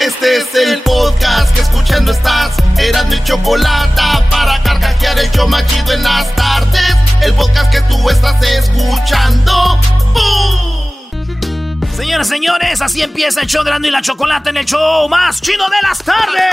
Este es el podcast que escuchando estás. Eran mi chocolate para carcajear el yo machido en las tardes. El podcast que tú estás escuchando. ¡Bum! Señoras, señores, así empieza el show de Erasmo y la Chocolate en el show más chido de las tardes.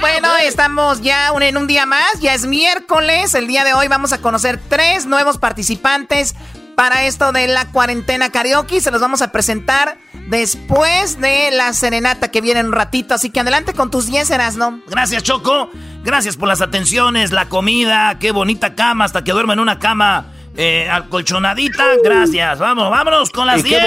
Bueno, estamos ya un- en un día más, ya es miércoles, el día de hoy vamos a conocer tres nuevos participantes para esto de la cuarentena karaoke, se los vamos a presentar después de la serenata que viene en un ratito, así que adelante con tus 10 ¿no? Gracias, Choco. Gracias por las atenciones, la comida, qué bonita cama, hasta que duermo en una cama eh, acolchonadita. Gracias. Vamos, vámonos con las Y 10. qué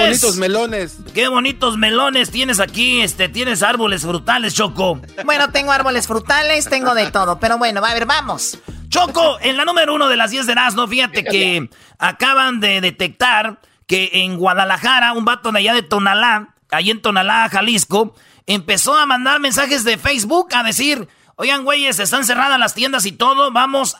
bonitos melones. Qué bonitos melones tienes aquí, este, tienes árboles frutales, Choco. Bueno, tengo árboles frutales, tengo de todo, pero bueno, a ver, vamos. Choco, en la número uno de las 10 de Erasmo, fíjate que acaban de detectar que en Guadalajara, un vato de allá de Tonalá, ahí en Tonalá, Jalisco, empezó a mandar mensajes de Facebook a decir, oigan, güeyes, están cerradas las tiendas y todo, vamos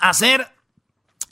a hacer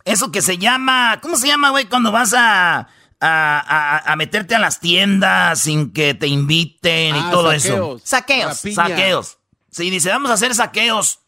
eso que se llama, ¿cómo se llama, güey? Cuando vas a, a, a- a meterte a las tiendas sin que te inviten y Ah, todo saqueos. eso. Saqueos. Saqueos. Sí, dice, vamos a hacer saqueos.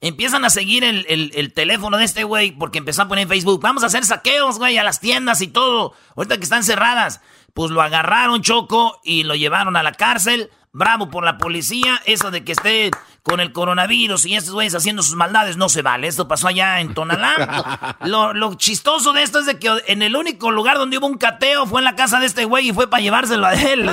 Empiezan a seguir el, el- el teléfono de este güey porque empezó a poner en Facebook. Vamos a hacer saqueos, güey, a las tiendas y todo. Ahorita que están cerradas. Pues lo agarraron, Choco, y lo llevaron a la cárcel. Bravo por la policía. Eso de que esté con el coronavirus y estos güeyes haciendo sus maldades no se vale. Esto pasó allá en Tonalá. lo, lo chistoso de esto es de que en el único lugar donde hubo un cateo fue en la casa de este güey y fue para llevárselo a él. Le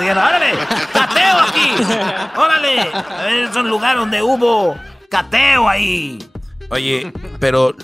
dijeron, órale, cateo aquí. Órale. Es un lugar donde hubo cateo ahí. Oye, pero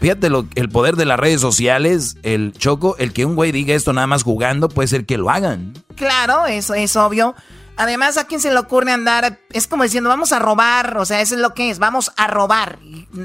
fíjate lo, el poder de las redes sociales, el choco, el que un güey diga esto nada más jugando, puede ser que lo hagan. Claro, eso es obvio. Además, ¿a quién se le ocurre andar? Es como diciendo, vamos a robar, o sea, eso es lo que es, vamos a robar.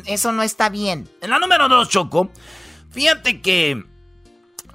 Eso no está bien. En la número dos, Choco, fíjate que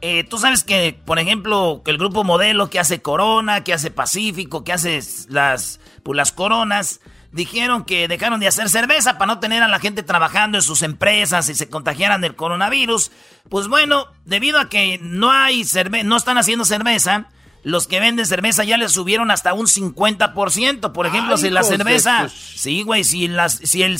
eh, tú sabes que, por ejemplo, que el grupo modelo que hace Corona, que hace Pacífico, que hace las, pues, las coronas, dijeron que dejaron de hacer cerveza para no tener a la gente trabajando en sus empresas y se contagiaran del coronavirus. Pues bueno, debido a que no hay cerve no están haciendo cerveza, los que venden cerveza ya les subieron hasta un 50%. Por ejemplo, Ay, si la cerveza... Sí, güey, si, las, si el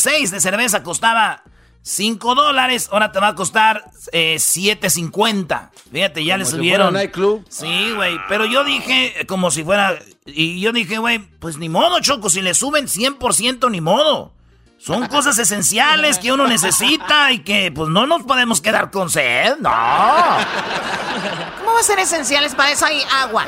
6 de cerveza costaba 5 dólares, ahora te va a costar eh, 7.50. Fíjate, ya le Como si subieron. fuera nightclub. Sí, güey, pero yo dije, como si fuera. Y yo dije, güey, pues ni modo, Choco, si le suben 100%, ni modo. Son cosas esenciales que uno necesita y que, pues, no nos podemos quedar con sed, no. ¿Cómo va a ser esenciales? Para eso hay agua.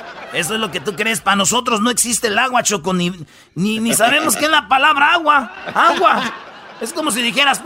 Eso es lo que tú crees. Para nosotros no existe el agua, Choco, ni, ni, ni sabemos qué es la palabra agua. Agua. Es como si dijeras.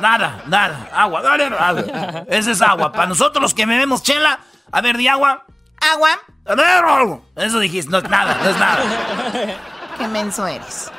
Nada, nada. Agua. agua. Ese es agua. Para nosotros los que bebemos chela, a ver, di agua. Agua. A ver, algo. Eso dijiste, no es nada, no es nada. Qué menso eres.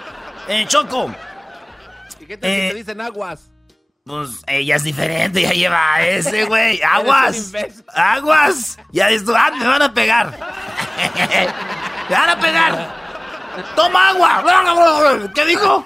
Eh, Choco, ¿Y qué si Eh, te dicen aguas? pues ella es diferente, ya lleva ese, güey. Aguas. Aguas. Ya esto, ah, me van a pegar. me van a pegar. Toma agua. ¿Qué dijo?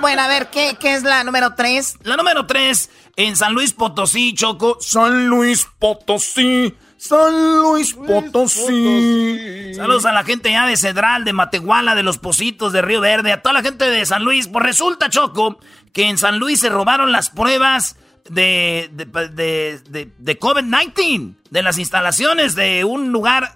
Bueno, a ver, ¿qué, qué es la número 3? La número 3, en San Luis Potosí, Choco. San Luis Potosí. San Luis Potosí. Saludos a la gente ya de Cedral, de Matehuala, de Los Positos, de Río Verde, a toda la gente de San Luis. Pues resulta, Choco, que en San Luis se robaron las pruebas de, de, de, de- de COVID-19, de las instalaciones de un lugar,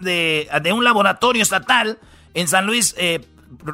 de, de un laboratorio estatal en San Luis, eh,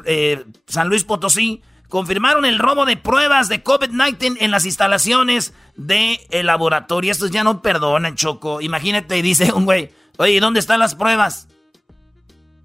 eh, San Luis Potosí, confirmaron el robo de pruebas de COVID-19 en las instalaciones del laboratorio. Estos ya no perdonan, Choco. Imagínate, dice un güey, oye, ¿dónde están las pruebas?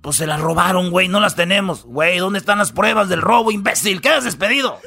Pues se las robaron, güey, no las tenemos. Güey, ¿dónde están las pruebas del robo, imbécil? Quedas despedido.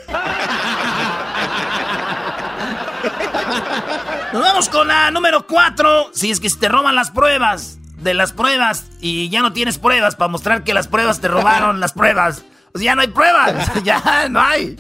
Nos vamos con la número 4. Si es que te roban las pruebas de las pruebas y ya no tienes pruebas para mostrar que las pruebas te robaron las pruebas. Sea, ya no hay pruebas. ya no hay.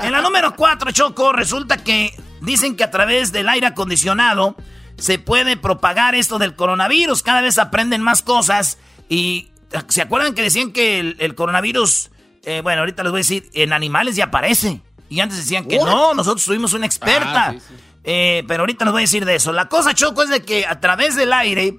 En la número 4, Choco, resulta que dicen que a través del aire acondicionado se puede propagar esto del coronavirus. Cada vez aprenden más cosas y ¿se acuerdan que decían que el, el coronavirus, eh, bueno, ahorita les voy a decir, en animales ya aparece? Y antes decían que no, nosotros tuvimos una experta. Ah, sí, sí. Eh, pero ahorita les voy a decir de eso. La cosa, Choco, es de que a través del aire,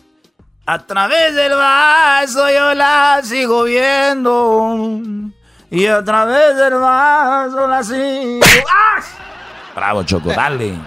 a través del vaso yo la sigo viendo. Y a través del vaso la sigo... ¡Ah! Bravo, Choco, dale.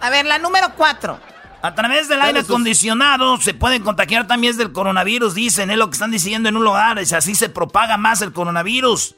A ver, la número cuatro. A través del aire acondicionado se pueden contagiar también del coronavirus, dicen, es lo que están diciendo en un lugar, es así se propaga más el coronavirus.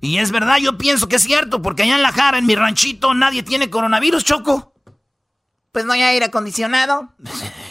Y es verdad, yo pienso que es cierto, porque allá en La Jara, en mi ranchito, nadie tiene coronavirus, Choco. Pues no hay aire acondicionado.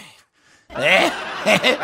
¿Eh?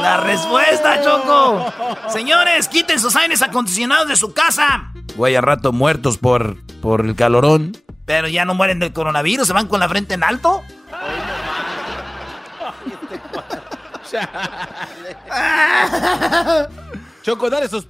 La respuesta, Choco. Señores, quiten sus aires acondicionados de su casa. Güey, a rato muertos por, por el calorón. Pero ya no mueren del coronavirus, se van con la frente en alto. Choco, dale sus.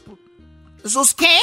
¿Sus qué?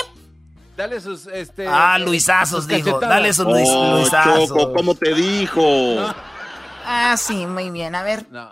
Dale sus. Este, Ah, eh, Luisazos, sus dijo. cachetadas. Dale sus Luis, Oh, Luisazos. Choco, ¿cómo te dijo? Ah, sí, muy bien. A ver. No.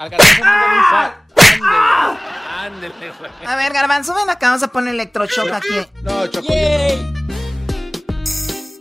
Al garbanzo mándale un fa- Ándele. Ándele, güey. A ver, Garbanzo, ven acá, vamos a poner electroshock aquí. No, Choco.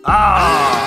Ah.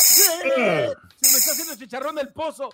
Se me está haciendo chicharrón del pozo.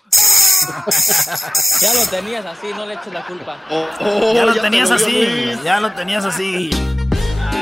Ya lo tenías así, no le eches la culpa. Oh, oh, Ya lo te tenías dolió, así, Luis. ya lo tenías así.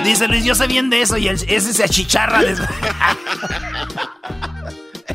Dice Luis, yo sé bien de eso y el- ese se achicharra.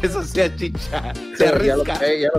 Eso se achicha. Se arrisca.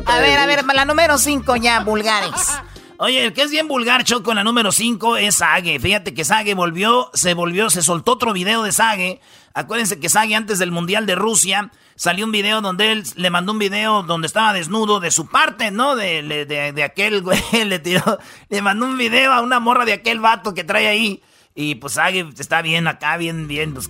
A ver, a ver, la número cinco ya, vulgares. Oye, el que es bien vulgar, Choco, en la número 5 es Sage. Fíjate que Sage volvió, se volvió, se soltó otro video de Sage. Acuérdense que Sage antes del Mundial de Rusia salió un video donde él le mandó un video donde estaba desnudo de su parte, ¿no? De, de, de- de aquel güey, le tiró, le mandó un video a una morra de aquel vato que trae ahí. Y pues Sage está bien acá, bien, bien, pues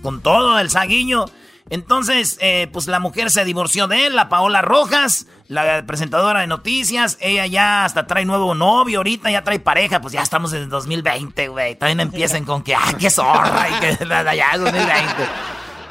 con todo el saguiño. Entonces, eh, pues la mujer se divorció de él, la Paola Rojas, la presentadora de noticias. Ella ya hasta trae nuevo novio, ahorita ya trae pareja. Pues ya estamos en el 2020, güey. También empiecen con que, ah, qué zorra, y que ya es 2020.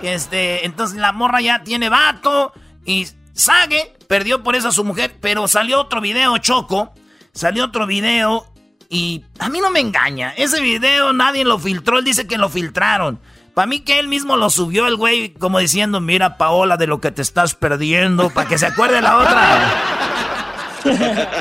Este, entonces la morra ya tiene vato y Sage perdió por eso a su mujer, pero salió otro video, Choco. Salió otro video y a mí no me engaña. Ese video nadie lo filtró, él dice que lo filtraron. Para mí que él mismo lo subió el güey como diciendo, mira Paola de lo que te estás perdiendo, para que se acuerde la otra.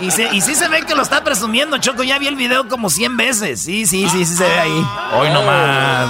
Y, se- y sí se ve que lo está presumiendo, Choco. Ya vi el video como 100 veces. Sí, sí, sí, sí se ve ahí. Hoy nomás,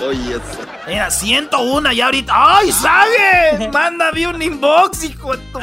no. Oye, eso. Mira, 101 ya ahorita. ¡Ay, Sage! Mándame un inbox, hijo de tu...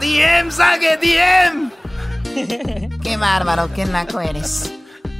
DM, Sage, DM. Qué bárbaro, qué naco eres.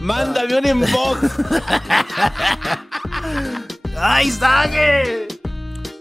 Mándame un inbox. ¡Ay, Sage!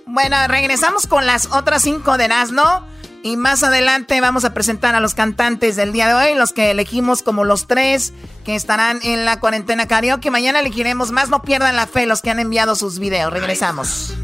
Bueno, regresamos con las otras cinco de Nazno. Y más adelante vamos a presentar a los cantantes del día de hoy, los que elegimos como los tres que estarán en la cuarentena karaoke. Mañana elegiremos más, no pierdan la fe los que han enviado sus videos. Regresamos.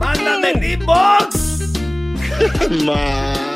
¡Mándame el inbox!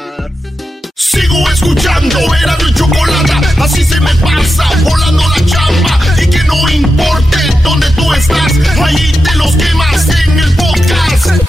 Sigo escuchando, era mi chocolate, así se me pasa, volando la chamba, y que no importe dónde tú estás, ahí te los quemas en el podcast.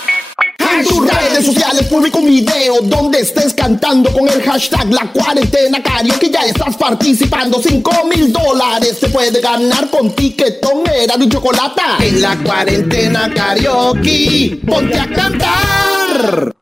En tus redes sociales publica un video donde estés cantando con el hashtag La Cuarentena Karaoke. Ya estás participando 5 mil dólares se puede ganar con tiquetón era de chocolate. En la cuarentena karaoke ponte a cantar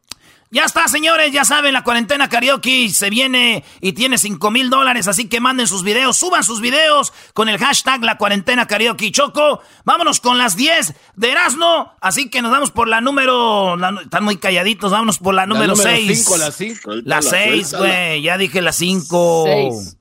Ya está, señores, ya saben, la cuarentena karaoke se viene y tiene 5 mil dólares, así que manden sus videos, suban sus videos con el hashtag la cuarentena karaoke choco. Vámonos con las 10 de Erasmo, así que nos vamos por la número, la- están muy calladitos, vámonos por la número 6. cinco, la cinco. La 6, güey, ya dije la 5. Seis.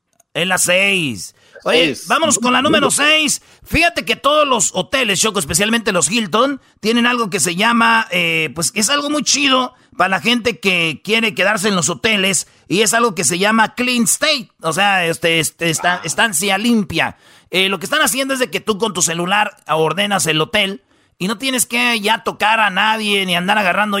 Es la 6. Oye, vámonos con la número 6. Fíjate que todos los hoteles, Choco, especialmente los Hilton, tienen algo que se llama, eh, pues es algo muy chido para la gente que quiere quedarse en los hoteles y es algo que se llama clean state, o sea, este, este, esta- estancia limpia. Eh, lo que están haciendo es de que tú con tu celular ordenas el hotel y no tienes que ya tocar a nadie ni andar agarrando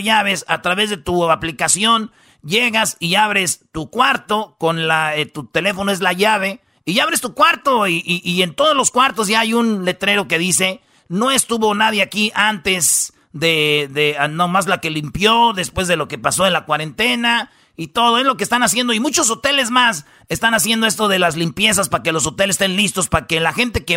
llaves a través de tu aplicación. Llegas y abres tu cuarto con la, eh, tu teléfono es la llave y ya abres tu cuarto y, y- y en todos los cuartos ya hay un letrero que dice no estuvo nadie aquí antes de, de ah, nomás la que limpió después de lo que pasó en la cuarentena y todo es lo que están haciendo y muchos hoteles más están haciendo esto de las limpiezas para que los hoteles estén listos, para que la gente que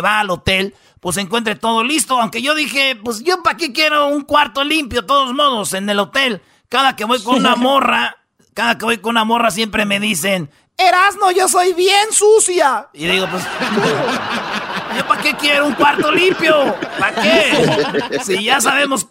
va al hotel pues encuentre todo listo, aunque yo dije, pues yo para qué quiero un cuarto limpio, de todos modos, en el hotel, cada que voy con una morra, cada que voy con una morra siempre me dicen, Erasno, yo soy bien sucia. Y digo, pues, ¿yo para qué quiero un cuarto limpio? ¿Para qué? Si ya sabemos,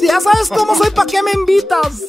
si ya sabes cómo soy, ¿para qué me invitas?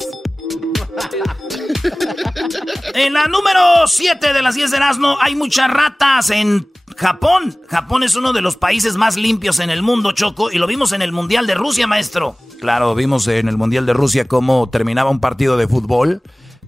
En la número 7 de las 10 de Erasmo hay muchas ratas en Japón. Japón es uno de los países más limpios en el mundo, Choco, y lo vimos en el Mundial de Rusia, maestro. Claro, vimos en el Mundial de Rusia cómo terminaba un partido de fútbol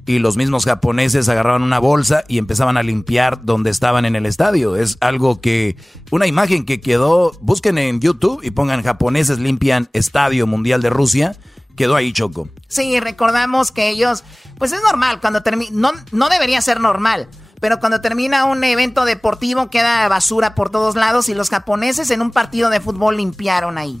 y los mismos japoneses agarraban una bolsa y empezaban a limpiar donde estaban en el estadio. Es algo que, una imagen que quedó, busquen en YouTube y pongan japoneses limpian estadio Mundial de Rusia, quedó ahí Choco. Sí, recordamos que ellos, pues es normal, cuando termina, no, no debería ser normal, pero cuando termina un evento deportivo queda basura por todos lados y los japoneses en un partido de fútbol limpiaron ahí.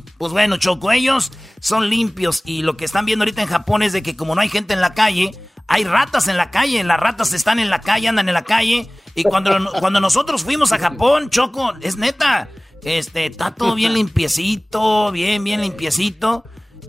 Pues bueno, Choco, ellos son limpios y lo que están viendo ahorita en Japón es de que como no hay gente en la calle, hay ratas en la calle, las ratas están en la calle, andan en la calle y cuando, cuando nosotros fuimos a Japón, Choco, es neta, este, está todo bien limpiecito, bien, bien limpiecito.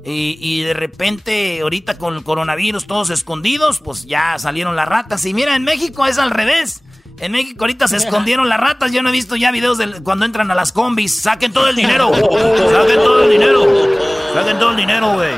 Y, de repente, ahorita con el coronavirus, todos escondidos, pues ya salieron las ratas. Y mira, en México es al revés. En México ahorita se escondieron las ratas. Yo no he visto ya videos de cuando entran a las combis. Saquen todo el dinero. Saquen todo el dinero. Saquen todo el dinero, güey.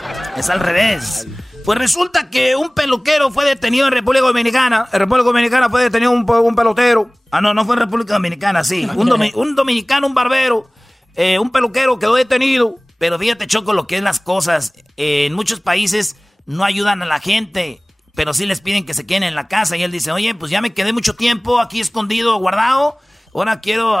Es al revés. Pues resulta que un peluquero fue detenido en República Dominicana. En República Dominicana fue detenido un, un pelotero. Ah, no, no fue en República Dominicana, sí. Un, domi- un dominicano, un barbero, eh, un peluquero quedó detenido. Pero fíjate, Choco, lo que es las cosas. Eh, en muchos países no ayudan a la gente, pero sí les piden que se queden en la casa. Y él dice, oye, pues ya me quedé mucho tiempo aquí escondido, guardado. Ahora quiero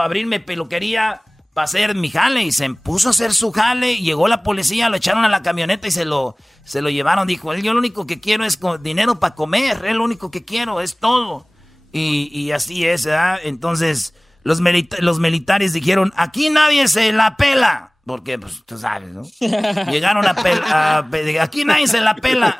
abrirme peluquería para hacer mi jale. Y se puso a hacer su jale. Llegó la policía, lo echaron a la camioneta y se lo, se lo llevaron. Dijo, yo lo único que quiero es dinero para comer. Es lo único que quiero, es todo. Y, y así es, ¿verdad? Entonces, los, milita- los militares dijeron, aquí nadie se la pela. Porque, pues, tú sabes, ¿no? Llegaron a, Aquí nadie se la pela.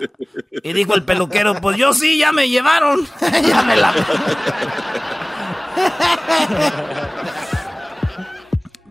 Y dijo el peluquero, pues yo sí, ya me llevaron. ya me la...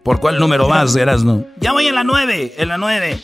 ¿Por cuál número vas, Erasno? Ya voy en la 9, en la 9.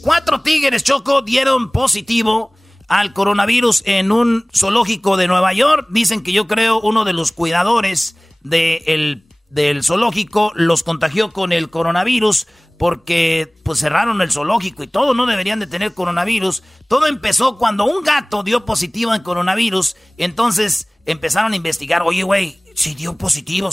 Cuatro tigres, Choco, dieron positivo al coronavirus en un zoológico de Nueva York. Dicen que yo creo uno de los cuidadores de el- del zoológico los contagió con el coronavirus porque pues cerraron el zoológico y todo, no deberían de tener coronavirus. Todo empezó cuando un gato dio positivo en coronavirus, entonces empezaron a investigar, oye güey, si dio positivo,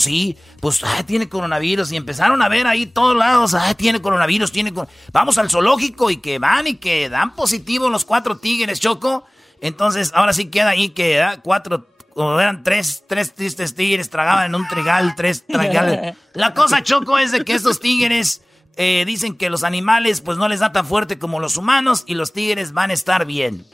sí, pues ah, tiene coronavirus y empezaron a ver ahí todos lados, ah, tiene coronavirus, tiene cor- vamos al zoológico y que van y que dan positivo los cuatro tigres, Choco. Entonces, ahora sí queda ahí que ah, cuatro o eran tres, tres tristes tigres, tragaban en un trigal, tres trigales. La cosa, Choco, es de que estos tigres eh, dicen que los animales pues no les da tan fuerte como los humanos y los tigres van a estar bien.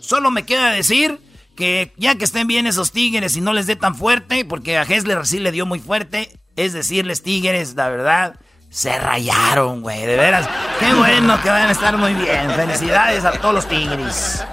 Solo me queda decir que ya que estén bien esos tigres y no les dé tan fuerte, porque a Hessler sí le dio muy fuerte, es decirles tigres, la verdad, se rayaron, güey, de veras. Qué bueno que van a estar muy bien. Felicidades a todos los tigres.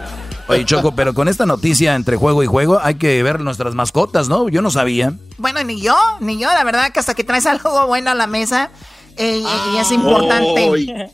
Oye, Choco, pero con esta noticia entre juego y juego hay que ver nuestras mascotas, ¿no? Yo no sabía. Bueno, ni yo, ni yo, la verdad que hasta que traes algo bueno a la mesa, eh, y- y es importante.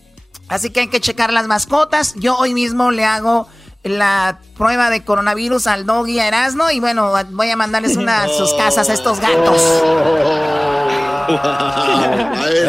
Así que hay que checar las mascotas. Yo hoy mismo le hago la prueba de coronavirus al doggy a Erasmo y bueno, voy a mandarles una a sus casas a estos gatos.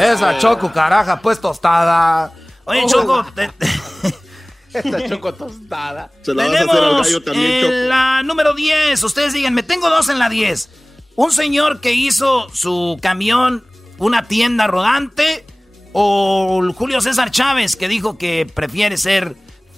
Esa Choco, caraja, pues tostada. Oye, Choco, Esta choco tostada. Se la vas a hacer al tenemos gallo también, en Choco. la número 10. Ustedes díganme, tengo dos en la 10. Un señor que hizo su camión una tienda rodante o Julio César Chávez que dijo que prefiere ser...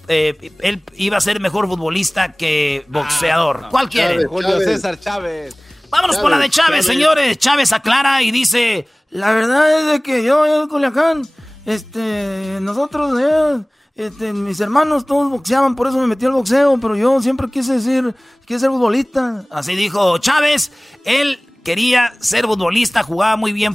eh, él iba a ser mejor futbolista que boxeador. ¿Cuál quiere? Chávez. Julio César Chávez. Vámonos por la de Chávez, Chávez. señores. Chávez aclara y dice... La verdad es de que yo, yo en Culiacán, este, nosotros, eh, este, mis hermanos todos boxeaban, por eso me metí al boxeo, pero yo siempre quise decir, quise ser futbolista. Así dijo Chávez. Él quería ser futbolista, jugaba muy bien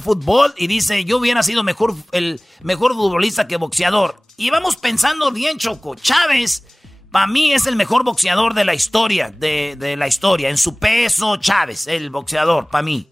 fútbol y dice, yo hubiera sido mejor, el mejor futbolista que boxeador. Y vamos pensando bien, Choco. Chávez, para mí, es el mejor boxeador de la historia, de, de la historia. En su peso, Chávez, el boxeador, para mí.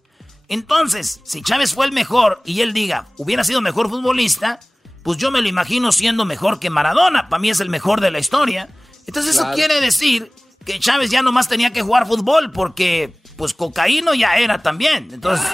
Entonces, si Chávez fue el mejor y él diga, hubiera sido mejor futbolista, pues yo me lo imagino siendo mejor que Maradona. Para mí es el mejor de la historia. Entonces eso quiere decir que Chávez ya nomás tenía que jugar fútbol porque pues cocaíno ya era también. Entonces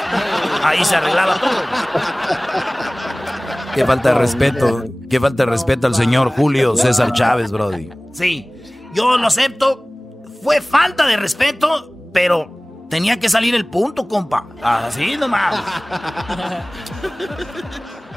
ahí se arreglaba todo. Qué falta de respeto. Qué falta de respeto al señor Julio César Chávez, Brody. Sí, yo lo acepto. Fue falta de respeto, pero tenía que salir el punto, compa. Así nomás.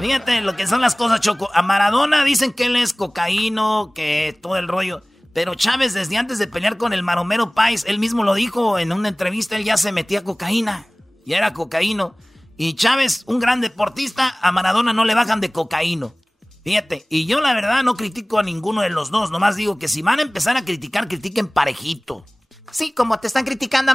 Fíjate lo que son las cosas, Choco. A Maradona dicen que él es cocaíno, que todo el rollo. Pero Chávez, desde antes de pelear con el Maromero Pais, él mismo lo dijo en una entrevista, él ya se metía cocaína. Ya era cocaíno. Y Chávez, un gran deportista, a Maradona no le bajan de cocaíno. Fíjate, y yo la verdad no critico a ninguno de los dos, nomás digo que si van a empezar a criticar, critiquen parejito. Sí, como te están criticando a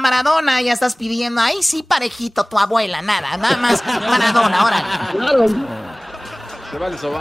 Maradona, ya estás pidiendo, ay, sí, parejito, tu abuela, nada, nada más Maradona, órale.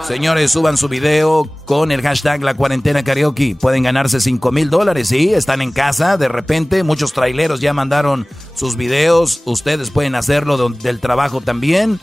Señores, suban su video con el hashtag La Cuarentena Karaoke. Pueden ganarse 5 mil dólares, ¿sí? Están en casa, de repente, muchos traileros ya mandaron sus videos. Ustedes pueden hacerlo del trabajo también.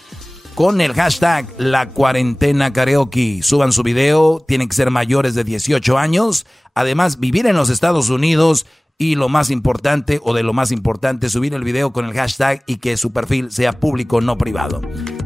Con el hashtag La Cuarentena Karaoke. Suban su video, tienen que ser mayores de 18 años. Además, vivir en los Estados Unidos. Y lo más importante, o de lo más importante, subir el video con el hashtag y que su perfil sea público, no privado.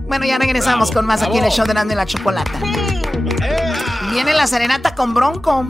Bueno, ya regresamos con más aquí en el show de Grande la Chocolata. Viene la serenata con Bronco.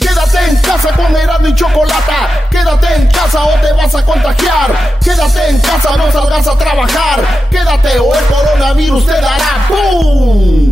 Quédate en casa con Erasmo y Chocolata. Quédate en casa o te vas a contagiar. Quédate en casa, no salgas a trabajar. Quédate o el coronavirus te dará ¡Pum!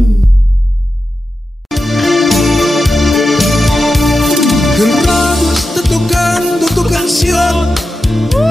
El radio está tocando tu canción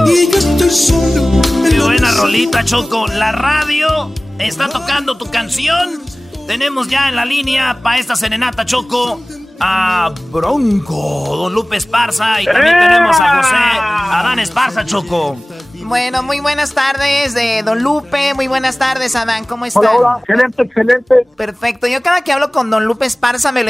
y yo estoy solo. Qué buena rolita, Choco. La radio está tocando tu canción. Tenemos ya en la línea para esta serenata, Choco, a Bronco, Don Lupe Esparza. Y también tenemos a José Adán Esparza, Choco. Bueno, muy buenas tardes de Don Lupe, muy buenas tardes, Adán, ¿cómo? Hola, hola, excelente, excelente. Perfecto, yo cada que hablo con Don Lupe Esparza me lo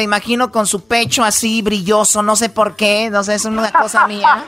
imagino con su pecho así brilloso, no sé por qué, no sé, es una cosa mía.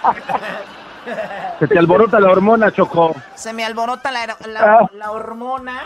Se te alborota la hormona, Choco. Se me alborota la, Ah. la- la hormona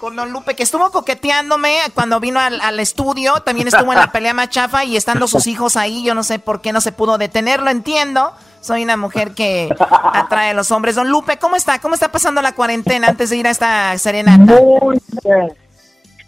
con Don Lupe, que estuvo coqueteándome cuando vino al, al estudio, también estuvo en la pelea más chafa y estando sus hijos ahí, yo no sé por qué no se pudo detenerlo, entiendo. Soy una mujer que atrae a los hombres. Don Lupe, ¿cómo está? ¿Cómo está pasando la cuarentena antes de ir a esta serenata? Muy bien.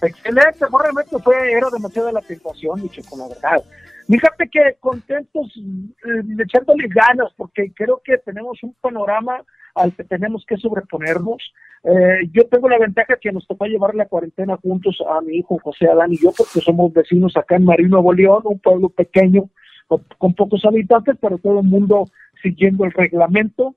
Excelente, realmente fue, era demasiada la tentación, mi Choco, la verdad. Fíjate que contentos, eh, echándole ganas, porque creo que tenemos un panorama al que tenemos que sobreponernos. Eh, yo tengo la ventaja que nos tocó llevar la cuarentena juntos a mi hijo José Adán y yo, porque somos vecinos acá en Marín, Nuevo León, un pueblo pequeño con, con pocos habitantes, pero todo el mundo siguiendo el reglamento.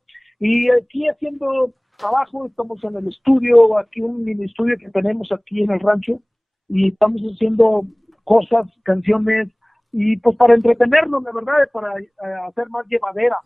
Y aquí haciendo trabajo, estamos en el estudio, aquí un mini estudio que tenemos aquí en el rancho, y estamos haciendo cosas, canciones, y pues para entretenernos, la verdad, para eh, hacer más llevadera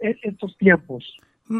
en estos tiempos.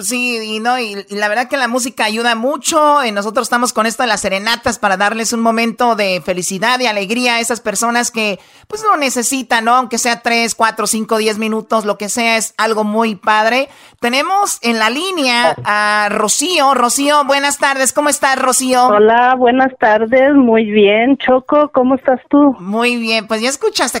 Sí, y no, y, y la verdad que la música ayuda mucho. Y nosotros estamos con esto de las serenatas para darles un momento de felicidad y alegría a esas personas que pues lo necesitan, ¿no? Aunque sea 3, 4, 5, 10 minutos, lo que sea, es algo muy padre. Tenemos en la línea a Rocío. Rocío, buenas tardes. ¿Cómo estás, Rocío? Hola, buenas tardes. Muy bien. Choco, ¿cómo estás tú? Muy bien, pues ya escuchaste a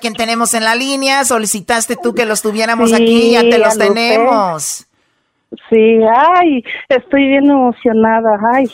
quién tenemos en la línea. Solicitaste tú que los tuviéramos Sí, aquí, ya te los Lupe. Sí, ay, estoy bien emocionada. Ay,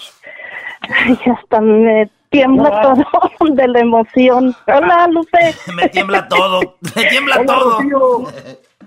ay hasta me tiembla todo de la emoción. Hola, Lupe. Me tiembla todo, me tiembla todo.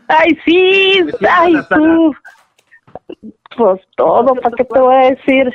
Ay, sí, ay, tú. Pues todo, ¿para qué te voy a decir?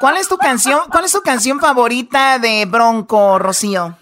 ¿Cuál es tu canción? ¿Cuál es tu canción favorita de Bronco, Rocío?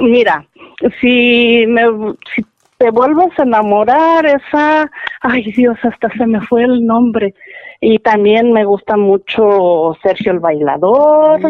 Mira, si me si te vuelves a enamorar, esa, ay Dios, hasta se me fue el nombre. Y también me gusta mucho Sergio el bailador.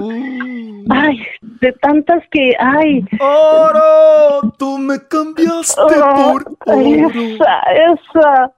Ay, de tantas que, ay. Oro, tú me cambiaste Oh, por oro. esa, esa.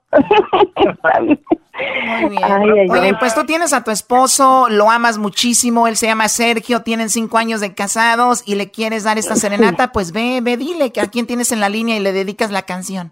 Muy bien. Ay, ay, Oye, ay. pues tú tienes a tu esposo, lo amas muchísimo, él se llama Sergio, tienen cinco años de casados y le quieres dar esta serenata, pues ve, ve, dile que a quién tienes en la línea y le dedicas la canción.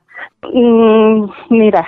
Mm, mira,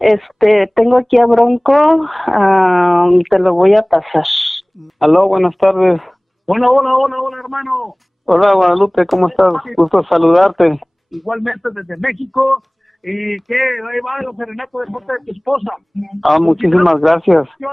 este, tengo aquí a Bronco, ah, te lo voy a pasar. Aló, buenas tardes. Hola, hola, hola, hola, hermano. Hola, Guadalupe, ¿cómo estás? Gusto saludarte. Igualmente desde México. ¿Y qué? Ahí va el serenato de parte de tu esposa. Ah, muchísimas gracias. Yo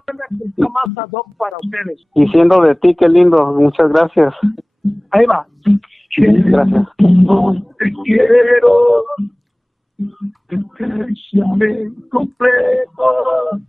más ad hoc para ustedes. Y siendo de ti, qué lindo. Muchas gracias. Ahí va. Gracias. Te quiero. Llame completo.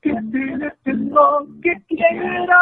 Que tienes lo que quiera.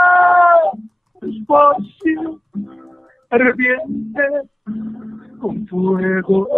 Despacio. Arrepiente con fuego.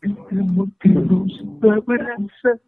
Que motivos de abraza.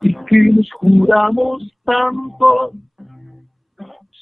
Y que nos juramos tanto.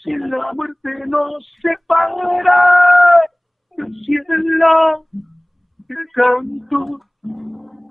Si la muerte nos separa del cielo, el canto,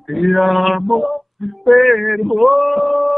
te amo, pero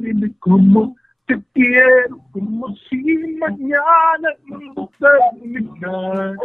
dime cómo te quiero, como si mañana no terminara,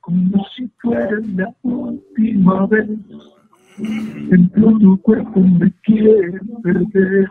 como si fuera la última vez. Dentro de tu cuerpo me quiero perder.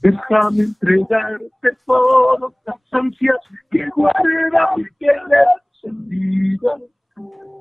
Déjame entregarte todas las ansias que guarda mi querer sentida.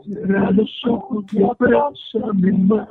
Cierra los ojos y abrázame más.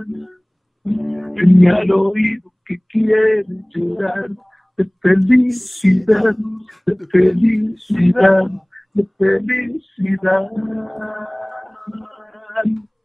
Ven al oído que quiere llorar de felicidad, de felicidad, de felicidad,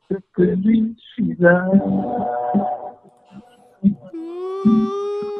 de felicidad.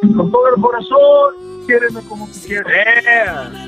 Con todo el corazón, quiéreme como tú quieres.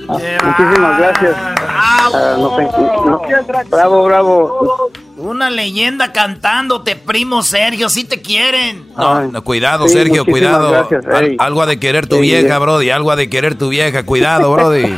Muchísimas gracias. Ah, no sé, no- bravo, bravo. Una leyenda cantándote, primo Sergio, si te quieren. No, no, cuidado, Sí, Sergio, muchísimas cuidado. gracias, Al- algo ha de querer tu Sí, vieja, eh. Brody. Algo ha de querer tu vieja. Cuidado, Brody.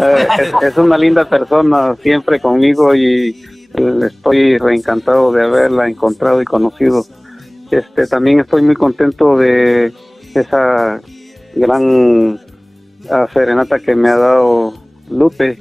Eh, es, es una linda persona siempre conmigo y eh, estoy reencantado de haberla encontrado y conocido. Este, también estoy muy contento de esa gran ah, serenata que me ha dado Lupe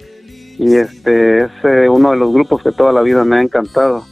y este es eh, uno de los grupos que toda la vida me ha encantado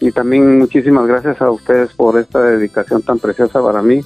y también muchísimas gracias a ustedes por esta dedicación tan preciosa para mí.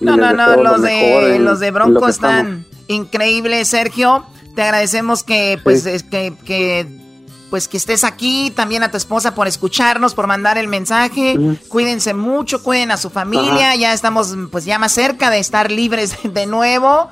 No, no, no, lo los de, en- los de lo Bronco están increíbles, Sergio. Te agradecemos que, pues, es que, que, pues, que estés aquí. También a tu esposa por escucharnos, por mandar el mensaje. Cuídense mucho, cuiden a su familia. Ajá. Ya estamos, pues, ya más cerca de estar libres de nuevo.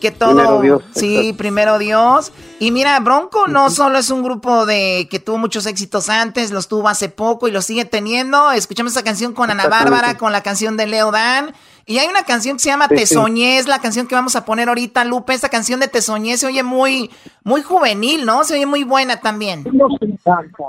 Que todo, Primero Dios, sí, exacto. primero Dios. Y mira, Bronco no solo es un grupo de que tuvo muchos éxitos antes, los tuvo hace poco y los sigue teniendo. Escuchamos esa canción con Ana. Bárbara, con la canción de Leo Dan. Y hay una canción que se llama Sí, Te. Soñé, es la canción que vamos a poner ahorita, Lupe. Esta canción de Te Soñé se oye muy, muy juvenil, ¿no? Se oye muy buena también. Nos encanta.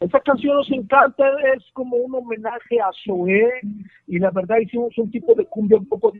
Esta canción nos encanta, es como un homenaje a Zoé y la verdad hicimos un tipo de cumbia un poco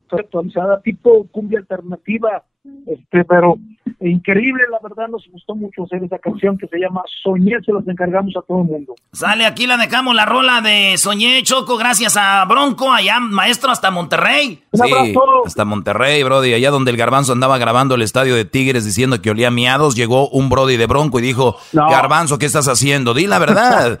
actualizada, tipo cumbia alternativa, este, pero increíble, la verdad nos gustó mucho hacer esa canción que se llama Soñé, se las encargamos a todo el mundo. Sale, aquí la dejamos la rola de Soñé Choco, gracias a Bronco, allá maestro hasta Monterrey. Sí, hasta Monterrey, Brody, allá donde el Garbanzo andaba grabando el estadio de Tigres diciendo que olía miados, llegó un Brody de Bronco y dijo, Garbanzo, ¿qué estás haciendo? Di la verdad,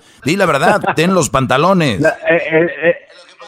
di la verdad, ten los pantalones. La- eh, eh, eh,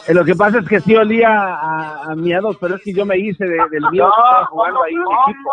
eh, lo que pasa es que sí olía a, a miados, pero es que yo me hice de- del miedo que estaba jugando ahí. mi equipo.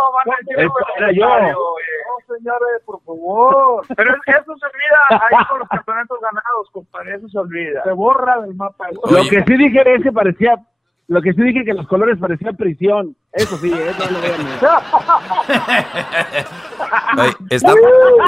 Eso era yo. No, señores, por favor. Pero eso se olvida ahí con los campeonatos ganados, compadre, eso se olvida. Se borra del mapa. Lo que sí dije es que parecía, lo que sí dije que los colores parecían prisión. Eso sí, eso no lo está-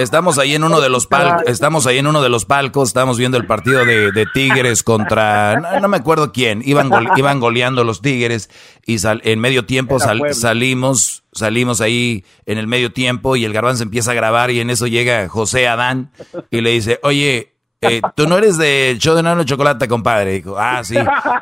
estamos ahí en uno de los palcos, estamos ahí en uno de los palcos, estamos viendo el partido de, de Tigres contra, no, no me acuerdo quién, iban, iban goleando los Tigres y sal- en medio tiempo sal- salimos, salimos ahí en el medio tiempo y el garbanzo empieza a grabar y en eso llega José Adán y le dice, oye, eh, tú no eres del show de Nano Chocolate, compadre. Dijo, ah, sí.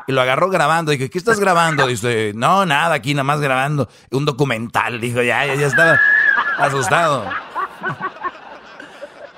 Y lo agarró grabando. Dije, ¿qué estás grabando? Dice, no, nada, aquí nada más grabando un documental. Dijo, ya, ya, ya estaba asustado.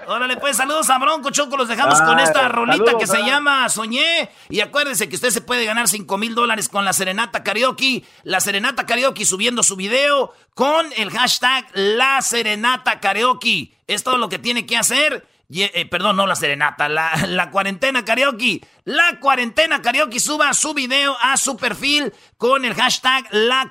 Órale, pues saludos a Bronco Choco, los dejamos Ah, con esta rolita saludos, que se ah. llama Soñé. Y acuérdense que usted se puede ganar 5 mil dólares con la Serenata Karaoke. La Serenata Karaoke subiendo su video con el hashtag La Serenata Karaoke. Es todo lo que tiene que hacer. Eh, perdón, no la Serenata, la, cuarentena karaoke. La cuarentena karaoke suba su video a su perfil con el hashtag La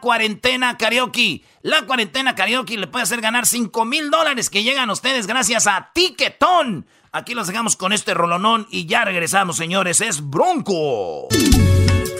cuarentena karaoke. La cuarentena karaoke le puede hacer ganar 5 mil dólares que llegan a ustedes gracias a Tiquetón. Aquí los dejamos con este rolonón y ya regresamos, señores. Es Bronco.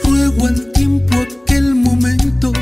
Ruego al tiempo aquel momento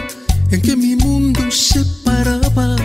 en que mi mundo se paraba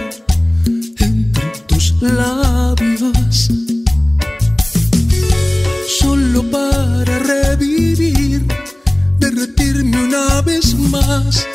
entre tus labios. Solo para revivir, derretirme una vez más,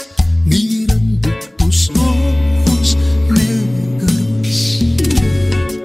mirando tus ojos negros.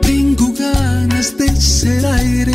Tengo ganas de ser aire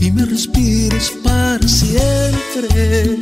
y me respires para siempre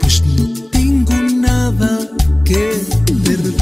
pues no tengo nada que perder.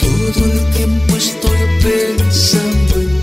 Todo el tiempo estoy pensando en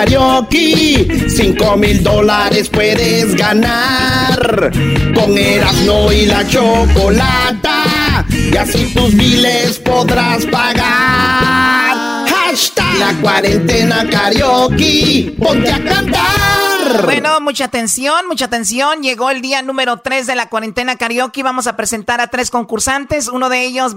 karaoke. 5 mil dólares puedes ganar. Con Erasmo y la chocolata. Y así tus biles podrás pagar. Hashtag la cuarentena karaoke. Ponte a cantar. Bueno, mucha atención, mucha atención. Llegó el día número 3 de la cuarentena karaoke. Vamos a presentar a tres concursantes. Uno de ellos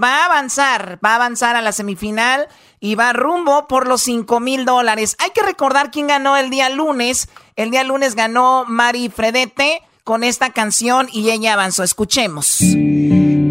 va a avanzar, va a avanzar a la semifinal y va rumbo por los 5 mil dólares. Hay que recordar quién ganó el día lunes. El día lunes ganó Mari Fredete con esta canción y ella avanzó. Escuchemos.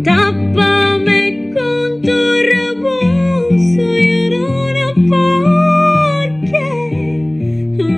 Tápame con tu rebozo llorona porque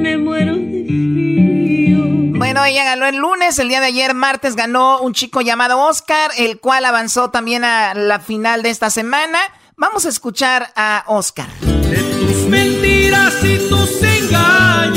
me muero de frío. Bueno, ella ganó el lunes, el día de ayer, martes, ganó un chico llamado Oscar, el cual avanzó también a la final de esta semana. Vamos a escuchar a Oscar. Tus mentiras y tus engaños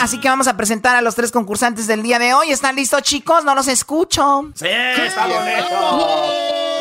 así que vamos a presentar a los tres concursantes del día de hoy. ¿Están listos, chicos? No los escucho. Sí, estamos listos.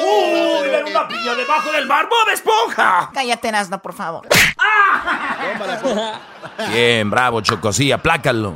¡Uh! ¡Ver una piña debajo del mar! ¡Bob Esponja! Cállate, Nazno, por favor. Bien, bravo, Choco. Sí, aplácalo.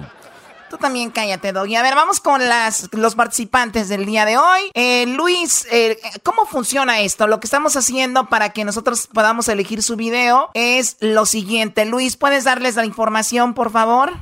Tú también cállate, Doggy. A ver, vamos con las, los participantes del día de hoy. Eh, Luis, eh, ¿cómo funciona esto? Lo que estamos haciendo para que nosotros podamos elegir su video es lo siguiente. Luis, ¿puedes darles la información, por favor?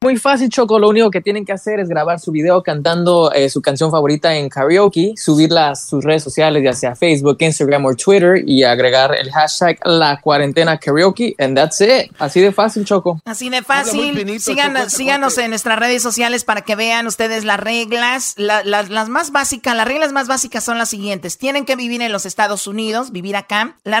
Muy fácil, Choco. Lo único que tienen que hacer es grabar su video cantando eh, su canción favorita en karaoke, subirla a sus redes sociales, ya sea Facebook, Instagram o Twitter, y agregar el hashtag la cuarentena karaoke, and that's it. Así de fácil, Choco. Así de fácil. Sigan- síganos en nuestras redes sociales para que vean ustedes las reglas. La- las, las más básicas, las reglas más básicas son las siguientes. Tienen que vivir en los Estados Unidos, vivir acá. La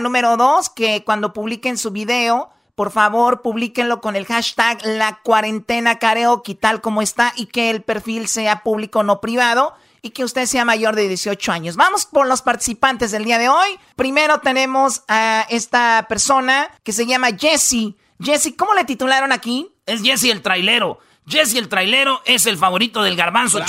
número dos, que cuando publiquen su video, por favor, publíquenlo con el hashtag la cuarentena karaoke, tal como está, y que el perfil sea público, no privado. Y que usted sea mayor de 18 años. Vamos por los participantes del día de hoy. Primero tenemos a esta persona que se llama Jesse. Jesse, ¿cómo le titularon aquí? Es Jesse el trailero. Jesse el trailero es el favorito del garbanzo Bravo.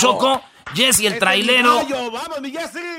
Choco. Jesse el trailero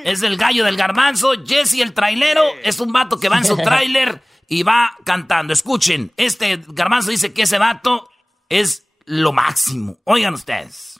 es el gallo del garbanzo. Jesse el trailero es un vato que va en su trailer y va cantando. Escuchen, este garbanzo dice que ese vato es lo máximo. Oigan ustedes.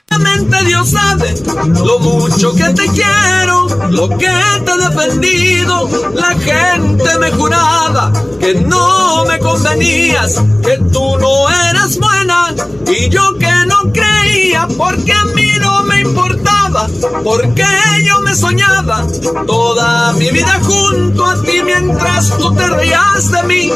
Dios sabe lo mucho que te quiero, lo que te he defendido. La gente me juraba que no me convenías, que tú no eras buena y yo que no creía, porque a mí no me importaba, porque yo me soñaba toda mi vida junto a ti mientras tú te reías de mí.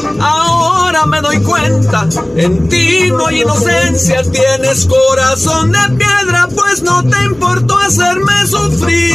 Ahora me doy cuenta, en ti no hay inocencia, tienes corazón de piedra, pues no te importó hacerme sufrir.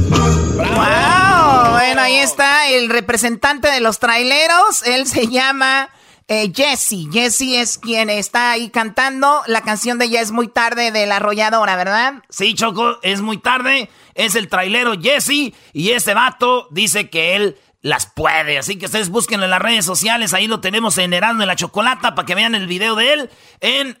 ¡Wow! Bueno, ahí está el representante de los traileros. Él se llama eh, Jesse. Jesse es quien está ahí cantando la canción de Ya es muy tarde de la arrolladora, ¿verdad? Sí, Choco, es muy tarde. Es el trailero Jesse. Y este vato dice que él las puede. Así que ustedes búsquenlo en las redes sociales. Ahí lo tenemos en Erasmo y la Chocolata para que vean el video de él. En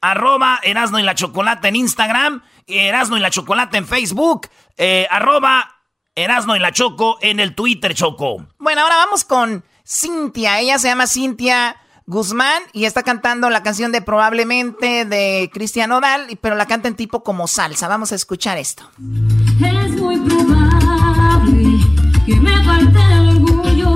arroba Erasmo y la Chocolata en Instagram. Erasmo y la Chocolata en Facebook. eh, arroba Erasmo y la Choco en el Twitter, Choco. Bueno, ahora vamos con Cintia. Ella se llama Cintia Guzmán y está cantando la canción de Probablemente de Cristian Odal, pero la canta en tipo como salsa. Vamos a escuchar esto. Es muy probable que me falte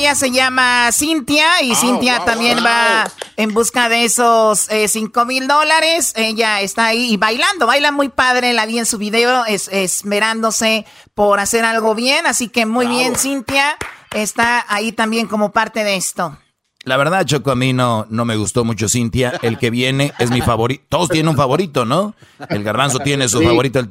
ella se llama Cintia y Cintia también va en busca de esos 5 mil dólares. Ella está ahí y bailando, baila muy padre, la vi en su video, es, esmerándose por hacer algo bien. Así que muy bien, Cintia está ahí también como parte de esto. La verdad, Choco, a mí no, no me gustó mucho Cintia. El que viene es mi favorito. Todos tienen un favorito, ¿no? El garbanzo tiene su Sí. favorito, el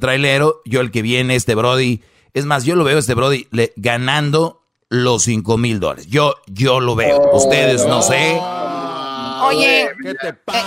trailero. Yo el que viene, este Brody. Es más, yo lo veo este Brody le- ganando los 5 mil dólares. Yo, yo lo veo. Ustedes no sé. Oye, eh,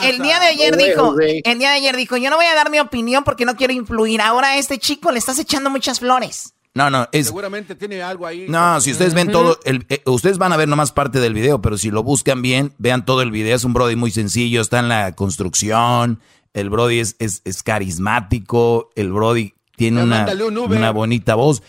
el día de ayer dijo, José. el día de ayer dijo, yo no voy a dar mi opinión porque no quiero influir. Ahora a este chico le estás echando muchas flores. No, no, es... Seguramente tiene algo ahí. No, si ustedes ven todo, el- eh, ustedes van a ver nomás parte del video, pero si lo buscan bien, vean todo el video. Es un Brody muy sencillo, está en la construcción, el Brody es, es, es carismático, el Brody tiene una, un una bonita voz.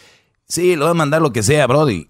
Sí, le voy a mandar lo que sea, Brody.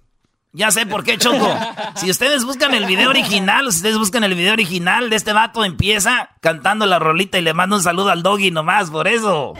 Ya sé por qué, Choco. Si ustedes buscan el video original, si ustedes buscan el video original de este vato, empieza cantando la rolita y le manda un saludo al doggy nomás, por eso.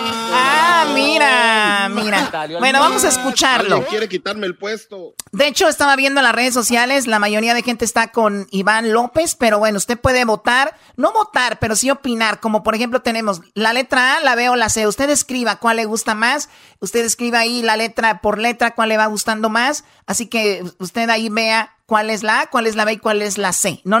Ah, mira, mira. Bueno, vamos a escucharlo. Alguien quiere quitarme el puesto. De hecho, estaba viendo en las redes sociales, la mayoría de gente está con Iván López, pero bueno, usted puede votar, no votar, pero sí opinar, como por ejemplo tenemos la letra A, la B o la C. Usted escriba cuál le gusta más, usted escriba ahí la letra por letra, cuál le va gustando más, así que usted ahí vea cuál es la A, cuál es la B y cuál es la C. No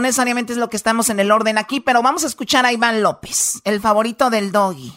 necesariamente es lo que estamos en el orden aquí, pero vamos a escuchar a Iván López, el favorito del doggy.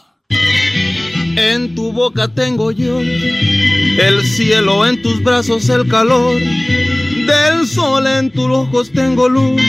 En tu boca tengo yo el cielo, en tus brazos el calor. Del sol en tus ojos tengo luz,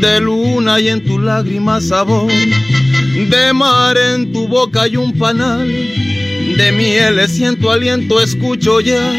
de luna y en tus lágrimas sabor. De mar en tu boca hay un panal, de mieles siento aliento, escucho ya.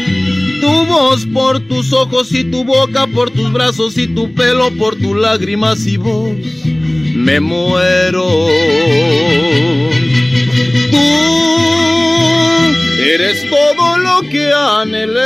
Tu voz por tus ojos y tu boca por tus brazos y tu pelo por tus lágrimas y voz. Me muero. Tú. Eres todo lo que anhelé.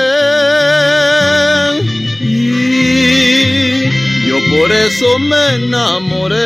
Y yo por eso me enamoré.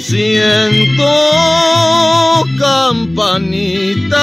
Siento campanitas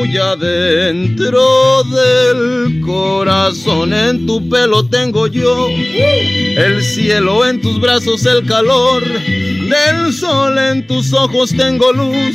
muy adentro del corazón. En tu pelo tengo yo el cielo, en tus brazos el calor. Del sol en tus ojos tengo luz,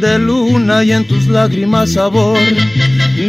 de luna y en tus lágrimas sabor.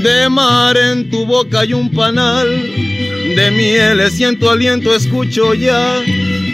De mar en tu boca hay un panal, de mieles siento aliento, escucho ya.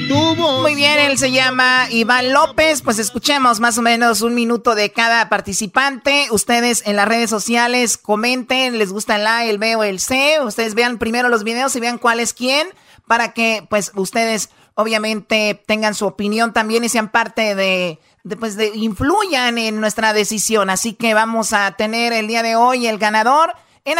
Muy bien, él se llama Iván López. Pues escuchemos más o menos un minuto de cada participante. Ustedes en las redes sociales comenten, les gusta el A, el B o el C. Ustedes vean primero los videos y vean cuál es quién para que pues ustedes obviamente tengan su opinión también y sean parte de, de, pues de influyan en nuestra decisión. Así que vamos a tener el día de hoy el ganador en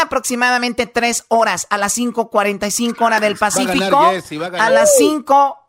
aproximadamente tres horas a las 5:45 hora del Va a ganar Pacífico. A las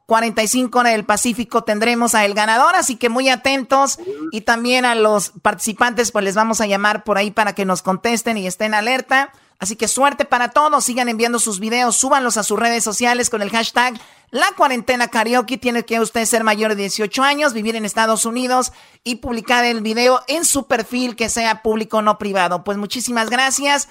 5:45 hora del Pacífico tendremos a el ganador, así que muy atentos y también a los participantes pues les vamos a llamar por ahí para que nos contesten y estén alerta. Así que suerte para todos, sigan enviando sus videos, súbanlos a sus redes sociales con el hashtag La Cuarentena Karaoke. Tiene que usted ser mayor de 18 años, vivir en Estados Unidos y publicar el video en su perfil que sea público no privado. Pues muchísimas gracias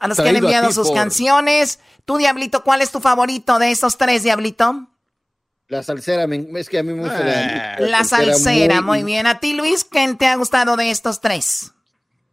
a los que han enviado ti sus por- canciones. Tú, Diablito, ¿cuál es tu favorito de estos tres, Diablito? La salsera, es que a mí me gusta la, La salsera, muy bien. A ti, Luis, ¿quién te ha gustado de estos tres?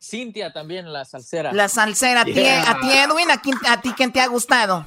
Cintia también, la salsera. La salsera. A ti, Yeah. a ti, Edwin, ¿a, quién- a ti quién te ha gustado?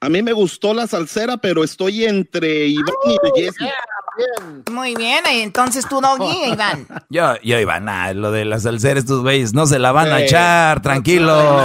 A mí me gustó la salsera, pero estoy entre Iván y Jessy. Muy bien, entonces tú, Doggy, Iván. Yo, yo iba, nah, lo de la salsera, estos güeyes no se la van a echar, tranquilo.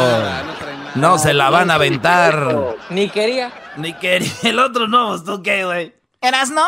No se la van a aventar. Ni quería. Ni quería. El otro no, ¿tú qué, güey? ¿Eras no?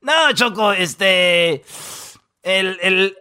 No, Choco, este. El. el...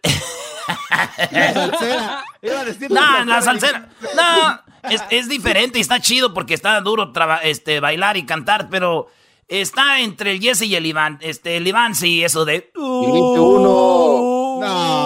La salsera. Iba a decir No, la salsera. No, es, es diferente y está chido porque está duro traba- este, bailar y cantar, pero está entre el Jesse y el Iván. Este, el Iván sí, eso de. Elige uno. No,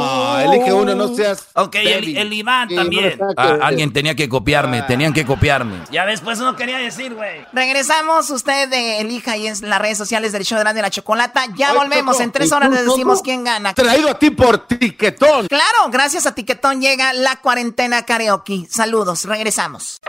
elige uno, no seas. Ok, el, el Iván Sí, también. Ah, alguien tenía que copiarme, tenían que copiarme. Ya ves, pues no quería decir, güey. Regresamos, usted eh, elija ahí en las redes sociales del show de Grande la Chocolata. Ya Ay, volvemos, Choco, en tres ¿y horas les decimos Choco? quién gana. Traído a ti por tiquetón. Claro, gracias a Tiquetón llega la cuarentena karaoke. Saludos, regresamos.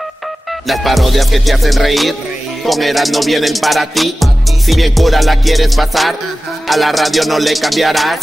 Las parodias que te hacen reír, con Eras no vienen para ti. Si bien cura la quieres pasar, a la radio no le cambiarás.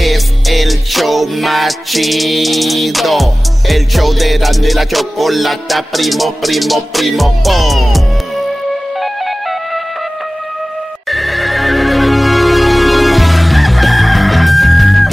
Es el show más chido. El show de y la chocolata, primo, primo, primo, pum.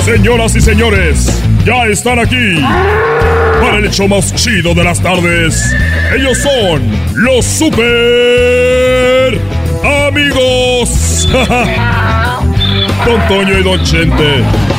Señoras y señores, ya están aquí para el hecho más chido de las tardes. Ellos son los super amigos. Don Toño y Don Chente.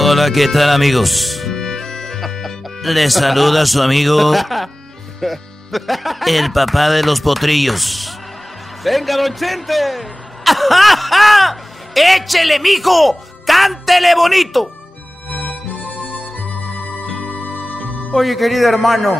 Hola, ¿qué tal amigos? Les saluda su amigo, el papá de los potrillos. Venga, don Chente. ¡Échele, mijo! ¡Cántele bonito! Oye, querido hermano,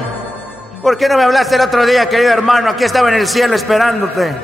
¿por qué no me hablaste el otro día, querido hermano? Aquí estaba en el cielo esperándote.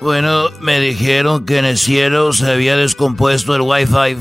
Bueno, me dijeron que en el cielo se había descompuesto el Wi-Fi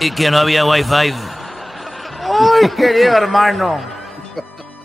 y que no había Wi-Fi. Ay, querido hermano.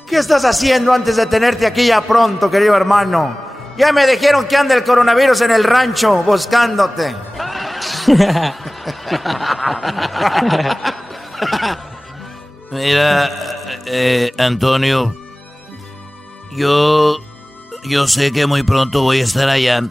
¿Qué estás haciendo antes de tenerte aquí ya pronto, querido hermano? Ya me dijeron que anda el coronavirus en el rancho buscándote. Mira, eh, Antonio, yo, yo sé que muy pronto voy a estar allá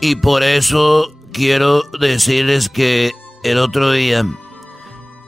y por eso quiero decirles que el otro día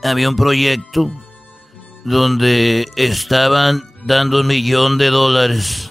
había un proyecto donde estaban dando un millón de dólares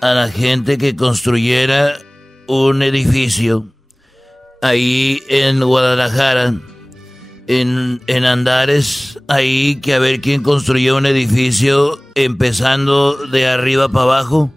a la gente que construyera un edificio ahí en Guadalajara, en, en Andares, ahí que a ver quién construyó un edificio empezando de arriba para abajo.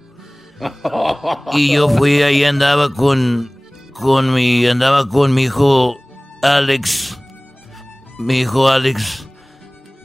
Y yo fui ahí andaba con con mi andaba con mi hijo Alex, mi hijo Alex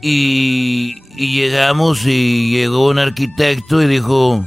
y, y llegamos y llegó un arquitecto y dijo,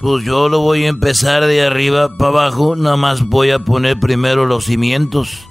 pues yo lo voy a empezar de arriba para abajo, nada más voy a poner primero los cimientos.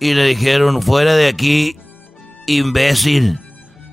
Y le dijeron, fuera de aquí, imbécil.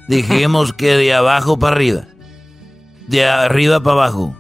Dijimos que de abajo para arriba. De arriba para abajo.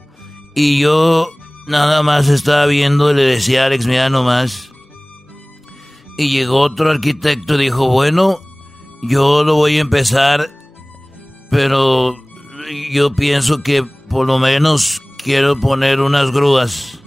Y yo nada más estaba viendo le decía a Alex, mira nomás. Y llegó otro arquitecto y dijo, bueno, yo lo voy a empezar, pero yo pienso que por lo menos quiero poner unas grúas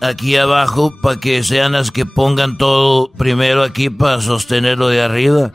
aquí abajo para que sean las que pongan todo primero aquí para sostenerlo de arriba.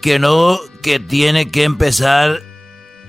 Que no, que tiene que empezar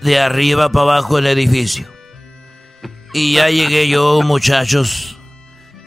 de arriba para abajo el edificio. Y ya llegué yo, muchachos.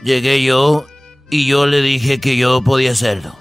Llegué yo y yo le dije que yo podía hacerlo.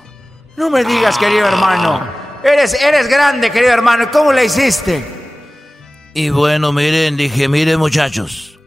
No me digas, querido hermano. Eres, eres grande, querido hermano. ¿Cómo le hiciste? Y bueno, miren, dije, miren muchachos,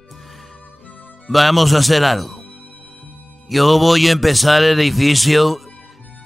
vamos a hacer algo. Yo voy a empezar el edificio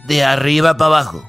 de arriba para abajo,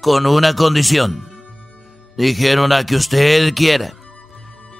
con una condición. Dijeron a que usted quiera.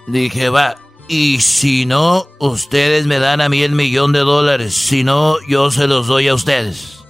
Dije, va, y si no, ustedes me dan a mí el millón de dólares. Si no, yo se los doy a ustedes.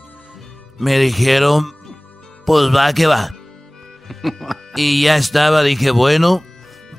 Me dijeron, pues va que va. Y ya estaba, dije, bueno,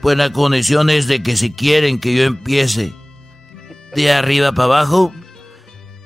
pues la condición es de que si quieren que yo empiece de arriba para abajo,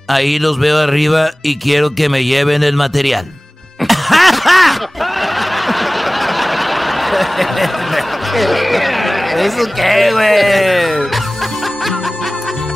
ahí los veo arriba y quiero que me lleven el material. ¿Eso qué, güey?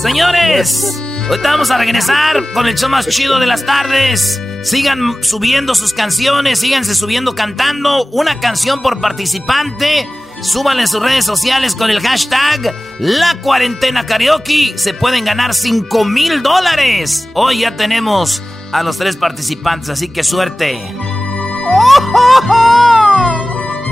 Señores, ahorita vamos a regresar con el show más chido de las tardes. Sigan subiendo sus canciones, síganse subiendo cantando una canción por participante. Súbanle en sus redes sociales con el hashtag La Cuarentena Karaoke. Se pueden ganar 5 mil dólares. Hoy ya tenemos a los tres participantes, así que suerte.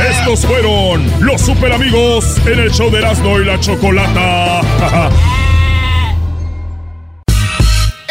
Estos fueron los super amigos en el show de Erasmo y la Chocolata.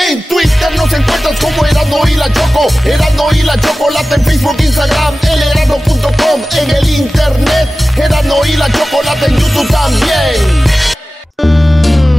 En Twitter nos encuentras como Erasmo y la Choco. Erasmo y la Chocolata en Facebook, Instagram, elerasmo.com. En el internet, Erasmo y la Chocolata en YouTube también.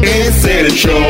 Es el show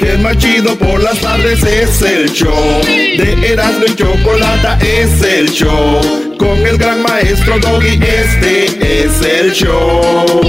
que es más chido por las tardes. Es el show de Erasmo y Chocolata. Es el show con el gran maestro Doggy. Este es el show.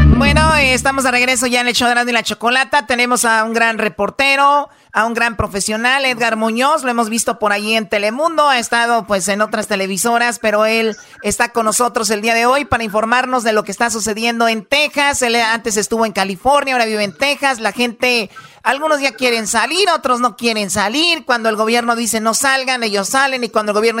Bueno, estamos de regreso ya en el show de y la Chocolata. Tenemos a un gran reportero, a un gran profesional, Edgar Muñoz. Lo hemos visto por allí en Telemundo. Ha estado pues en otras televisoras, pero él está con nosotros el día de hoy para informarnos de lo que está sucediendo en Texas. Él antes estuvo en California, ahora vive en Texas. La gente, algunos ya quieren salir, otros no quieren salir. Cuando el gobierno dice no salgan, ellos salen. Y cuando el gobierno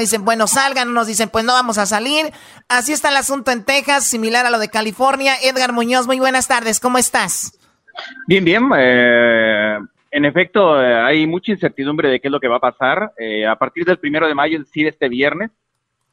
dice bueno salgan, nos dicen pues no vamos a salir. Así está el asunto en Texas, similar a lo de California. Edgar Muñoz, muy buenas tardes. ¿Cómo estás? Bien, bien. eh, en efecto, eh, hay mucha incertidumbre de qué es lo que va a pasar. Eh, a partir del primero de mayo, es decir, este viernes,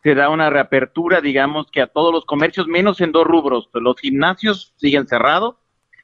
se da una reapertura, digamos que a todos los comercios, menos en dos rubros. Los gimnasios siguen cerrados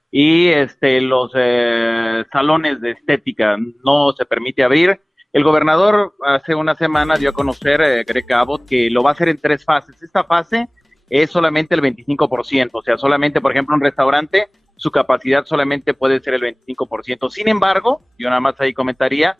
y este, los eh, salones de estética no se permite abrir. El gobernador hace una semana dio a conocer, eh, Greg Abbott, que lo va a hacer en tres fases. Esta fase es solamente el 25%, o sea, solamente, por ejemplo, un restaurante, su capacidad solamente puede ser el 25%. Sin embargo, yo nada más ahí comentaría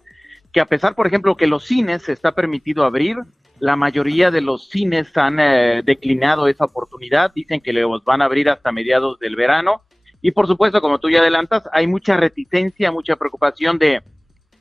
que a pesar, por ejemplo, que los cines se está permitido abrir, la mayoría de los cines han eh, declinado esa oportunidad, dicen que los van a abrir hasta mediados del verano. Y por supuesto, como tú ya adelantas, hay mucha reticencia, mucha preocupación de,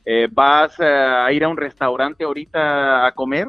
eh, ¿vas eh, a ir a un restaurante ahorita a comer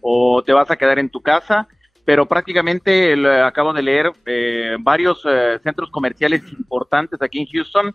o te vas a quedar en tu casa? Pero prácticamente acabo de leer eh, varios eh, centros comerciales importantes aquí en Houston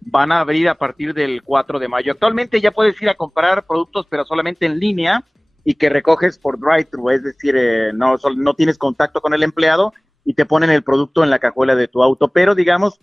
van a abrir a partir del 4 de mayo. Actualmente ya puedes ir a comprar productos, pero solamente en línea y que recoges por drive-thru, es decir, eh, no, no tienes contacto con el empleado y te ponen el producto en la cajuela de tu auto. Pero digamos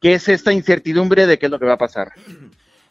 que es esta incertidumbre de qué es lo que va a pasar.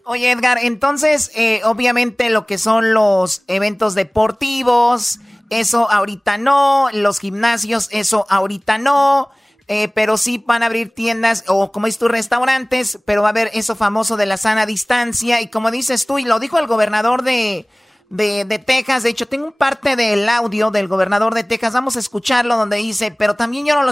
Oye, Edgar, entonces, eh, obviamente lo que son los eventos deportivos, eso ahorita no, los gimnasios, eso ahorita no, eh, pero sí van a abrir tiendas o como dices tú, restaurantes, pero va a haber eso famoso de la sana distancia y como dices tú, y lo dijo el gobernador de, de, Texas, de hecho tengo un parte del audio del gobernador de Texas, vamos a escucharlo donde dice, pero también yo no lo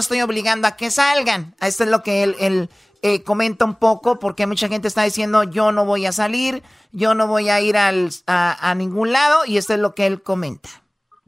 estoy obligando a que salgan, esto es lo que él... él eh, comenta un poco porque mucha gente está diciendo yo no voy a salir, yo no voy a ir al, a, a ningún lado y esto es lo que él comenta.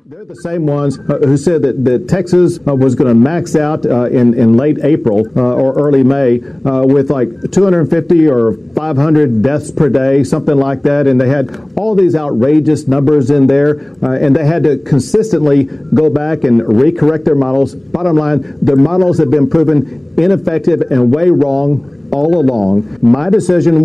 They're the same ones uh, who said that, that Texas uh, was going to max out uh, in, in late April uh, or early May uh, with like 250 or 500 deaths per day, something like that. And they had all these outrageous numbers in there, uh, and they had to consistently go back and recorrect their models. Bottom line, their models have been proven ineffective and way wrong all along. My decision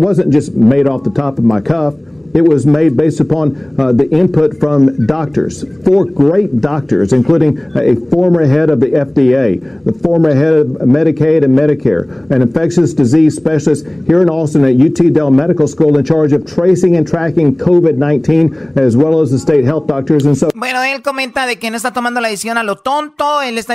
wasn't just made off the top of my cuff. It was made based upon uh, the input from doctors, four great doctors, including a former head of the FDA, the former head of Medicaid and Medicare, an infectious disease specialist here in Austin at UT Dell Medical School in charge of tracing and tracking COVID 19, as well as the state health doctors. And so Bueno, él comenta de que no está tomando la decisión a lo tonto, él está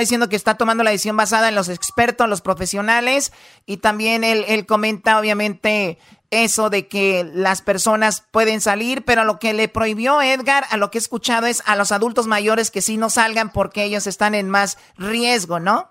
diciendo que está tomando la decisión basada en los expertos, los profesionales, y también él, él comenta obviamente eso de que las personas pueden salir, pero lo que le prohibió Edgar, a lo que he escuchado es a los adultos mayores que sí no salgan porque ellos están en más riesgo, ¿no?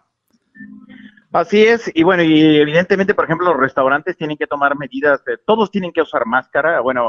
Así es, y bueno, y evidentemente, por ejemplo, los restaurantes tienen que tomar medidas, eh, todos tienen que usar máscara, bueno,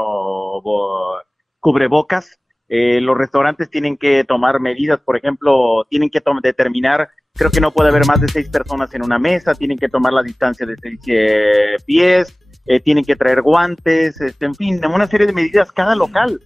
bo- cubrebocas, eh, los restaurantes tienen que tomar medidas, por ejemplo, tienen que determinar, creo que no puede haber más de seis personas en una mesa, tienen que tomar la distancia de seis eh, pies, eh, tienen que traer guantes, este, en fin, una serie de medidas cada local.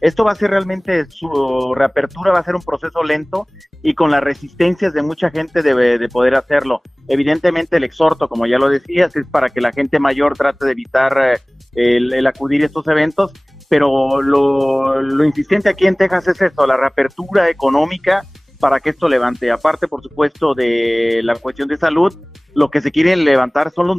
Esto va a ser realmente, su reapertura va a ser un proceso lento y con las resistencias de mucha gente debe de poder hacerlo. Evidentemente el exhorto, como ya lo decías, es para que la gente mayor trate de evitar eh, el, el acudir a estos eventos, pero lo, lo insistente aquí en Texas es eso, la reapertura económica para que esto levante. Aparte, por supuesto, de la cuestión de salud, lo que se quiere levantar son los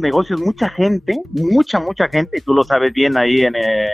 negocios. Mucha gente, mucha, mucha gente, y tú lo sabes bien ahí en, eh,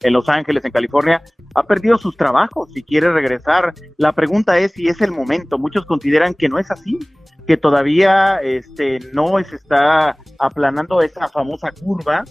en Los Ángeles, en California, ha perdido sus trabajos y quiere regresar. La pregunta es si es el momento. Muchos consideran que no es así, que todavía este, no se está aplanando esa famosa curva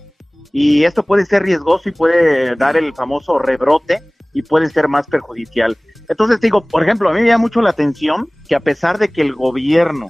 y esto puede ser riesgoso y puede dar el famoso rebrote y puede ser más perjudicial. Entonces digo, por ejemplo, a mí me llama mucho la atención que a pesar de que el gobierno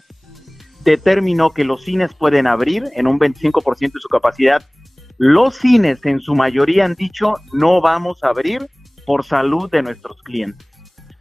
determinó que los cines pueden abrir en un 25% de su capacidad, los cines en su mayoría han dicho no vamos a abrir por salud de nuestros clientes.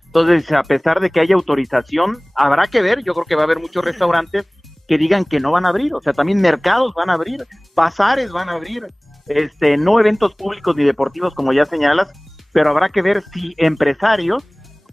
Entonces, a pesar de que haya autorización, habrá que ver, yo creo que va a haber muchos restaurantes que digan que no van a abrir, o sea, también mercados van a abrir, bazares van a abrir, este, no eventos públicos ni deportivos como ya señalas, pero habrá que ver si empresarios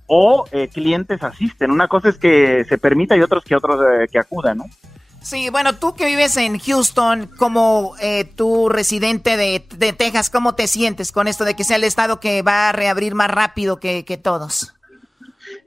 o eh, clientes asisten. Una cosa es que se permita y otros que otros eh, que acudan, ¿no? Sí, bueno, tú que vives en Houston, como eh, tú residente de, de Texas, ¿cómo te sientes con esto de que sea el estado que va a reabrir más rápido que, que todos?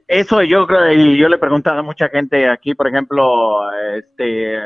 Eso yo creo, y yo le he preguntado a mucha gente aquí, por ejemplo, este,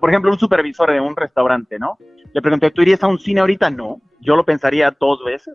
por ejemplo, un supervisor de un restaurante, ¿no? Le pregunté, ¿tú irías a un cine ahorita? No, yo lo pensaría dos veces.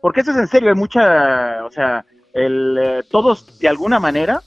Porque eso es en serio, hay mucha, o sea, el, eh, todos de alguna manera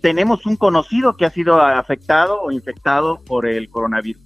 tenemos un conocido que ha sido afectado o infectado por el coronavirus.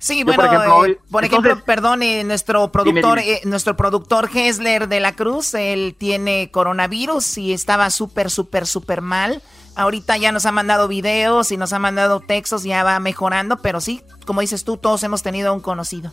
Sí, Yo, bueno, por ejemplo, eh, por entonces- ejemplo, perdón, eh, nuestro productor, dime. eh, nuestro productor Hessler de la Cruz, él tiene coronavirus y estaba súper, súper, súper mal. Ahorita ya nos ha mandado videos y nos ha mandado textos, ya va mejorando, pero sí, como dices tú, todos hemos tenido un conocido.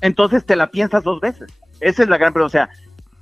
entonces te la piensas dos veces. Esa es la gran pregunta. O sea,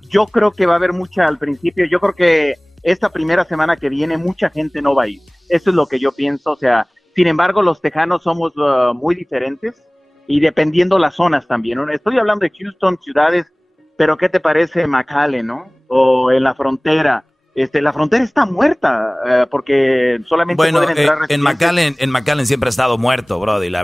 yo creo que va a haber mucha al principio. Yo creo que esta primera semana que viene mucha gente no va a ir. Eso es lo que yo pienso. O sea, sin embargo, los tejanos somos uh, muy diferentes y dependiendo las zonas también. Estoy hablando de Houston, ciudades, pero ¿qué te parece McAllen, no? O en la frontera. Este, la frontera está muerta eh, porque solamente Bueno, pueden eh, entrar en residentes. McAllen, en McAllen siempre ha estado muerto, Brody. La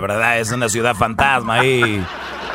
verdad es una ciudad fantasma ahí.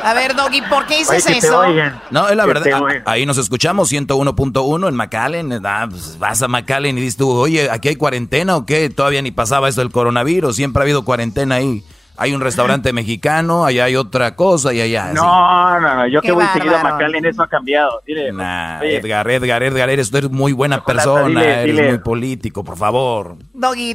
A ver, Doggy, ¿por qué dices eso? No, es la Que verdad. te a- oigan. ahí nos escuchamos 101.1 en McAllen. ah, pues, vas a McAllen y dices tú, oye, ¿aquí hay cuarentena o qué? Todavía ni pasaba esto del coronavirus. Siempre ha habido cuarentena ahí. Hay un restaurante mexicano, allá hay otra cosa y allá. No, no, no, yo Qué que voy seguido a. McAllen, eso ha cambiado. Dile, Nah, oye, Edgar, Edgar, Edgar, eres, muy buena Chocolata, persona, dile, eres dile. muy político, por favor. Doggy,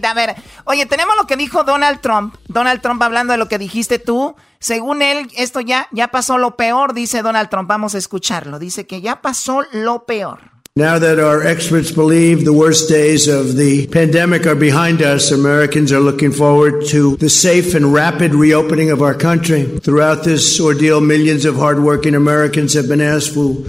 a ver, oye, tenemos lo que dijo Donald Trump. Donald Trump hablando de lo que dijiste tú. Según él, esto ya, ya pasó lo peor, dice Donald Trump. Vamos a escucharlo. Dice que ya pasó lo peor. Now that our experts believe the worst days of the pandemic are behind us, Americans are looking forward to the safe and rapid reopening of our country. Throughout this ordeal, millions of hardworking Americans have been asked to,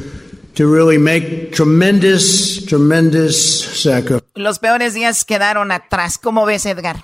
to really make tremendous, tremendous sacrifices. Los peores días quedaron atrás. ¿Cómo ves, Edgar?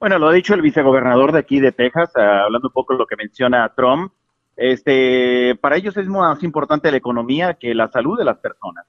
Bueno, lo ha dicho el vicegobernador de aquí de Texas, ah, hablando un poco de lo que menciona Trump. Este, para ellos es más importante la economía que la salud de las personas.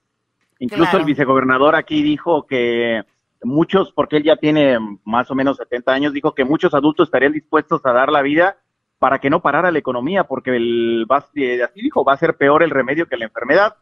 Incluso Claro. el vicegobernador aquí dijo que muchos, porque él ya tiene más o menos 70 años, dijo que muchos adultos estarían dispuestos a dar la vida para que no parara la economía, porque el, va, eh, así dijo, va a ser peor el remedio que la enfermedad.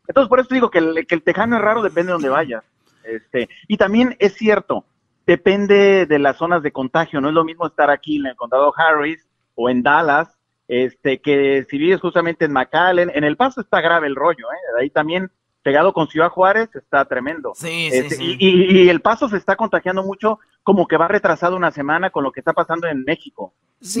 Entonces, por eso digo que el, que el tejano es raro, depende de donde vayas. Este, y también es cierto, depende de las zonas de contagio. No es lo mismo estar aquí en el condado Harris o en Dallas, este, que si vives justamente en McAllen. En El Paso está grave el rollo, ¿eh? Ahí también pegado con Ciudad Juárez está tremendo. Sí, sí, Este, sí. Y, y- y El Paso se está contagiando mucho, como que va retrasado una semana con lo que está pasando en México. Sí.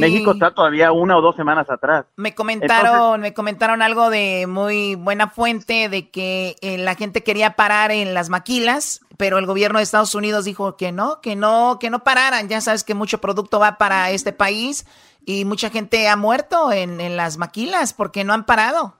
México está todavía una o dos semanas atrás. Me comentaron, me comentaron algo de muy buena fuente de que eh, la gente quería parar en las maquilas, pero el gobierno de Estados Unidos dijo que no, que no, que no pararan. Ya sabes que mucho producto va para este país y mucha gente ha muerto en, en las maquilas porque no han parado.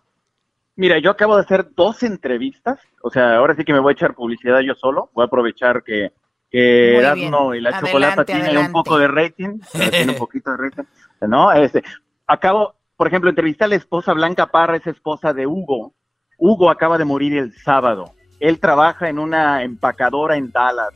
Mira, yo acabo de hacer dos entrevistas, o sea, ahora sí que me voy a echar publicidad yo solo, voy a aprovechar que, que Erasmo y la Adelante, chocolata tienen adelante. un poco de rating, tiene un poquito de rating, ¿no? Este, acabo, por ejemplo, entrevisté a la esposa Blanca Parra, es esposa de Hugo. Hugo acaba de morir el sábado. Él trabaja en una empacadora en Dallas.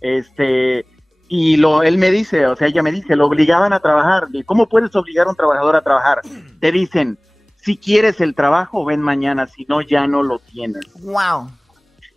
Este, y lo, él me dice, o sea, ella me dice, lo obligaban a trabajar. ¿Y ¿Cómo puedes obligar a un trabajador a trabajar? Te dicen, si quieres el trabajo, ven mañana, si no, ya no lo tienes. Wow.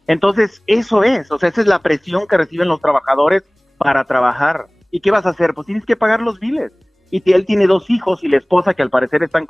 Entonces, eso es, o sea, esa es la presión que reciben los trabajadores para trabajar. ¿Y qué vas a hacer? Pues tienes que pagar los biles. Y él tiene dos hijos y la esposa que al parecer están,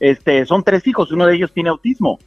este, son tres hijos, uno de ellos tiene autismo.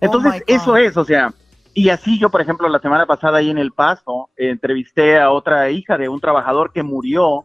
Entonces, eso es, o sea, y así yo, por ejemplo, la semana pasada ahí en El Paso, eh, entrevisté a otra hija de un trabajador que murió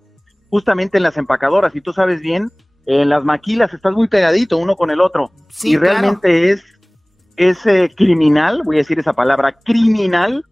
justamente en las empacadoras. Y tú sabes bien, en las maquilas estás muy pegadito uno con el otro. Sí, y claro. realmente es, es eh, criminal, voy a decir esa palabra, criminal,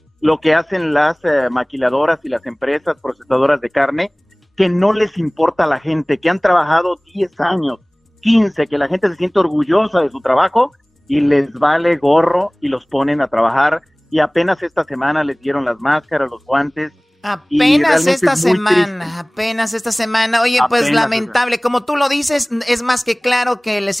lo que hacen las eh, maquiladoras y las empresas procesadoras de carne, que no les importa a la gente, que han trabajado 10 años, 15, que la gente se siente orgullosa de su trabajo y les vale gorro y los ponen a trabajar. Y apenas esta semana les dieron las máscaras, los guantes. Apenas esta es semana, triste. apenas esta semana. Oye, pues lamentable. Como tú lo dices, es más que claro que les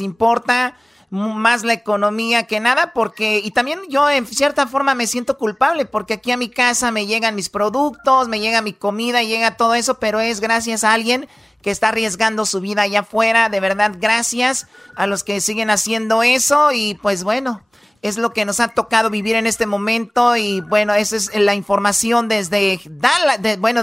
importa más la economía que nada, porque, y también yo en cierta forma me siento culpable, porque aquí a mi casa me llegan mis productos, me llega mi comida, llega todo eso, pero es gracias a alguien que está arriesgando su vida allá afuera. De verdad, gracias a los que siguen haciendo eso y pues bueno. Es lo que nos ha tocado vivir en este momento y bueno, esa es la información desde Dallas, bueno,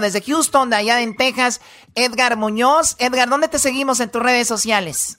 desde Houston, de allá en Texas. Edgar Muñoz. Edgar, ¿dónde te seguimos en tus redes sociales?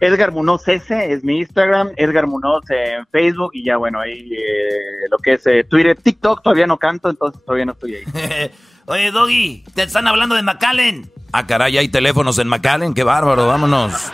Edgar Munoz S es mi Instagram, Edgar Munoz en Facebook y ya bueno, ahí eh, lo que es eh, Twitter, TikTok todavía no canto, entonces todavía no estoy ahí. Oye, Doggy, te están hablando de McAllen. Ah, caray, hay teléfonos en McAllen, qué bárbaro, vámonos.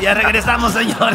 Ya regresamos, señor.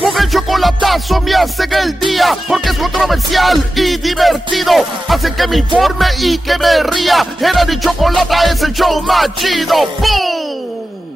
Con el chocolatazo me hacen el día porque es controversial y divertido. Hacen que me informe y que me ría. Era mi chocolata es el show más chido. ¡Bum!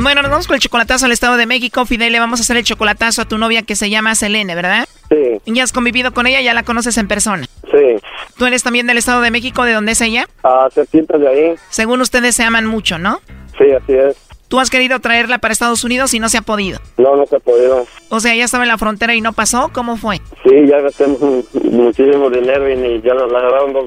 Bueno, nos vamos con el chocolatazo al Estado de México. Fidel, le vamos a hacer el chocolatazo a tu novia que se llama Selene, ¿verdad? Sí. ¿Ya has convivido con ella? ¿Ya la conoces en persona? Sí. ¿Tú eres también del Estado de México? ¿De dónde es ella? Ah, cerquita de ahí. Según ustedes se aman mucho, ¿no? Sí, así es. ¿Tú has querido traerla para Estados Unidos y no se ha podido? No, no se ha podido. O sea, ya estaba en la frontera y no pasó. ¿Cómo fue? Sí, ya gasté mu- muchísimo dinero y ya la, la agarraron dos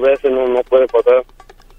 veces, no, no puede pasar.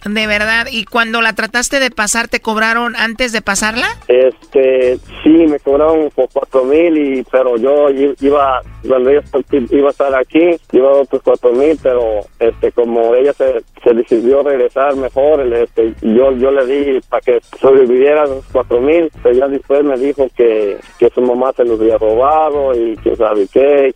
De verdad. ¿Y cuando la trataste de pasar, te cobraron antes de pasarla? Este, sí, me cobraron por cuatro mil, y, pero yo iba, cuando ella iba a estar aquí, iba otros cuatro mil, pero este, como ella se, se decidió regresar mejor, este, yo, yo le di para que sobreviviera los cuatro mil, pero ya después me dijo que, que su mamá se los había robado y que sabe qué,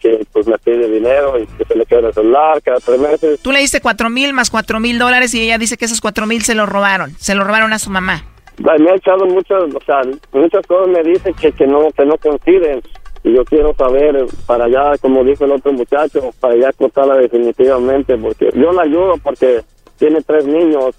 que pues me pide dinero y que se le queda el celular cada tres meses. Tú le diste cuatro mil más cuatro mil dólares y ella dice que esos cuatro mil se los robaron. Se los robaron a su mamá. Me ha echado muchas, o sea, muchas cosas me dice que, que no, que no coinciden. Y yo quiero saber, eh, para allá, como dijo el otro muchacho, para allá cortarla definitivamente, porque yo la ayudo porque tiene tres niños,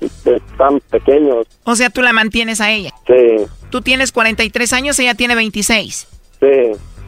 tan pequeños. O sea, tú la mantienes a ella. Sí, Tú tienes 43 años, ella tiene 26. sí,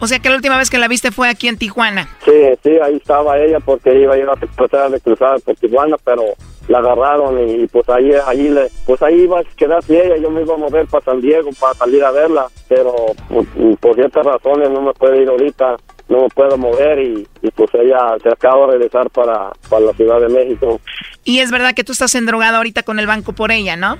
O sea que la última vez que la viste fue aquí en Tijuana. sí, sí, ahí estaba ella porque iba a ir a tratar de cruzar por Tijuana, pero la agarraron y, pues ahí, ahí le, pues ahí iba a quedarse ella, yo me iba a mover para San Diego para salir a verla, pero pues, por ciertas razones no me puede ir ahorita, no me puedo mover y, y pues ella se acaba de regresar para, para la Ciudad de México. Y es verdad que tú estás endrogado ahorita con el banco por ella, ¿no?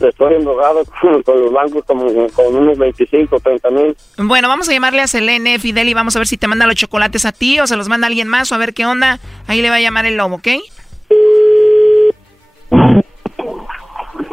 Estoy endrogado con, con los bancos como con unos 25, 30 mil. Bueno, vamos a llamarle a Selene, Fidel, y vamos a ver si te manda los chocolates a ti o se los manda alguien más o a ver qué onda. Ahí le va a llamar el lobo, ¿ok?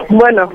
Bueno,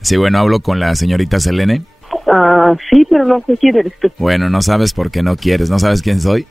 Sí, bueno, hablo con la señorita Selene. ah, sí, pero no sé quién eres tú. Bueno, no sabes por qué no quieres, no sabes quién soy.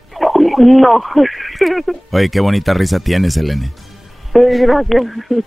No. Oye, qué bonita risa tienes, Selene. Gracias.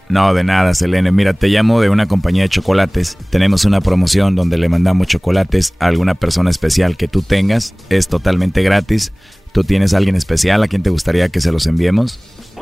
No, de nada, Selene. Mira, te llamo de una compañía de chocolates. Tenemos una promoción donde le mandamos chocolates a alguna persona especial que tú tengas. Es totalmente gratis. ¿Tú tienes a alguien especial a quien te gustaría que se los enviemos?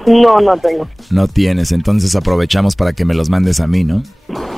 No, no tengo. No tienes, entonces aprovechamos para que me los mandes a mí, ¿no?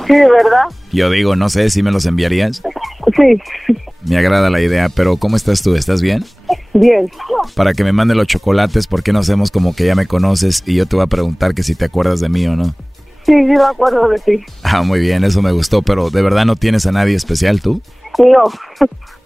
Sí, ¿de verdad? Yo digo, no sé si me los enviarías. Sí. Me agrada la idea, pero ¿cómo estás tú? ¿Estás bien? Bien. Para que me mande los chocolates, ¿por qué no hacemos como que ya me conoces y yo te voy a preguntar que si te acuerdas de mí o no? Sí, sí me acuerdo de ti. Ah, muy bien, eso me gustó, pero ¿de verdad no tienes a nadie especial tú? No.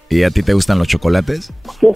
¿Y a ti te gustan los chocolates? ¿Sí?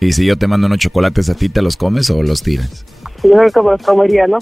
¿Y si yo te mando unos chocolates a ti, te los comes o los tiras? Yo creo que me los comería, ¿no?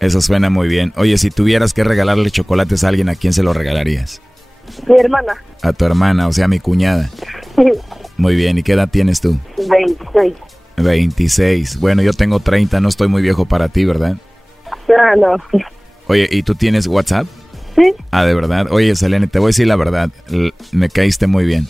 Eso suena muy bien. Oye, si tuvieras que regalarle chocolates a alguien, ¿a quién se los regalarías? Mi hermana. A tu hermana, o sea, mi cuñada. Muy bien, ¿y qué edad tienes tú? 26. 26. Bueno, yo tengo 30, no estoy muy viejo para ti, ¿verdad? Ah, no. Oye, ¿y tú tienes WhatsApp? Sí. Ah, de verdad. Oye, Selene, te voy a decir la verdad. Me caíste muy bien.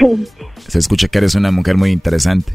Se escucha que eres una mujer muy interesante.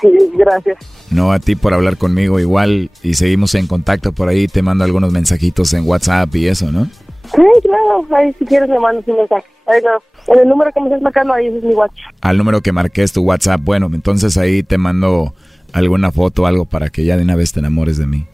Sí, gracias. No a ti por hablar conmigo igual y seguimos en contacto por ahí. Te mando algunos mensajitos en WhatsApp y eso, ¿no? Sí, claro. Ahí si quieres me mandas un mensaje. Ahí no. En el número que me estás marcando, ahí es mi WhatsApp. Al número que marqué es tu WhatsApp. Bueno, entonces ahí te mando alguna foto o algo para que ya de una vez te enamores de mí.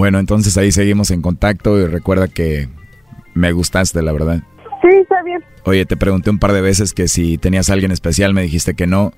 Bueno, entonces ahí seguimos en contacto y recuerda que me gustaste, la verdad. Sí, está bien. Oye, te pregunté un par de veces que si tenías a alguien especial, me dijiste que no.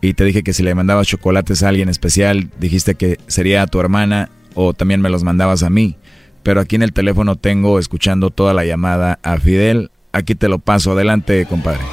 Y te dije que si le mandabas chocolates a alguien especial, dijiste que sería a tu hermana o también me los mandabas a mí. Pero aquí en el teléfono tengo escuchando toda la llamada a Fidel, aquí te lo paso. Adelante, compadre.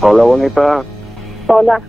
Hola, bonita. Hola.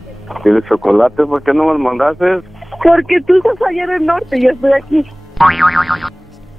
¿Tienes chocolate? ¿Por qué no me lo mandaste? Porque tú estás allá en el norte y yo estoy aquí.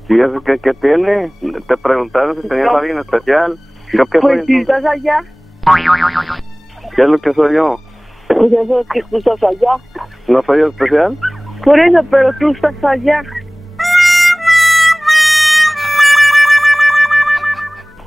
¿Y eso qué, qué tiene? Te preguntaron si tenías No. alguien especial. ¿Yo qué Pues soy? si estás allá, ¿Qué es lo que soy yo? pues eso es que tú estás allá. ¿No soy especial? Por eso, pero tú estás allá.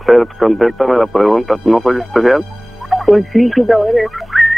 Pero contéstame la pregunta. ¿No soy especial? Pues sí, sí lo eres.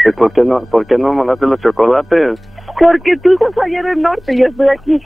¿Y por qué no, por qué no me mandaste los chocolates? Porque tú estás allá en el norte y yo estoy aquí.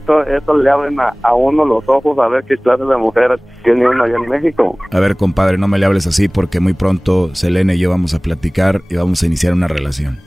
Esto, esto le abren a, a uno los ojos a ver qué clase de mujer tiene uno allá en México. A ver, compadre, no me le hables así porque muy pronto Selene y yo vamos a platicar y vamos a iniciar una relación.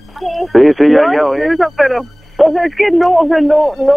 Sí, sí, ya, no, ya es oí. eso, pero... O sea, es que no, o sea, no, no,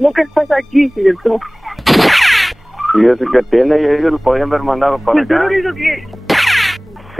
no que estás aquí, ¿cierto? Y eso que tiene, y ellos lo podían haber mandado para Pues acá. que...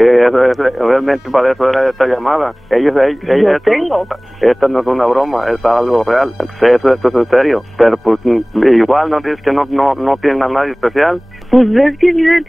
Que eso, eso, realmente para eso era esta llamada. Ellos, ellos, Yo ellos- tengo. esta no es una broma, es algo real. Eso, esto es en serio. Pero pues igual no dices que no, no, no tienen a nadie especial. Pues es que, miren,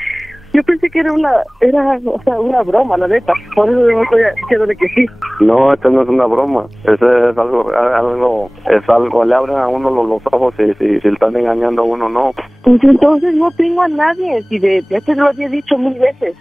yo pensé que era una, era, o sea, una broma, la neta. Por eso yo estoy diciéndole que sí. No, esto no es una broma. Eso es algo, algo, es algo, le abren a uno los, los ojos si, si, si le están engañando a uno, no. Pues entonces no tengo a nadie, si de, ya te lo había dicho mil veces.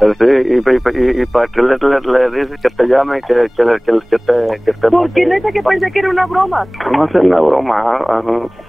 Sí, y, y, para que le, le, le dices que te llame, que, que, que, que te, que te Porque neta que pensé que era una broma. No es una broma. ajá.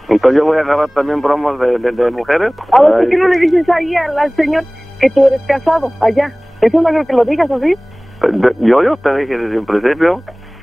Entonces yo voy a agarrar también bromas de, de, de mujeres. A ver, ¿por qué no le dices ahí al, al señor que tú eres casado allá? Eso no creo que lo digas así. yo, yo te dije desde un principio.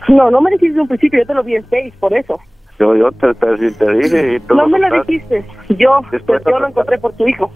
No, no me dijiste desde un principio, yo te lo vi en Face, por eso. Yo, yo te, te, sí te dije y tú No me lo aceptaste. dijiste. Yo, Después pues yo lo encontré por tu hijo.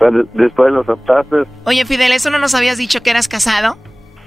Pero después lo aceptaste. Oye, Fidel, ¿eso no nos habías dicho que eras casado?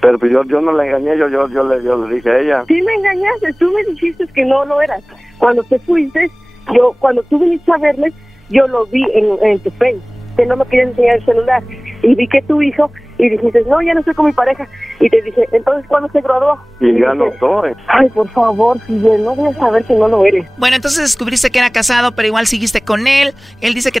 Pero pues yo, yo no la engañé, yo, yo, yo, le, yo le dije a ella. Sí me engañaste, tú me dijiste que no lo eras. Cuando te fuiste, yo, cuando tú viniste a verme, yo lo vi en, en tu Face, que no me querías enseñar el celular. Y vi que tu hijo, y dijiste, no, ya no estoy con mi pareja. Y te dije, entonces, ¿cuándo se graduó? Y ya dije, no soy. Ay, por favor, Fidel, no voy a saber que no lo eres. Bueno, entonces descubriste que era casado, pero igual seguiste con él. Él dice que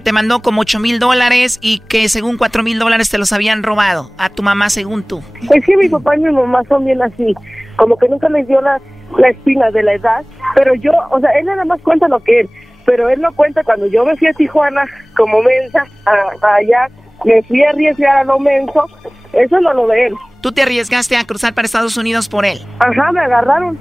te mandó como 8 mil dólares y que según 4 mil dólares te los habían robado. A tu mamá, según tú. Es que mi papá y mi mamá son bien así, como que nunca les dio la, la espina de la edad, pero yo, o sea, él nada más cuenta lo que él, pero él no cuenta cuando yo me fui a Tijuana como mensa, a- a allá, me fui a arriesgar a lo menso, eso no lo de él. Tú te arriesgaste a cruzar para Estados Unidos por él. Ajá, me agarraron.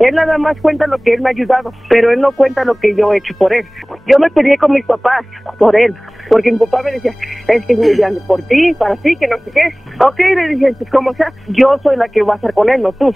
Él nada más cuenta lo que él me ha ayudado, pero él no cuenta lo que yo he hecho por él. Yo me peleé con mis papás por él, porque mi papá me decía, es que es muy grande por ti, para ti, que no sé qué. Ok, le dije, pues como sea, yo soy la que va a estar con él, no tú.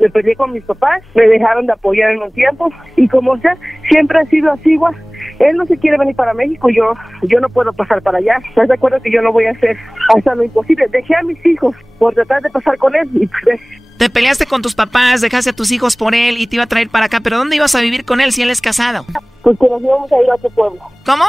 Me peleé con mis papás, me dejaron de apoyar en un tiempo, y como sea, siempre ha sido así, igual. Él no se quiere venir para México, yo yo no puedo pasar para allá. ¿Estás de acuerdo que yo no voy a hacer hasta lo imposible? Dejé a mis hijos por tratar de pasar con él y pues, Te peleaste con tus papás, dejaste a tus hijos por él y te iba a traer para acá. ¿Pero dónde ibas a vivir con él si él es casado? pues que nos íbamos a ir a otro pueblo. ¿Cómo?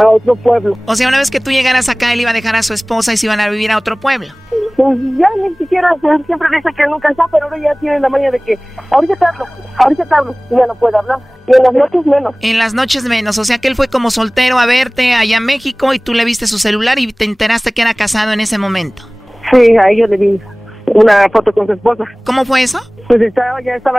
A otro pueblo. O sea, una vez que tú llegaras acá, él iba a dejar a su esposa y se iban a vivir a otro pueblo. Pues ya ni siquiera, siempre dice que nunca está, pero ahora ya tiene la maña de que ahorita te hablo, ahorita te hablo, ya no puede hablar. Y en las noches menos. En las noches menos. O sea que él fue como soltero a verte allá en México y tú le viste su celular y te enteraste que era casado en ese momento. Sí, a ellos le vi una foto con su esposa. ¿Cómo fue eso? Pues estaba, ya estaba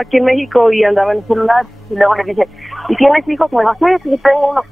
aquí en México y andaba en el celular. Y luego le dije, ¿y tienes hijos? Me dijo, sí, sí, tengo uno.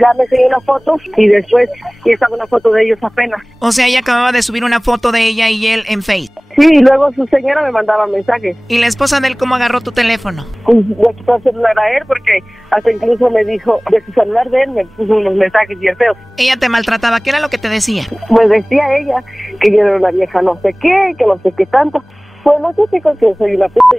Ya me enseñó una foto y después y estaba una foto de ellos apenas. O sea, ella acababa de subir una foto de ella y él en Face. Sí, y luego su señora me mandaba mensajes. ¿Y la esposa de él cómo agarró tu teléfono? Pues le quitó el celular a él porque hasta incluso me dijo, de su celular de él me puso unos mensajes bien feos. Ella te maltrataba. ¿Qué era lo que te decía? Pues decía ella que yo era una vieja no sé qué, que no sé qué tanto. Pues no sé chicos que soy una puta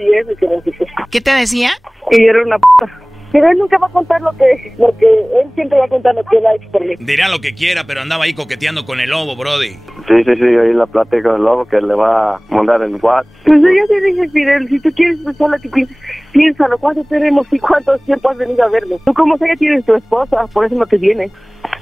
y eso y que no sé qué. ¿Qué te decía? Que yo era una puta. Pero él nunca va a contar lo que, lo que, él siempre va a contar lo que él ha hecho por mí. Dirá lo que quiera, pero andaba ahí coqueteando con el lobo, Brody. Sí, sí, sí, ahí la plática del lobo que le va a mandar en WhatsApp. Pues yo te dije, Fidel, si tú quieres pensar lo que piensas, piénsalo, ¿cuánto tenemos y cuánto tiempo has venido a verlo? Tú como sea ya tienes tu esposa, por eso no te vienes.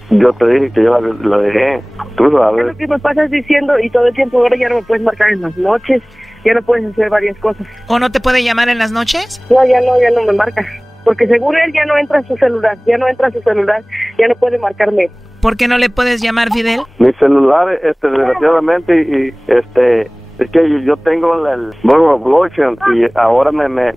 Yo te dije que yo la, la dejé. Tú Es sabes. lo que me pasas diciendo y todo el tiempo ahora ya no me puedes marcar en las noches, ya no puedes hacer varias cosas. ¿O no te puede llamar en las noches? No, ya no, ya no me marca. Porque según él ya no entra en su celular, ya no entra en su celular, ya no puede marcarme. ¿Por qué no le puedes llamar Fidel? Mi celular, este, desgraciadamente, y este, es que yo tengo el Mobile Evolution y ahora me, me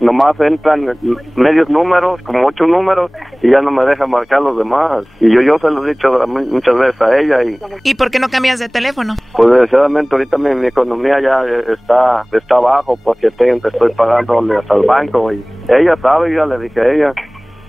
nomás entran medios números, como ocho números, y ya no me deja marcar los demás. Y yo, yo se lo he dicho mu- muchas veces a ella y ¿Y por qué no cambias de teléfono? pues desgraciadamente ahorita mi, mi economía ya eh, está está abajo porque te- estoy pagándole hasta el banco y ella sabe, yo ya le dije a ella,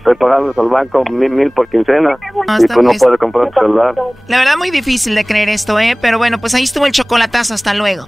estoy pagando al banco mil, mil por quincena Ah, y pues no puedo comprar tu celular. La verdad muy difícil de creer esto, ¿eh? Pero bueno, pues ahí estuvo el chocolatazo. Hasta luego.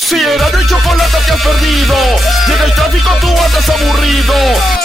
Si era de chocolate te has perdido, y en el tráfico tú andas aburrido.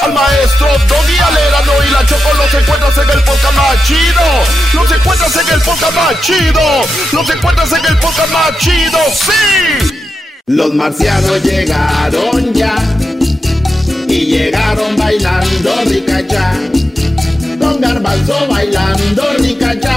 Al maestro Doggy Alerano y la Choco los encuentras en el podcast más chido. Los encuentras en el podcast más chido. Los encuentras en el podcast más chido, sí. Los marcianos llegaron ya y llegaron bailando ricacha. Don Garbanzo bailando ricacha.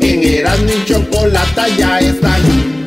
En Erasmo y Chocolata ya están.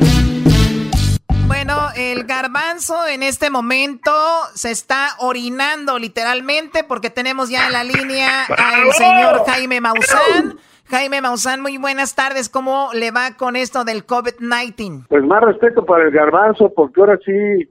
El garbanzo en este momento se está orinando literalmente porque tenemos ya en la línea al señor Jaime Maussan. Jaime Maussan, muy buenas tardes. ¿Cómo le va con esto del COVID-19? Pues más respeto para el garbanzo, porque ahora sí,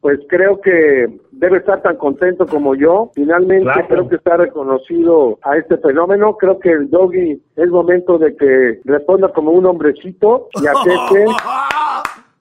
pues creo que debe estar tan contento como yo. Finalmente Claro. creo que está reconocido a este fenómeno. Creo que el doggy es momento de que responda como un hombrecito y acepte.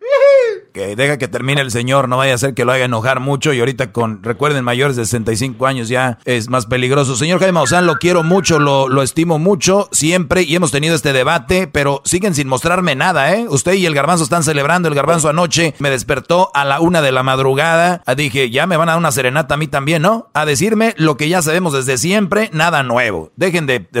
Que deja que termine el señor, no vaya a ser que lo haga enojar mucho y ahorita con, recuerden, mayores de 65 años ya es más peligroso. Señor Jaime Maussan, lo quiero mucho, lo, lo estimo mucho siempre y hemos tenido este debate, pero siguen sin mostrarme nada, ¿eh? Usted y el garbanzo están celebrando, el garbanzo anoche me despertó a la una de la madrugada, Ah, dije, ya me van a dar una serenata a mí también, ¿no? A decirme lo que ya sabemos desde siempre, nada nuevo. Dejen de, de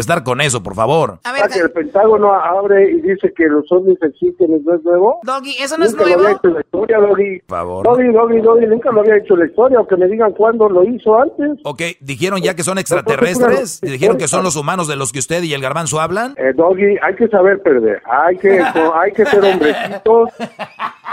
estar con eso, por favor. A Ah, que el Pentágono abre y dice que los ovnis existen, ¿no es nuevo? Doggy, ¿eso no es Nunca lo había nuevo? hecho en la historia, Doggy. Por favor. Doggy, Doggy, Doggy, nunca lo había hecho en la historia, o que me digan cuándo lo hizo antes. Ok, dijeron ya que son extraterrestres, dijeron que son los humanos de los que usted y el garbanzo hablan. Eh, Doggy, hay que saber perder, hay que, hay que ser hombrecitos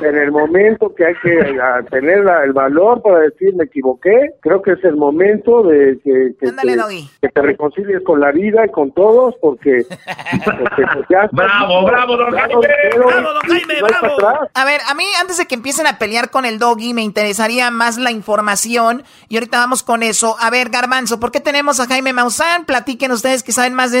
en el momento que hay que tener la- el valor para decir me equivoqué. Creo que es el momento de que, que, Ándale, te, que te reconcilies con la vida y con todos, porque, porque, pues, ya Bravo, bravo, don Jaime. Bravo, don Jaime, bravo. A ver, a mí antes de que empiecen a pelear con el doggy, me interesaría más la información. Y ahorita vamos con eso. A ver, Garbanzo, ¿por qué tenemos a Jaime Maussan? Platiquen ustedes que saben más de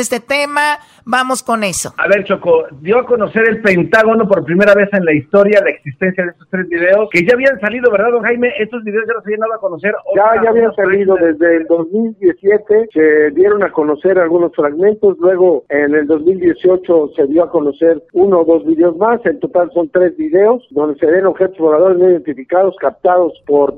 este tema. Vamos con eso. A ver, Choco, dio a conocer el Pentágono por primera vez en la historia la existencia de estos tres videos, que ya habían salido, ¿verdad, don Jaime? Estos videos ya los habían dado a conocer. Ya, ya habían salido desde el 2017, se dieron a conocer algunos fragmentos, luego en el 2018 se dio a conocer uno o dos videos más, en total son tres videos, donde se ven objetos voladores no identificados captados por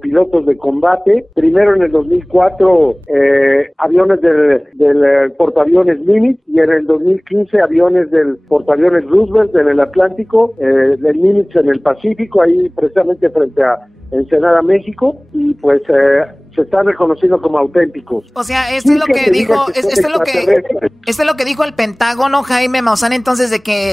pilotos de combate. Primero en el 2004 eh, aviones del, del portaaviones Nimitz y en el 2015 aviones del portaaviones Roosevelt en el Atlántico, eh, del Nimitz en el Pacífico, ahí precisamente frente a Ensenada, México, y pues eh, se están reconociendo como auténticos. O sea, esto es lo que dijo, que es- son esto es lo que, esto es lo que dijo el Pentágono, Jaime Maussan, entonces de que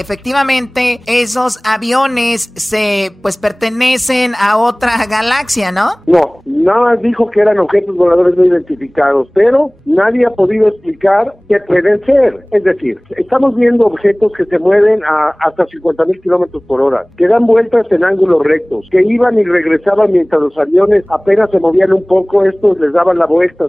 efectivamente esos aviones se, pues pertenecen a otra galaxia, ¿no? No, nada más dijo que eran objetos voladores no identificados, pero nadie ha podido explicar qué pueden ser. Es decir, estamos viendo objetos que se mueven a hasta 50 mil kilómetros por hora, que dan vueltas en ángulos rectos, que iban y regresaban mientras los aviones apenas se movían un poco, estos les daban la vuelta,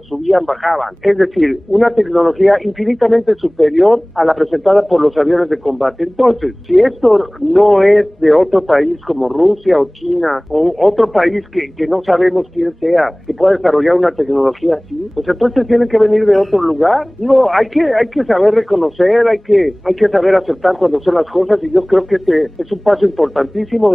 subían, bajaban. Es decir, una tecnología infinitamente superior a la presentada por los aviones de combate. Entonces, si esto no es de otro país como Rusia o China o otro país que, que no sabemos quién sea, que pueda desarrollar una tecnología así, pues entonces tienen que venir de otro lugar. Digo, hay que hay que saber reconocer, hay que hay que saber aceptar cuando son las cosas y yo creo que este es un paso importantísimo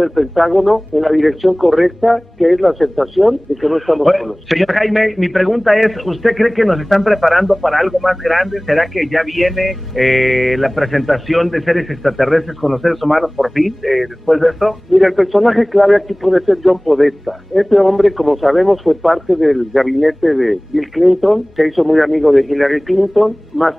del Pentágono en la dirección correcta, que es la aceptación de que no estamos solos. Señor Jaime, mi pregunta es, ¿usted cree que nos están preparando para algo más grande? ¿Será que ya viene eh, la presentación de seres extraterrestres con los seres humanos por fin, eh, después de esto? Mira, el personaje clave aquí puede ser John Podesta. Este hombre, como sabemos, fue parte del gabinete de Bill Clinton, se hizo muy amigo de Hillary Clinton, más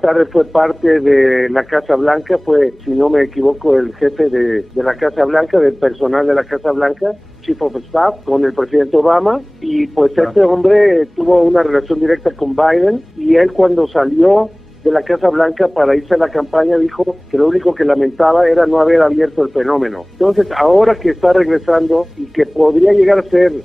tarde fue parte de la Casa Blanca, fue, si no me equivoco, el jefe de, de la Casa Blanca, del personal de la Casa Blanca, Chief of Staff, con el presidente Obama, y pues este hombre tuvo una relación directa con Biden, y él cuando salió de la Casa Blanca para irse a la campaña dijo que lo único que lamentaba era no haber abierto el fenómeno. Entonces, ahora que está regresando y que podría llegar a ser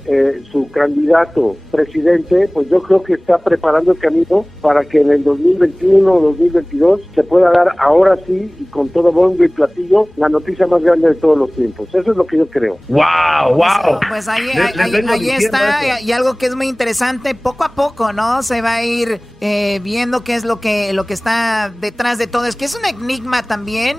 eh, su candidato presidente, pues yo creo que está preparando el camino para que en el 2021 o 2022 se pueda dar ahora sí y con todo bombo y platillo la noticia más grande de todos los tiempos. Eso es lo que yo creo. ¡Wow! ¡Wow! Pues ahí, ahí, ahí- ahí está, y algo que es muy interesante, poco a poco, ¿no? Se va a ir eh, viendo qué es lo que, lo que está detrás de todo. Es que es un enigma también,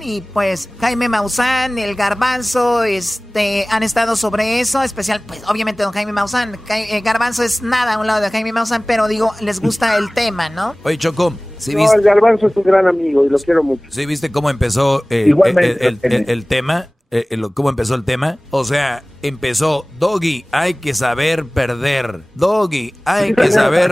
y pues Jaime Maussan, el Garbanzo, este, han estado sobre eso, especial, pues obviamente don Jaime Maussan. Ca- eh, Garbanzo es nada a un lado de Jaime Maussan, pero digo, les gusta el tema, ¿no? Oye, Choco, ¿sí no, viste, el Garbanzo es un gran amigo y lo quiero mucho. sí viste cómo empezó eh, Igualmente, el, el- el- el tema? Eh, eh, lo- ¿Cómo empezó el tema? O sea, empezó, Doggy, hay que saber perder. Doggy, hay que saber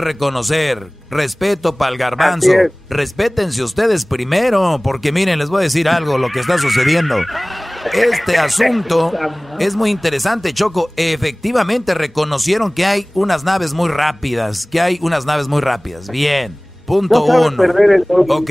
reconocer. Respeto para el garbanzo. Respétense ustedes primero, porque miren, les voy a decir algo, lo que está sucediendo. Este asunto es muy interesante, Choco. Efectivamente reconocieron que hay unas naves muy rápidas, que hay unas naves muy rápidas. Bien. Punto No uno. perder el. ¿Ok?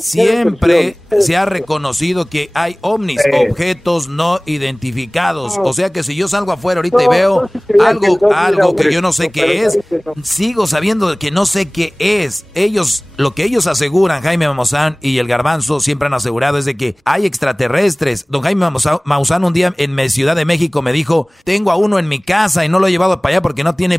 Siempre se ha reconocido que hay ovnis, Eh. objetos no identificados. O sea que si yo salgo afuera ahorita y veo creía que algo, algo que yo no sé qué es, sigo sabiendo que no sé qué es. Ellos, lo que ellos aseguran, Jaime Maussan y el Garbanzo siempre han asegurado es de que hay extraterrestres. Don Jaime Maussan un día en mi Ciudad de México me dijo, tengo a uno en mi casa y no lo he llevado para allá porque no tiene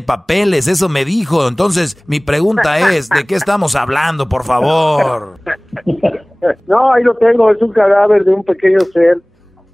papeles. Eso me dijo. Entonces, mi pregunta es, ¿de qué estamos hablando, por favor? No, ahí lo tengo, es un cadáver de un pequeño ser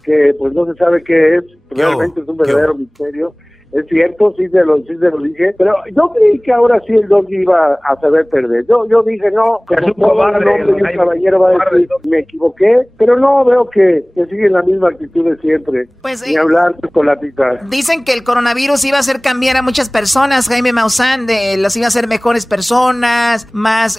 que pues no se sabe qué es, realmente es un verdadero misterio. Es cierto, sí se, lo, sí se lo dije, pero yo creí que ahora sí el dog iba a saber perder. Yo yo dije, no, Es como un todo cobarde, un hombre y un caballero va a cobarde, decir, me equivoqué, pero no, veo que, que sigue la misma actitud de siempre. Pues, Ni eh, hablar chocolatita. Dicen que el coronavirus iba a hacer cambiar a muchas personas, Jaime Maussan, de las iba a hacer mejores personas, más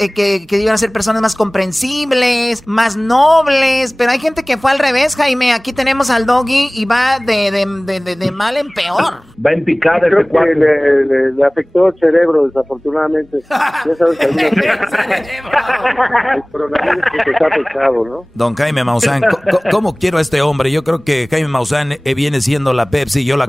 eh, que, que iban a ser personas más comprensibles, más nobles, pero hay gente que fue al revés, Jaime. Aquí tenemos al doggy y va de, de, de, de- de mal en peor. Va en picada Creo que cuate. le, le- le afectó el cerebro, desafortunadamente. ya sabes que algunas- el coronavirus que está afectado, ¿no? Don Jaime Maussan, ¿cómo quiero a este hombre? Yo creo que Jaime Maussan eh, viene siendo la Pepsi y yo la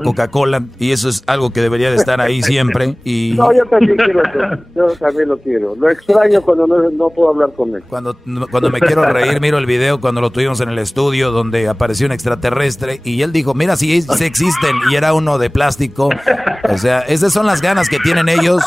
Coca-Cola y eso es algo que debería de estar ahí siempre. Y No, yo también quiero eso. Yo también lo quiero. Lo extraño cuando no, no puedo hablar con él. cuando, cuando me quiero reír, miro el video cuando lo tuvimos en el estudio donde apareció un extraterrestre y él dijo, mira, sí, sí existen y era uno de plástico. O sea, esas son las ganas que tienen ellos.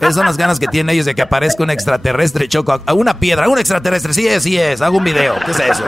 Esas son las ganas que tienen ellos de que aparezca un extraterrestre, choco. A una piedra, un extraterrestre, sí es, sí es. Hago un video. ¿Qué es eso?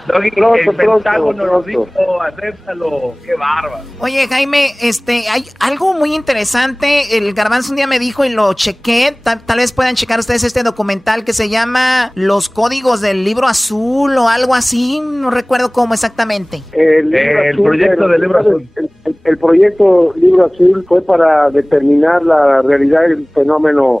Doggy, Pronto, el pronto, Pentágono lo pronto. dijo, acéptalo. Qué bárbaro. Oye, Jaime, este, hay algo muy interesante. El Garbanzo un día me dijo y lo chequé. Tal, tal vez puedan checar ustedes este documental que se llama Los Códigos del Libro Azul o algo así. No recuerdo cómo exactamente. El, libro El azul, proyecto del libro azul. El, el- proyecto Libro Azul fue para determinar la realidad del fenómeno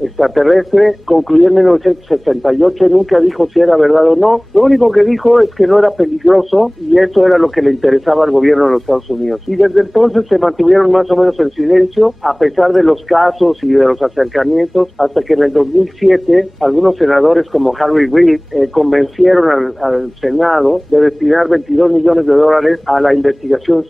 extraterrestre. Concluyó en 1968. Nunca dijo si era verdad o no. Lo único que dijo es que no era peligroso y eso era lo que le interesaba al gobierno de los Estados Unidos. Y desde entonces se mantuvieron más o menos en silencio, a pesar de los casos y de los acercamientos, hasta que en el 2007 algunos senadores como Harry Reid eh, convencieron al Senado de destinar 22 millones de dólares a la investigación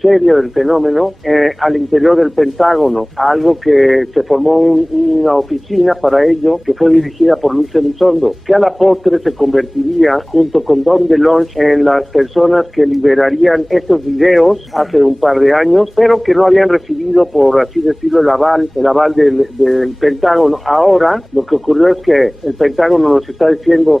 seria del fenómeno eh, al interior del Pentágono, algo que se formó un, una oficina para ello que fue dirigida por Luis Elizondo, que a la postre se convertiría junto con Don DeLonge en las personas que liberarían estos videos hace un par de años, pero que no habían recibido, por así decirlo, el aval, el aval del, del Pentágono. Ahora lo que ocurrió es que el Pentágono nos está diciendo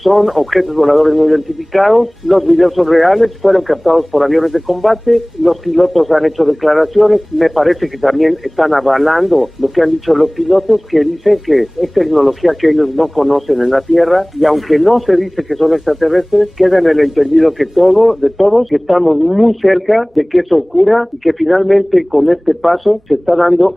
son objetos voladores no identificados, los videos son reales, fueron captados por aviones de combate, los pilotos han hecho declaraciones, me parece que también están avalando lo que han dicho los pilotos, que dicen que es tecnología que ellos no conocen en la Tierra y aunque no se dice que son extraterrestres, queda en el entendido que todo, de todos, que estamos muy cerca de que eso ocurra y que finalmente con este paso se está dando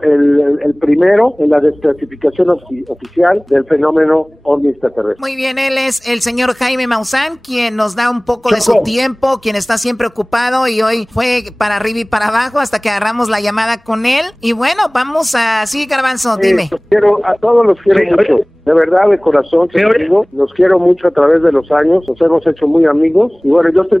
el, el primero en la desclasificación ofi- oficial del fenómeno ovni extraterrestre. Muy bien, él es el señor Jaime Maussan, quien nos da un poco de su Choco. tiempo, quien está siempre ocupado y hoy fue para arriba y para abajo hasta que agarramos la llamada con él. Y bueno, vamos a... Sí, Garbanzo, dime. Eh, quiero, a todos los quiero mucho. De verdad, de corazón, te digo, los quiero mucho a través de los años, nos hemos hecho muy amigos y bueno, yo estoy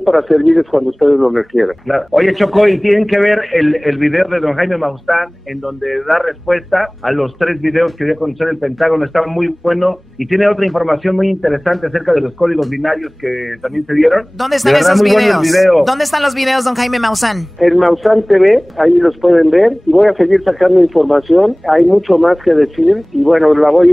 para servirles cuando ustedes lo requieran. Claro. Oye, Choco, y tienen que ver el, el video de don Jaime Maussan, en donde da respuesta a los tres videos que dio a conocer el Pentágono. Está muy bueno y tiene otra información muy interesante acerca de los códigos binarios que también se dieron. ¿Dónde están verdad, esos videos? video. ¿Dónde están los videos, don Jaime Maussan? En Mausan TV, ahí los pueden ver y voy a seguir sacando información. Hay mucho más que decir y bueno, la voy a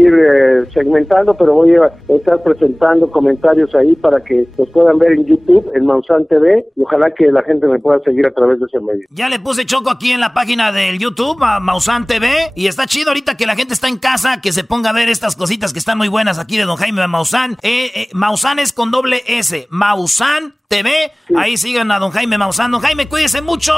ir eh, segmentando, pero voy a estar presentando comentarios ahí para que los puedan ver en YouTube, en Mausan TV y ojalá que la gente me pueda seguir a través de ese medio. Ya le puse Choco aquí en la página del YouTube, a Mausan TV. Y está chido ahorita que la gente está en casa, que se ponga a ver estas cositas que están muy buenas aquí de Don Jaime Maussan. Eh, eh, Maussan es con doble S. Mausan TV. Ahí sigan a Don Jaime Maussan. Don Jaime, cuídese mucho.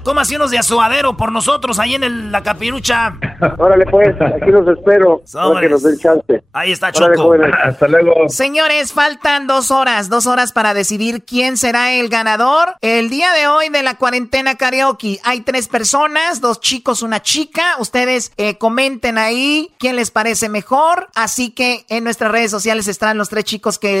Cómase unos de azuadero por nosotros ahí en el- la capirucha. Órale pues, aquí los espero, para que nos den chance. Ahí está Órale, Choco. jóvenes. Hasta luego. Señores, faltan dos horas, dos horas para decidir quién será el ganador. El día de hoy de la cuarentena karaoke hay tres personas, dos chicos, una chica. Ustedes eh, comenten ahí quién les parece mejor. Así que en nuestras redes sociales estarán los tres chicos que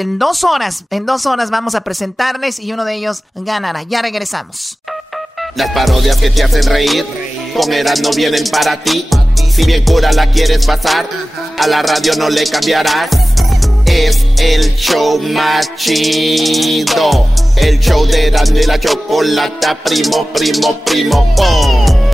en dos horas, en dos horas vamos a presentarles y uno de ellos ganará. Ya regresamos. Las parodias que te hacen reír con Eras no vienen para ti. Si bien cura la quieres pasar, a la radio no le cambiarás. Es el show más chido. El show de Erasmo y la chocolata, primo, primo, primo, pum.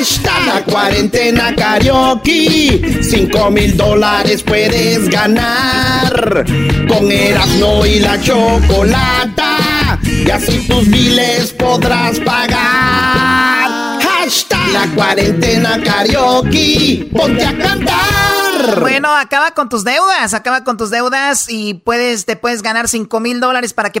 Hashtag la cuarentena karaoke. Cinco mil dólares puedes ganar. Con Erasmo y la chocolata. Y así tus biles podrás pagar. Hashtag la cuarentena karaoke. Ponte a cantar. Bueno, acaba con tus deudas, acaba con tus deudas y puedes, te puedes ganar 5 mil dólares para que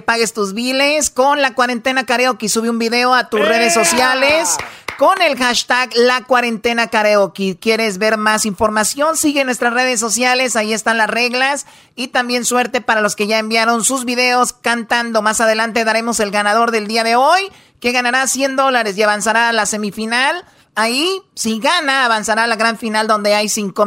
pagues tus biles con la cuarentena karaoke. Sube un video a tus redes sociales con el hashtag la cuarentena karaoke. ¿Quieres ver más información? Sigue nuestras redes sociales, ahí están las reglas y también suerte para los que ya enviaron sus videos cantando. Más adelante daremos el ganador del día de hoy que ganará 100 dólares y avanzará a la semifinal. Ahí, si gana, avanzará a la gran final donde hay 5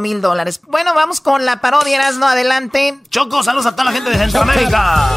mil dólares. Bueno, vamos con la parodia, Erasmo, adelante. Choco, saludos a toda la gente de Centroamérica.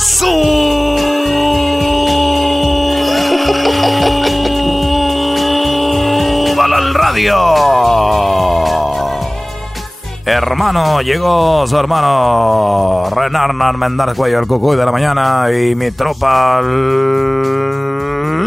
¡Súbala radio! Hermano, llegó su hermano Renan Mendar Cuello, el cucuy de la mañana y mi tropa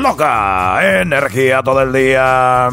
loca. Energía todo el día.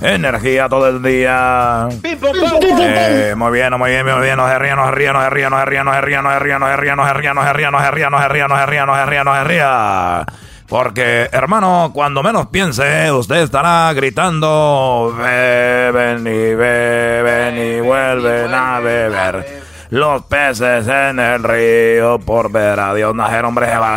Energía todo el día. Eh, muy bien, muy bien, muy bien. No se ría, no se ría, no se ría, no se ría, no se ría, no se ría, no se ría, no se ría, no se ría, no Porque, hermano, cuando menos piense, usted estará gritando, beben y beben y vuelven a beber. Los peces en el río por ver a Dios nacer, hombre, se va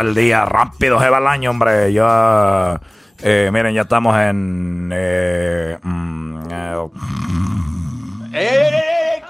el día, rápido se va el año, hombre. Ya, eh, miren, ya estamos en... Eh, mm, eh, Eh,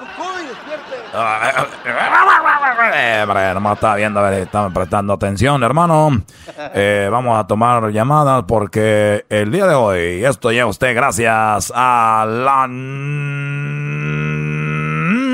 hombre, nomás estaba viendo, a ver, estamos prestando atención, hermano. Eh, vamos a tomar llamadas porque el día de hoy esto llega a usted gracias a la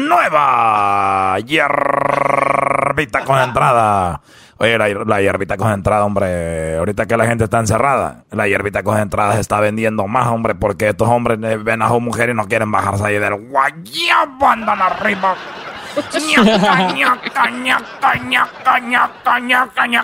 nueva hierbita hierbita concentrada. Oye, la, la hierbita concentrada, hombre, ahorita que la gente está encerrada, la hierbita concentrada se está vendiendo más, hombre, porque estos hombres eh, ven a su mujer y no quieren bajarse ahí del guayabo, andan arriba.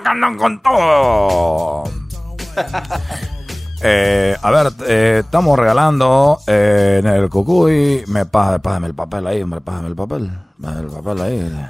Andan con todo. Eh, a ver, eh, estamos regalando eh, en el cucuy. Me pasa, pásame el papel ahí, hombre, pásame el papel. Pásame el papel ahí.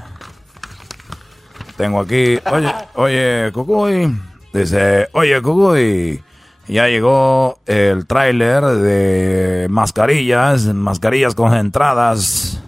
Tengo aquí, oye, oye, cucuy. Dice, oye, cucuy. Ya llegó el tráiler de mascarillas, mascarillas concentradas.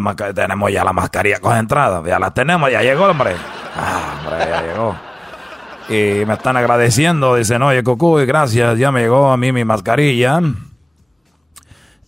Las tenemos ya la mascarilla concentrada, ya la tenemos, ya llegó, hombre. Ah, hombre, ya llegó. Y me están agradeciendo, dicen, oye, Cucuy, gracias, ya me llegó a mí mi mascarilla.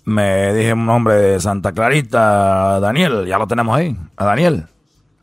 Me dije un nombre de Santa Clarita, Daniel, ya lo tenemos ahí, a Daniel,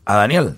a Daniel.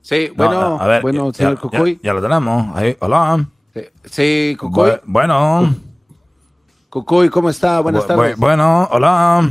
Sí, No, bueno, a ver, bueno, señor ya- Cucuy. Ya, lo tenemos, ahí, hola. Sí, Cucuy. Bu- bueno. Cucuy, ¿cómo está? Buenas Bu- tardes. bu- bueno, hola.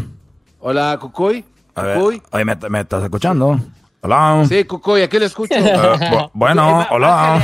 Hola, Cucuy. A ver, Cucuy. oye, ¿me, me estás escuchando? Hola. Sí, Cucuy, aquí le escucho. Eh, bu- bueno, hola.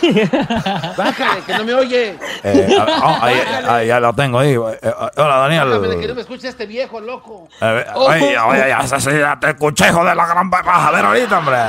Bájale, que no me oye. Eh, oh, ahí, ahí, ya lo tengo ahí. Eh, eh, hola, Bájame, que no Daniel. me escuche este viejo, loco. Ver, oye, oye, ya, ya, ya, te escuché, hijo de la gran... Vas a ver ahorita, hombre.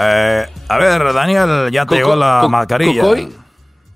Eh, a ver, Daniel, ya te llegó la mascarilla. Cucuy.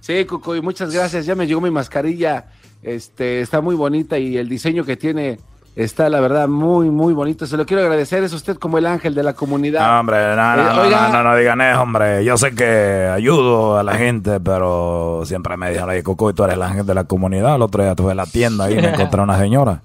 Sí, Cucuy, muchas gracias. Ya me llegó mi mascarilla. Este, está muy bonita y el diseño que tiene está, la verdad, muy, muy bonito. Se lo quiero agradecer. Es usted como el ángel de la comunidad. No, hombre, no, no, Eh, no, no, no, no digan eso, hombre. Yo sé que ayudo a la gente, pero siempre me dicen, oye, Cucuy, tú eres el ángel de la comunidad. El otro día estuve en la tienda y me encontré una señora.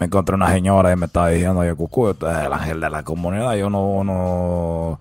Me encontré una señora y me estaba diciendo, oye, Cucuy, tú eres el ángel de la comunidad. Yo no, uno,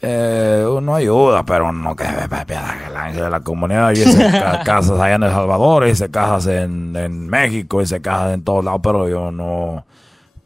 eh, uno ayuda, pero no que el ángel de la comunidad. Y ca- casas allá en El Salvador, hice casas en, en México, hice casas en todos lados, pero yo no...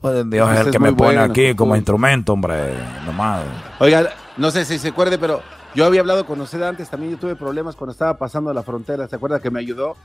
Pues Dios es el es que me pone bueno, aquí como instrumento, hombre. Nomás. Oiga, no sé si se acuerde, pero yo había hablado con usted antes. También yo tuve problemas cuando estaba pasando la frontera. ¿Se acuerda que me ayudó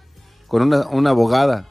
con una, una abogada?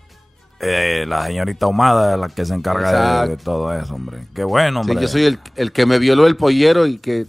Eh, la señorita Humada, la que se encarga de, todo eso, hombre. Qué bueno, Sí, hombre. yo soy el, el que me violó el pollero y que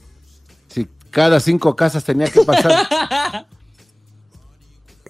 cada cinco casas tenía que pasar.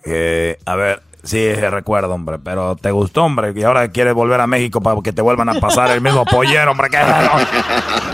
Eh, a ver, sí, recuerdo, hombre. Pero te gustó, hombre. Y ahora quieres volver a México para que te vuelvan a pasar el mismo pollero, hombre. ¿Qué?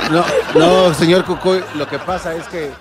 No, no, señor Cucuy, lo que pasa es que,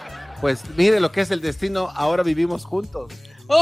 pues, mire lo que es el destino, ahora vivimos juntos.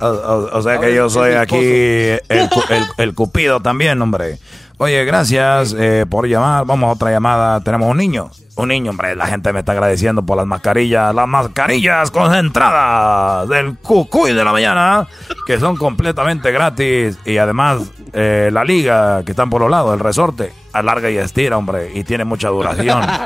O, o- o sea que yo soy aquí el, cu- el- el cupido también, hombre. Oye, gracias eh, por llamar. Vamos a otra llamada. Tenemos un niño. Un niño, hombre. La gente me está agradeciendo por las mascarillas. Las mascarillas concentradas del cucuy de la mañana. Que son completamente gratis. Y además, eh, la liga que están por los lados, el resorte, alarga y estira, hombre. Y tiene mucha duración.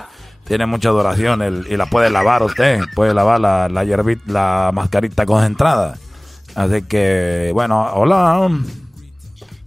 Tiene mucha duración el- y la puede lavar usted. Puede lavar la, la, hierbit- la mascarita concentrada. Así que, bueno, hola.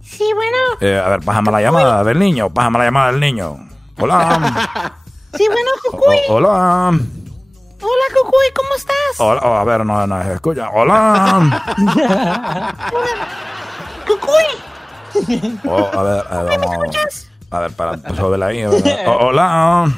Sí, bueno. Eh, a ver, pájame la llamada del niño. Pájame la llamada del niño. Hola. Sí, bueno, Cucuy. O- hola. Hola, Cucuy, ¿cómo estás? Hola. oh, a ver, no, no, escucha. Hola. Cucuy. Oh, a ver, a ver, ¿Me vamos. escuchas? A ver, para, súbela ahí. a ver. O- hola.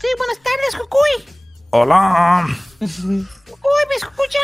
Sí, buenas tardes, Cucuy. Hola. Cucuy, ¿me escucha?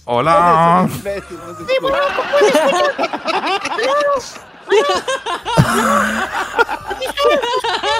Hola. Sí, bueno, ¿me escucha?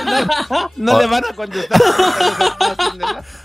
No, no le van a contestar.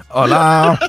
Hola.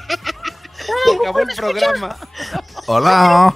Se acabó el programa. Hola.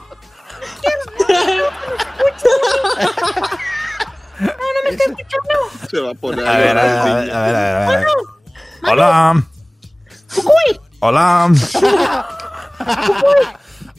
No, no me está escuchando. Se va a poner A ver, a ver, a ver, a a. Hola. Cucuy. Hola. Cucuy.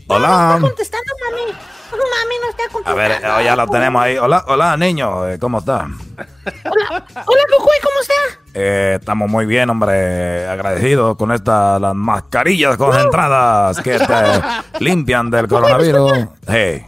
Hola. Está contestando, mami. Mami no está A contestando. ver, eh, ya lo tenemos ahí. Hola, hola, niño. eh, ¿Cómo está? Hola, hola, Cucuy, ¿cómo está? Eh, estamos muy bien, hombre. Agradecidos con estas las mascarillas concentradas que te limpian del coronavirus. Hey,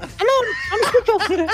Me.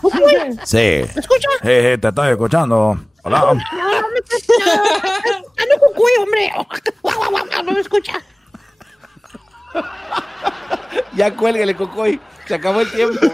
Cucuy. sí. ¿Me escucha? Hey, hey, te estoy escuchando. Hola. No, no me escucha. Ah, no, Cucuy, hombre. No me escucha. Ya cuélguele, Cocoy. Se acabó el tiempo.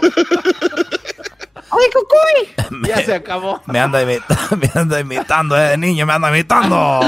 Oye, Cucuy. Ya se acabó. Me anda, imitando, me anda imitando, eh, niño, me anda imitando.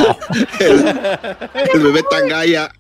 El bebé Tangaya.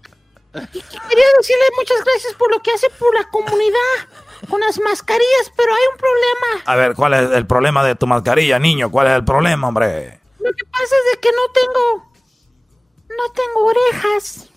Quería decirle muchas gracias por lo que hace por la comunidad con las mascarillas, pero hay un problema. A ver, ¿cuál es el problema de tu mascarilla, niño? ¿Cuál es el problema, hombre? Lo que pasa es de que no tengo. No tengo orejas.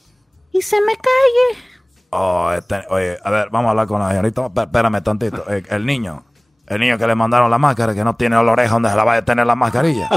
Y se me cae. Oh, este- oye, a ver, vamos a hablar con la señorita. Espé- Espérame tantito. Eh, El niño. El niño que le mandaron la máscara, que no tiene la oreja donde se la va a tener la mascarilla.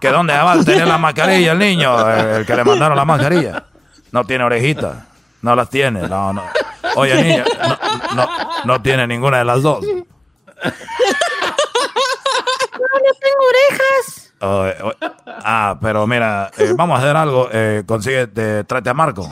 ¿Que dónde va a tener la mascarilla el niño? El, el que le mandaron la mascarilla. No tiene orejitas. No las tiene. No, no. Oye, niño, no, no, no tiene ninguna de las dos. No, no tengo orejas. Ah, pero mira, eh, vamos a hacer algo. Eh, consigue, te- tráete a Marco.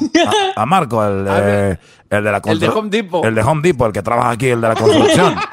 A, a Marco, el, eh, el de la El de Home Depot. El de Home Depot, el que trabaja aquí, el de la construcción.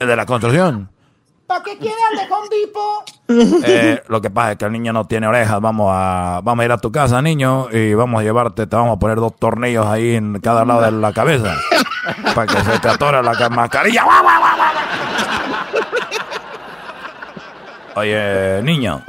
El de la construcción. ¿Para qué quiere al de Home Depot? Eh, lo que pasa es que el niño no tiene orejas. Vamos a, vamos a ir a tu casa, niño, y vamos a llevarte, te vamos a poner dos tornillos ahí en cada lado de la cabeza. para que se te atore la ca- mascarilla. Oye, niño.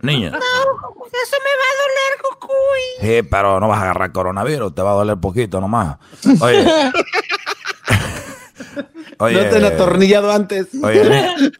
Niño. No, eso me va a doler, Cucuy. Sí, pero no vas a agarrar coronavirus, te va a doler poquito nomás. Oye. Oye. No te han atornillado antes. Oye, ni-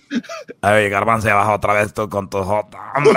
oye, Garbanzo, vas otra vez tú con tu jota. Hombre,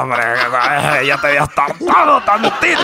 hombre, eh, ya te habías tartado tantito.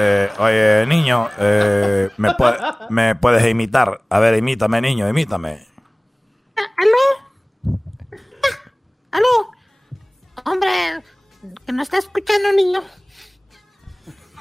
Eh, oye, niño, eh, ¿me, puede- ¿me puedes imitar? A ver, imítame, niño, imítame. ¿Aló? Ah, ¿Aló? Hombre, que no está escuchando, niño.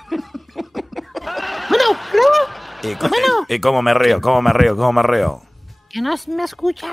Bueno, ¿aló? ¿Y, co- y cómo me río? ¿Cómo me río? ¿Cómo me río? Que no me escucha.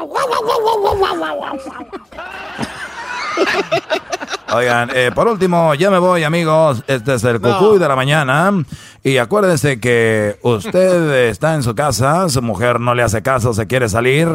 Oigan, eh, por último, ya me voy, amigos. Este es el cucuy de la mañana. Y acuérdense que usted está en su casa, su mujer no le hace caso, se quiere salir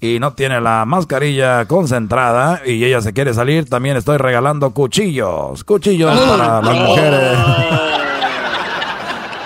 y no tiene la mascarilla concentrada y ella se quiere salir. También estoy regalando cuchillos, cuchillos para las mujeres.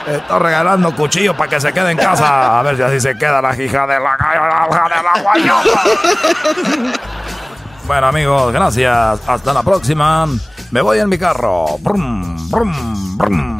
Estoy regalando cuchillos para que se quede en casa. A ver si así se queda la hija de la, hija. Bueno amigos, gracias. Hasta la próxima. Me voy en mi carro. Brum, brum, brum,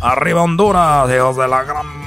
Arriba Honduras, hijos de la gran...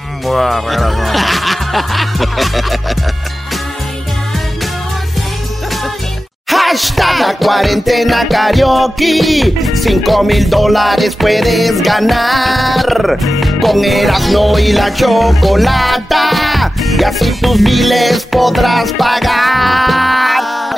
Hashtag cuarentena karaoke. Cinco mil dólares puedes ganar. Con Erasmo y la chocolata. Y así tus miles podrás pagar.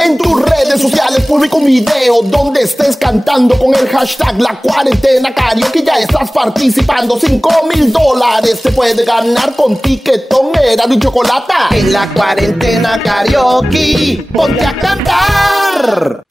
En tus redes sociales publica un video donde estés cantando con el hashtag la cuarentena karaoke. Ya estás participando. Cinco mil dólares se puede ganar con tiquetón, Erasmo y chocolata. En la cuarentena karaoke. Ponte a cantar.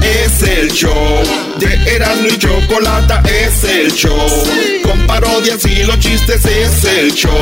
Es el show de Erasmo y Chocolata, es el show. Con parodias y los chistes es el show.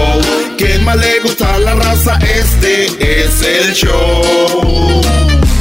Que más le gusta la raza, este es el show.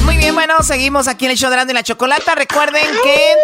Muy bien, bueno, seguimos aquí en el show de Erasmo y la Chocolata. Recuerden que,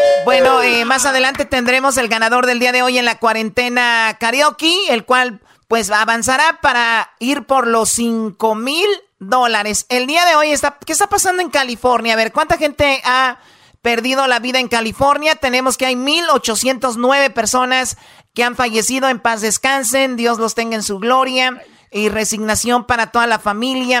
bueno, eh, más adelante tendremos el ganador del día de hoy en la cuarentena karaoke, el cual pues avanzará para ir por los 5 mil dólares. El día de hoy está, ¿qué está pasando en California? A ver, ¿cuánta gente ha perdido la vida en California? Tenemos que hay 1.809 personas que han fallecido. En paz descansen, Dios los tenga en su gloria. Y resignación para toda la familia.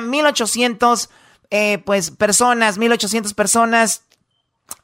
1.800 eh, pues personas, 1800 personas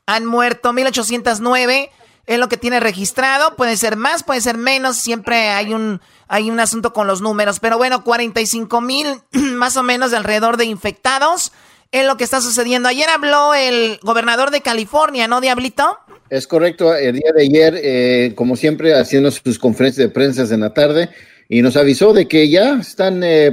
han muerto, 1809 es lo que tiene registrado, puede ser más, puede ser menos, siempre hay un, hay un asunto con los números, pero bueno, 45 mil más o menos de alrededor de infectados es lo que está sucediendo. Ayer habló el gobernador de California, ¿no, Diablito? Es correcto, el día de ayer, eh, como siempre, haciendo sus conferencias de prensa en la tarde, y nos avisó de que ya están eh,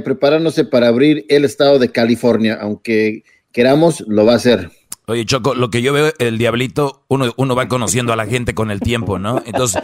preparándose para abrir el estado de California, aunque queramos, lo va a hacer. Oye, Choco, lo que yo veo, el diablito, uno, uno va conociendo a la gente con el tiempo, ¿no? Entonces,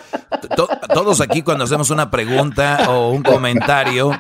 to- todos aquí cuando hacemos una pregunta o un comentario,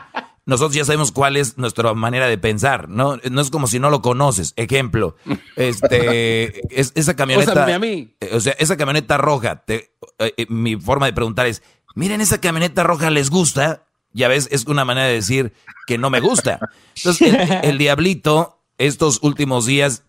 nosotros ya sabemos cuál es nuestra manera de pensar, ¿no? No es como si no lo conoces. Ejemplo, este, es, esa camioneta, a mí. o sea, esa camioneta roja, te- eh, eh, mi forma de preguntar es, miren, esa camioneta roja les gusta, ya ves, es una manera de decir que no me gusta. Entonces, el, diablito, estos últimos días,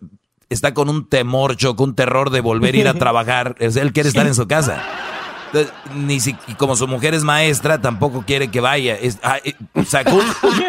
está con un temor, Choco, un terror de volver a ir a trabajar. Él quiere estar en su casa. Ni si, y como su mujer es maestra, tampoco quiere que vaya. Es- ah, eh, sacó,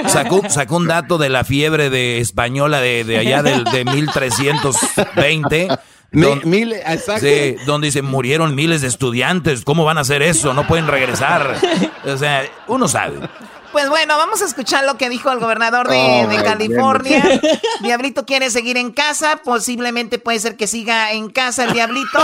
sacó, sacó un dato de la fiebre de española de, de allá del, de 1320. Don- mil, exacto. Sí, donde dice, murieron miles de estudiantes. ¿Cómo van a hacer eso? No pueden regresar. O sea, uno sabe. Pues bueno, vamos a escuchar lo que dijo el gobernador de, Oh, de California. goodness. Diablito quiere seguir en casa, posiblemente puede ser que siga en casa el Diablito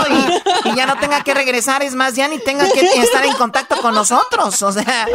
y, y ya no tenga que regresar, es más, ya ni tenga que estar en contacto con nosotros. O sea,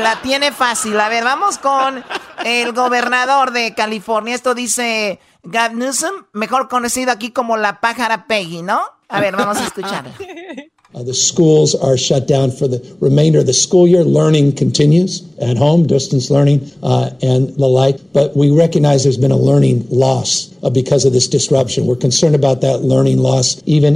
la tiene fácil. A ver, vamos con el gobernador de California. Esto dice Gavin Newsom, mejor conocido aquí como la pájara Peggy, ¿no? A ver, vamos a escuchar. Uh, the schools are shut down for the remainder of the school year. Learning continues at home, distance learning, uh, and the like. But we recognize there's been a learning loss uh, because of this disruption. We're concerned about that learning loss even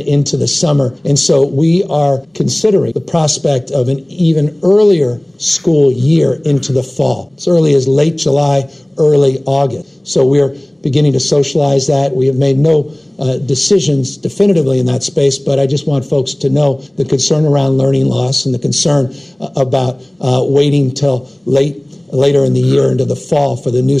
into the summer. And so we are considering the prospect of an even earlier school year into the fall, as early as late July, early August. So we're beginning to socialize that. We have made no uh, decisions definitively in that space, but I just want folks to know the concern around learning loss and the concern uh, about uh, waiting till late later in the year into the fall for the new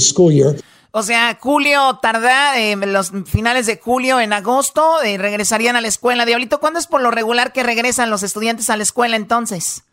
school year. O sea, julio tarda, eh, los finales de julio, en agosto, eh, regresarían a la escuela. Diablito, ¿cuándo es por lo regular que regresan los estudiantes a la escuela entonces?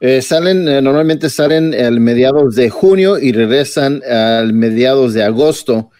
Eh, salen, eh, normalmente salen al mediados de junio y regresan al mediados de agosto.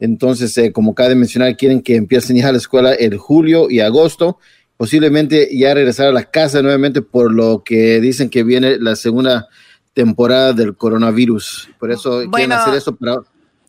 Entonces, eh, como acaba de mencionar, quieren que empiecen ya a la escuela el julio y agosto. Posiblemente ya regresar a la casa nuevamente por lo que dicen que viene la segunda temporada del coronavirus. Por eso quieren Bueno. hacer eso para...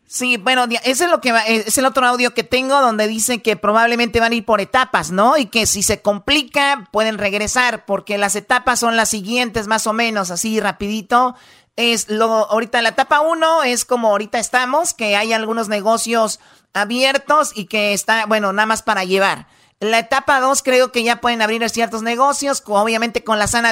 Sí, bueno, ese es lo que va- eh, es el otro audio que tengo donde dice que probablemente van a ir por etapas, ¿no? Y que si se complica pueden regresar porque las etapas son las siguientes más o menos, así rapidito. Es lo ahorita la etapa uno es como ahorita estamos, que hay algunos negocios abiertos y que está, bueno, nada más para llevar. La etapa 2 creo que ya pueden abrir ciertos negocios, obviamente con la sana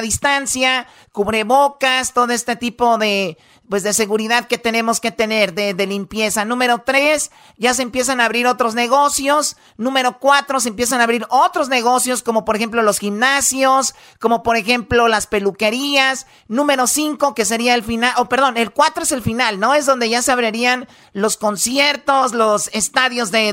distancia, cubrebocas, todo este tipo de, pues de seguridad que tenemos que tener, de, de limpieza. Número 3, ya se empiezan a abrir otros negocios. Número 4, se empiezan a abrir otros negocios, como por ejemplo los gimnasios, como por ejemplo las peluquerías. Número 5, que sería el final, o perdón, el 4 es el final, ¿no? Es donde ya se abrirían los conciertos, los estadios de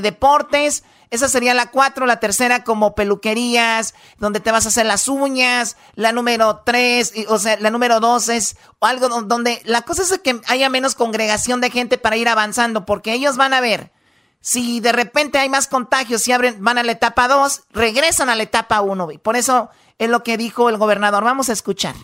deportes. Esa sería la cuatro, la tercera como peluquerías, donde te vas a hacer las uñas, la número tres, y- o sea, la número dos es algo don- donde la cosa es que haya menos congregación de gente para ir avanzando, porque ellos van a ver, si de repente hay más contagios, si abren, van a la etapa dos, regresan a la etapa uno, y por eso es lo que dijo el gobernador. Vamos a escuchar.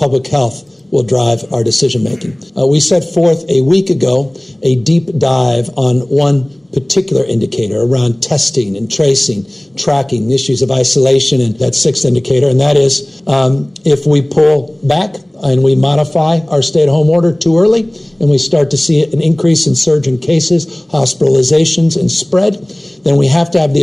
Data, will drive our decision making. Uh, we set forth a week ago a deep dive on one particular indicator around testing and tracing, tracking issues of isolation, and that sixth indicator, and that is um, if we pull back and we modify our stay at home order too early and we start to see an increase in surge in cases, hospitalizations, and spread, then we have to have the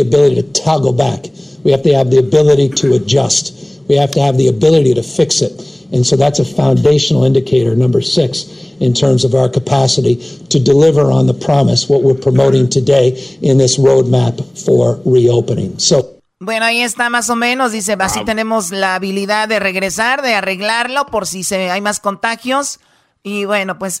ability to toggle back. We have to have the ability to adjust. We have to have the ability to fix it. And so that's a foundational indicator, number six, in terms of our capacity to deliver on the promise, what we're promoting today in this roadmap for reopening. So Bueno, ahí está más o menos, dice, así tenemos la habilidad de regresar, de arreglarlo por si se, hay más contagios. Y bueno, pues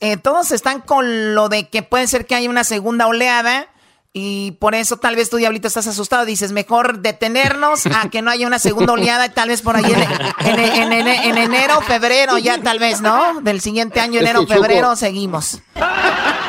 eh, todos están con lo de que puede ser que haya una segunda oleada y por eso tal vez tú, Diablito, estás asustado. Dices, mejor detenernos a que no haya una segunda oleada y tal vez por ahí en, en- en- en- en enero, febrero, ya tal vez, ¿no? Del siguiente año, enero, Choco, febrero, seguimos.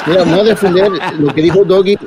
Mira, no defender lo que dijo Doggy,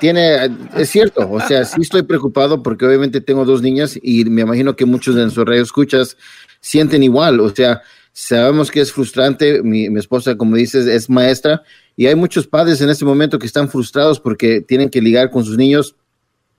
tiene, es cierto, o sea, sí estoy preocupado porque obviamente tengo dos niñas y me imagino que muchos de nuestros radio escuchas sienten igual, o sea, sabemos que es frustrante, mi, mi esposa, como dices, es maestra y hay muchos padres en este momento que están frustrados porque tienen que ligar con sus niños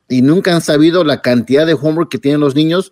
y nunca han sabido la cantidad de homework que tienen los niños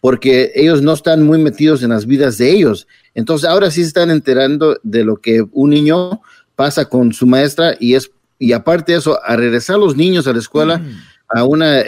porque ellos no están muy metidos en las vidas de ellos. Entonces ahora sí se están enterando de lo que un niño pasa con su maestra y es y aparte de eso, a regresar los niños a la escuela a una eh,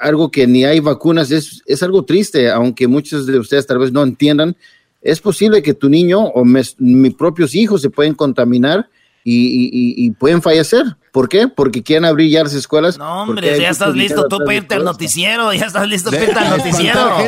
algo que ni hay vacunas es, es algo triste, aunque muchos de ustedes tal vez no entiendan. Es posible que tu niño o mis propios hijos se pueden contaminar y, pueden fallecer. ¿Por qué? Porque quieren abrir ya las escuelas. No, hombre, ya estás listo tú para irte al noticiero. Ya estás listo para irte al noticiero.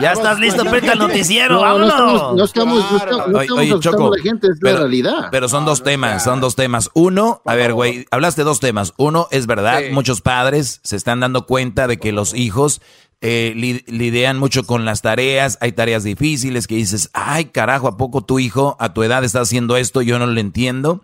ya estás listo para irte al noticiero. No, Vámonos. No estamos, no estamos, la gente, es pero, la realidad. Pero son dos temas, son dos temas. Uno, a ver, güey, hablaste de dos temas. Uno, es verdad, muchos padres se están dando cuenta de que los hijos eh, lidian mucho con las tareas, hay tareas difíciles que dices, ay carajo, ¿a poco tu hijo a tu edad está haciendo esto? Yo no lo entiendo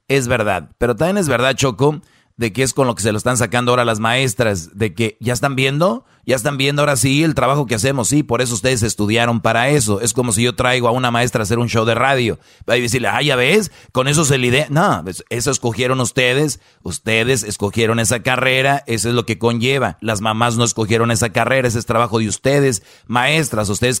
es verdad. Pero también es verdad, Choco, de que es con lo que se lo están sacando ahora las maestras, de que ya están viendo, ya están viendo ahora sí el trabajo que hacemos, sí, por eso ustedes estudiaron para eso. Es como si yo traigo a una maestra a hacer un show de radio, va a decirle, ah, ya ves, con eso se lidia. No, pues, eso escogieron ustedes, ustedes escogieron esa carrera, eso es lo que conlleva. Las mamás no escogieron esa carrera, ese es trabajo de ustedes, maestras, ustedes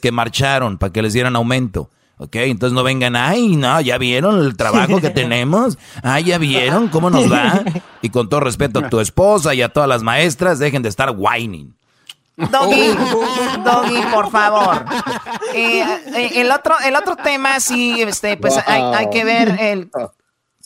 que marcharon para que les dieran aumento. ¿Ok? Entonces no vengan, ay, no, ya vieron el trabajo que tenemos, ay, ya vieron cómo nos va. Y con todo respeto a tu esposa y a todas las maestras, dejen de estar whining. Doggy, Doggy, por favor. Eh, eh, el, otro, el otro tema, sí, este, pues hay, hay que ver el...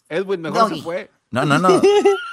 Edwin mejor se fue. No, no, no.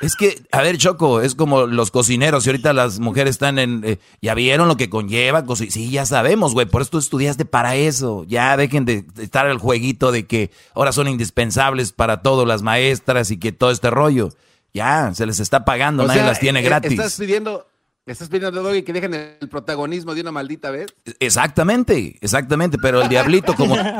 Es que, a ver, Choco, es como los cocineros y ahorita las mujeres están en... Eh, ya vieron lo que conlleva. Sí, ya sabemos, güey. Por eso tú estudiaste para eso. Ya dejen de estar el jueguito de que ahora son indispensables para todas las maestras y que todo este rollo. Ya, se les está pagando, nadie las tiene eh, gratis. Estás pidiendo estás pidiendo Doggy que dejen el protagonismo de una maldita vez? Exactamente, exactamente. Pero el diablito, como,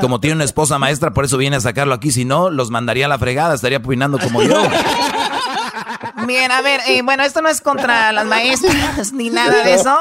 como tiene una esposa maestra, por eso viene a sacarlo aquí. Si no, los mandaría a la fregada, estaría opinando como yo. Bien, a ver, eh, bueno, esto no es contra las maestras ni nada de eso.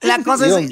La cosa es.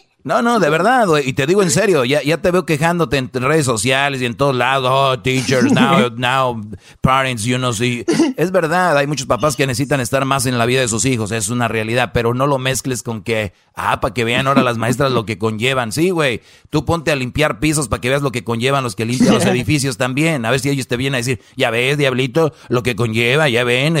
No, no, de verdad, y te digo en serio, ya, ya te veo quejándote en redes sociales y en todos lados, oh, teachers, now, now, parents, you know, sí. Es verdad, hay muchos papás que necesitan estar más en la vida de sus hijos, es una realidad, pero no lo mezcles con que, ah, para que vean ahora las maestras lo que conllevan. Sí, güey, tú ponte a limpiar pisos para que veas lo que conllevan los que limpian los edificios también, a ver si ellos te vienen a decir, ya ves, diablito, lo que conlleva, ya ven. O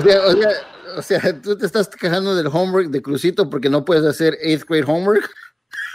sea, o sea, o sea, tú te estás quejando del homework de Crucito porque no puedes hacer eighth grade homework.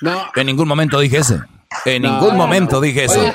No. En ningún momento dije eso. En ningún momento dije eso.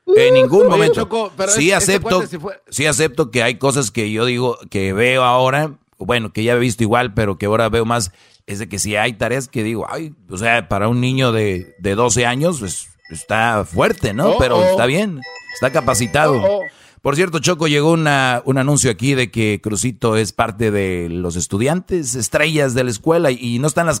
en ningún momento. sí acepto, sí acepto que hay cosas que yo digo que veo ahora, bueno, que ya he visto igual, pero que ahora veo más, es de que si hay tareas que digo, ay, o sea, para un niño de, de 12 años, pues está fuerte, ¿no? Oh, pero oh. está bien, está capacitado. Oh, por cierto, Choco, llegó una, un anuncio aquí de que Crucito es parte de los estudiantes estrellas de la escuela y, no está en las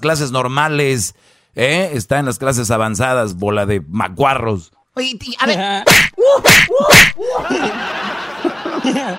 clases normales, ¿eh? Está en las clases avanzadas, bola de macuarros. Oye, a ver. bueno,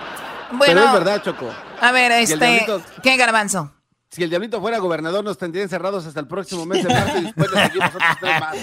Pero es verdad, Choco. A ver, este, ¿qué garbanzo? Si el diablito fuera gobernador, nos tendrían cerrados hasta el próximo mes de marzo y después le seguimos otros tres más.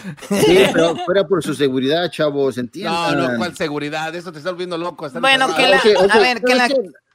Sí, pero fuera por su seguridad, chavos, entiendan. No, no, ¿cuál seguridad? Eso te está volviendo loco. bueno, que la, a ver, que la,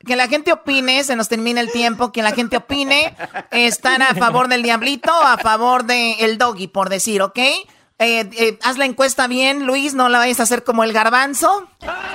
que la, gente opine, se nos termina el tiempo, que la gente opine, ¿están a favor del diablito o a favor del el doggy, por decir, ok? Eh, eh, haz la encuesta bien, Luis, no la vayas a hacer como el garbanzo.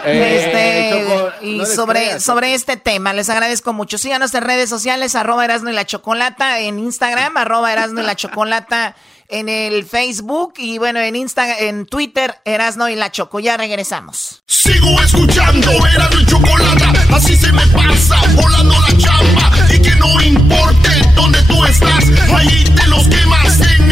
Eh, este, y sobre, sobre este tema, les agradezco mucho. Síganos en redes sociales, arroba Erasno y la Chocolata, en Instagram, arroba Erasno y la Chocolata en el Facebook y bueno, en Instagram, en Twitter, Erasno y la Choco. Ya regresamos. Sigo escuchando Erasno y Chocolata, así se me pasa volando la chamba y que no importe dónde tú estás, ahí te los quemas en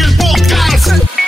el podcast.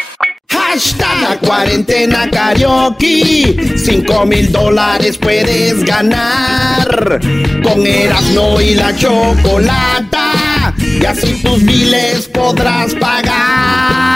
Hashtag la cuarentena karaoke. 5 mil dólares puedes ganar. Con Erasmo y la chocolata. Y así tus miles podrás pagar.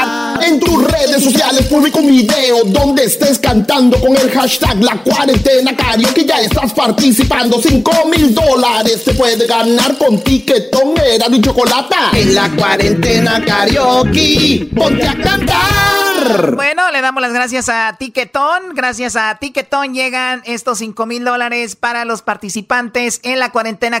En tus redes sociales publica un video donde estés cantando con el hashtag La Cuarentena Karaoke. Ya estás participando. 5 mil dólares te puede ganar con tiquetón, era y chocolata. En la cuarentena karaoke, ponte a cantar. Bueno, le damos las gracias a Tiquetón. Gracias a Tiquetón llegan estos 5 mil dólares para los participantes en la cuarentena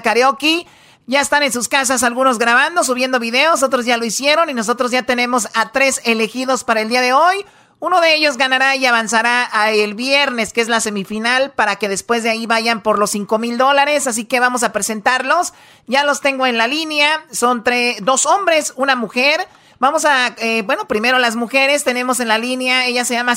karaoke. Ya están en sus casas algunos grabando, subiendo videos, otros ya lo hicieron y nosotros ya tenemos a tres elegidos para el día de hoy. Uno de ellos ganará y avanzará a el viernes, que es la semifinal, para que después de ahí vayan por los 5 mil dólares. Así que vamos a presentarlos. Ya los tengo en la línea. Son tres, dos hombres, una mujer. Vamos a, eh, bueno, primero las mujeres tenemos en la línea. Ella se llama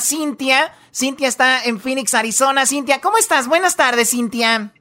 Cintia. Cintia está en Phoenix, Arizona. Cintia, ¿cómo estás? Buenas tardes, Cintia.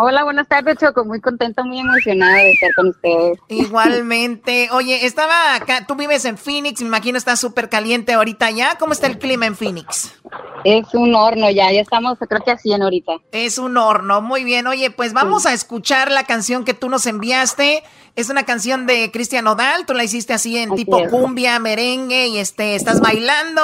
Hola, buenas tardes, Choco. Muy contenta, muy emocionada de estar con ustedes. Igualmente. Oye, estaba acá, tú vives en Phoenix, me imagino está súper caliente ahorita ya. ¿Cómo está el clima en Phoenix? Es un horno ya, ya estamos, creo que a 100 ahorita. Es un horno, muy bien. Oye, pues vamos a escuchar la canción que tú nos enviaste. Es una canción de Cristian Odal, tú la hiciste así en tipo cumbia, merengue y este estás bailando.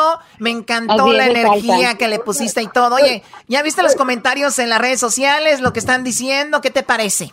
Me encantó la energía que le pusiste y todo. Oye, ¿ya viste los comentarios en las redes sociales, lo que están diciendo? ¿Qué te parece?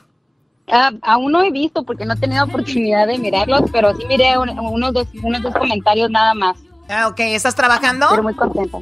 Ah, aún no he visto porque no he tenido oportunidad de mirarlos, pero sí miré unos, dos, unos dos comentarios nada más. Ah, ok. ¿Estás trabajando? Pero muy contenta.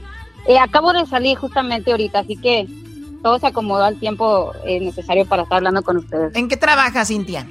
Eh, acabo de salir justamente ahorita, así que todo se acomodó al tiempo eh, necesario para estar hablando con ustedes. ¿En qué trabajas, Cintia?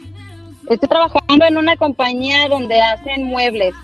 Estoy trabajando en una compañía donde hacen muebles.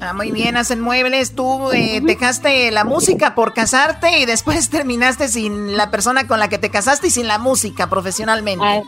Ah, muy bien, hacen muebles. Tú eh, dejaste la música por casarte y después terminaste sin la persona con la que te casaste y sin la música profesionalmente. Ah,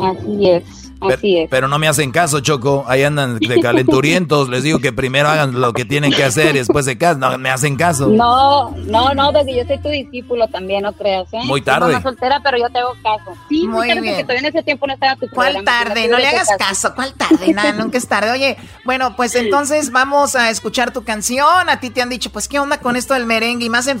así es. Así es. Pero no me hacen caso, Choco. Ahí andan de calenturientos. Les digo que primero hagan lo que tienen que hacer y después se casan. No me hacen caso. No, no, no, desde yo soy tu discípulo también, no creas, ¿eh? Muy tarde. Soy soltera, pero yo te hago caso. Sí, muy, bien. Porque todavía en ese tiempo no estaba tu ¿Cuál tarde? No le hagas caso. ¿Cuál tarde? Nada, nunca es tarde. Oye, bueno, pues entonces vamos a escuchar tu canción. A ti te han dicho, pues, ¿qué onda con esto del merengue? Y más en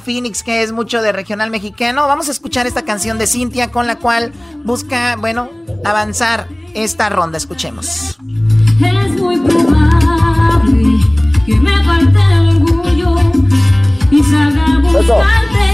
Phoenix, que es mucho de regional mexicano. Vamos a escuchar esta canción de Cintia con la cual busca, bueno, avanzar esta ronda. Escuchemos. Es muy probable que me falte el orgullo y salga a buscarte.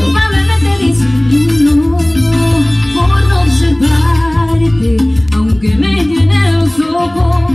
Probablemente disimulo por no observarte, aunque me llene los ojos.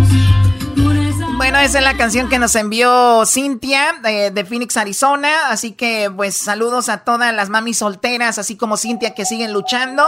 Bueno, esa es la canción que nos envió Cintia de, de, Phoenix, Arizona. Así que, pues, saludos a todas las mamis solteras, así como Cintia, que siguen luchando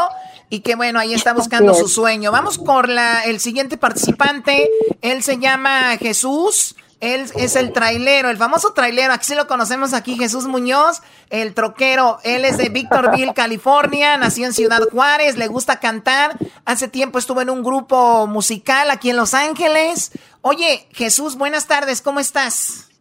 y que, bueno, ahí está buscando su sueño. Vamos con la, el siguiente participante. Él se llama Jesús. Él es el trailero, el famoso trailero, aquí lo conocemos aquí, Jesús Muñoz, el troquero. Él es de Victorville, California, nació en Ciudad Juárez, le gusta cantar. Hace tiempo estuvo en un grupo musical aquí en Los Ángeles. Oye, Jesús, buenas tardes, ¿cómo estás?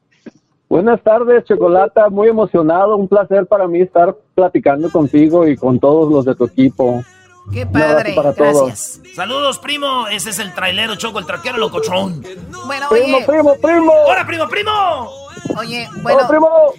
Buenas tardes, Chocolata, muy emocionado, un placer para mí estar platicando contigo y con todos los de tu equipo. Qué padre, gracias. Saludos, primo. Ese es el trailero Choco, el traquero locochón. Bueno, primo, oye. primo, primo. ¡Hola, primo, primo! Oye, bueno,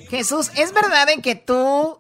Jesús, ¿es verdad en que tú,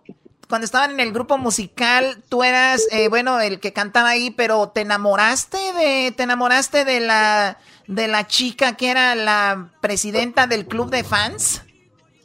cuando estaban en el grupo musical, tú eras, eh, bueno, el que cantaba ahí, pero te enamoraste de, te enamoraste de la, de la chica que era la presidenta del club de fans?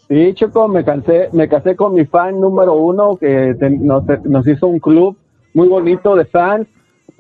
Sí, Choco, me casé, me casé con mi fan número uno que nos, nos hizo un club muy bonito de fans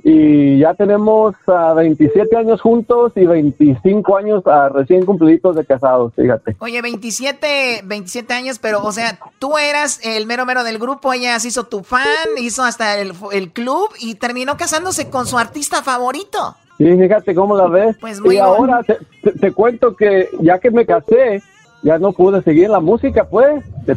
y ya tenemos a 27 años juntos y 25 años a recién cumpliditos de casados, fíjate. Oye, 27, 27 años, pero o sea, tú eras el mero mero del grupo, ella se hizo tu fan, hizo hasta el, el club y terminó casándose con su artista favorito. Sí, fíjate cómo la ves. Pues muy y ahora te, te, te cuento que ya que me casé, ya no pude seguir la música, pues. Se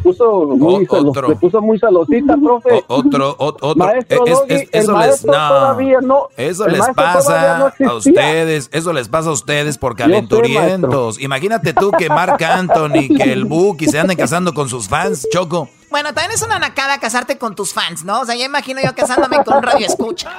puso muy, celo, se puso muy celosita, profe. O, otro, o, otro. Maestro es, Doggy, es, eso el les, no, todavía no. Eso les pasa no a ustedes. Eso les pasa a ustedes por calenturientos. Imagínate tú que Marc Anthony, que el Buki se anden casando con sus fans, Choco. Bueno, también es una nacada casarte con tus fans, ¿no? O sea, ya imagino yo casándome con un radio escucha.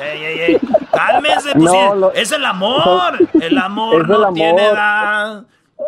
Ey, ey, ey. Cálmense, pues No, sí, lo- es el amor. El amor Es el no amor. tiene edad.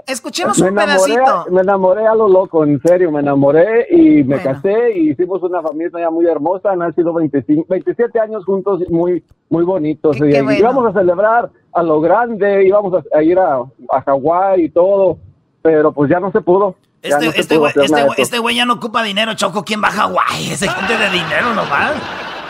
Escuchemos Me un enamoré, pedacito. me enamoré a lo loco, en serio, me enamoré y me Bueno. casé y hicimos una familia muy hermosa, han sido 25, 27 años juntos muy muy bonitos Qué- y, qué bueno. íbamos a celebrar a lo grande, íbamos a, a ir a, a Hawái y todo, pero pues ya no se pudo. Ya Este no este güey este de güey- este güey ya no ocupa dinero, Choco. ¿Quién va a Hawái? Ese gente de dinero nomás.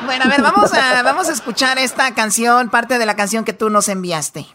Bueno, a ver, vamos a, vamos a escuchar esta canción, parte de la canción que tú nos enviaste.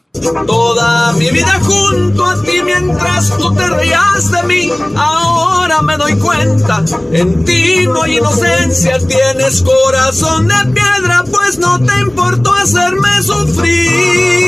Toda mi vida junto a ti mientras tú te reías de mí. Ahora me doy cuenta, en ti no hay inocencia. Tienes corazón de piedra, pues no te importó hacerme sufrir.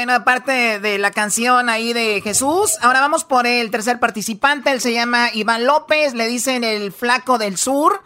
Bueno, aparte de la canción ahí de Jesús, ahora vamos por el tercer participante. Él se llama Iván López, le dicen el flaco del sur.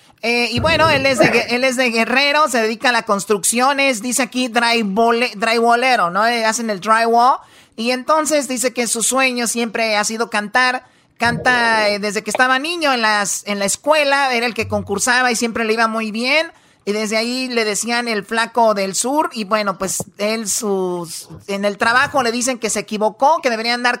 Eh, y bueno, él es, de, él es de Guerrero, se dedica a las construcciones, dice aquí drywallero, ¿no? Eh, hacen el drywall. Y entonces dice que su sueño siempre ha sido cantar. Canta eh, desde que estaba niño en, las, en la escuela, era el que concursaba y siempre le iba muy bien. Y desde ahí le decían el flaco del sur. Y bueno, pues él sus, en el trabajo le dicen que se equivocó, que debería andar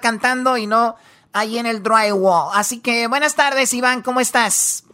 cantando y no ahí en el drywall. Así que buenas tardes, Iván, ¿cómo estás?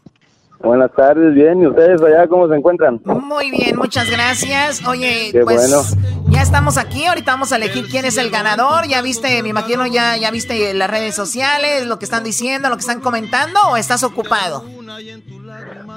Buenas tardes, bien. ¿Y ustedes allá cómo se encuentran? Muy bien, muchas gracias. Oye, Qué pues bueno. ya estamos aquí. Ahorita vamos a elegir quién es el ganador. Ya viste, me imagino, ya, ya viste las redes sociales, lo que están diciendo, lo que están comentando, o estás ocupado?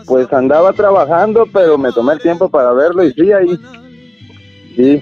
Pues andaba trabajando, pero me tomé el tiempo para verlo y sí, ahí. Sí,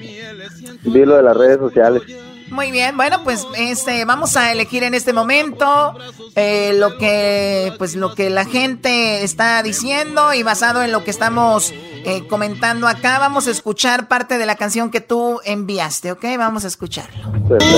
vi lo de las redes sociales. Muy bien, bueno, pues este, vamos a elegir en este momento eh, lo que, pues lo que la gente está diciendo y basado en lo que estamos eh, comentando acá, vamos a escuchar parte de la canción que tú enviaste, ¿ok? Vamos a escucharlo. Perfecto.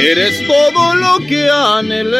Eres todo lo que anhelé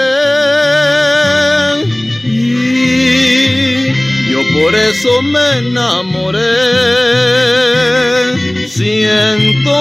y yo por eso me enamoré. Siento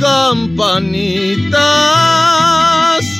campanitas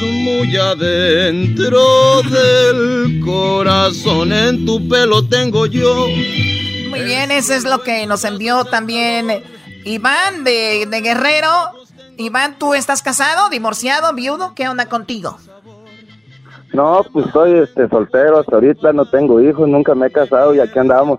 muy adentro del corazón. En tu pelo tengo yo. Muy bien, eso es lo que nos envió también Iván de, de Guerrero. Iván, ¿tú estás casado, divorciado, viudo? ¿Qué onda contigo? No, pues estoy este, soltero hasta ahorita, no tengo hijos, nunca me he casado y aquí andamos.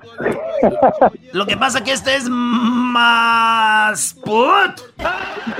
Lo que pasa que este es más put.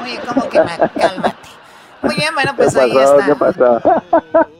Oye, ¿cómo que ma- cálmate? Muy bien, bueno, pues ¿Qué ahí pasó? está. ¿Qué pasó?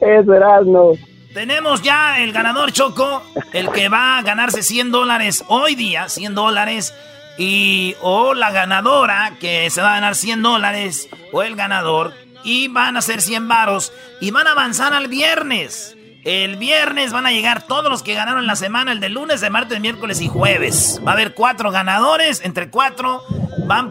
Eso era, no. Tenemos ya el ganador Choco, el que va a ganarse 100 dólares hoy día, 100 dólares. Y o la ganadora que se va a ganar 100 dólares, o el ganador, y van a ser 100 varos, y van a avanzar al viernes. El viernes van a llegar todos los que ganaron la semana, el de lunes, de martes, miércoles y jueves. Va a haber cuatro ganadores, entre cuatro van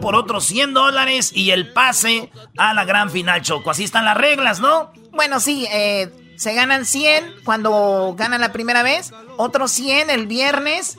por otros 100 dólares y el pase a la gran final, Choco. Así están las reglas, ¿no? Bueno, sí, eh, se ganan 100 cuando ganan la primera vez, otros 100 el viernes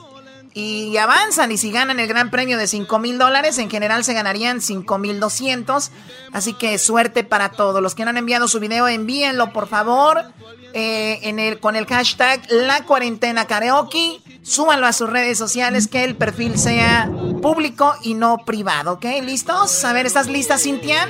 y avanzan. Y si ganan el gran premio de 5 mil dólares, en general se ganarían 5 mil 200. Así que suerte para todos. Los que no han enviado su video, envíenlo por favor eh, en el, con el hashtag La Cuarentena Karaoke. Súbanlo a sus redes sociales, que el perfil sea público y no privado, ¿ok? ¿Listos? A ver, ¿estás lista, Cintia?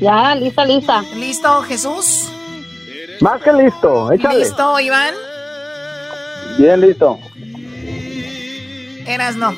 Ya, lista, lista. ¿Listo, Jesús? Más que listo, échale. ¿Listo, Iván? Bien listo. Eras no.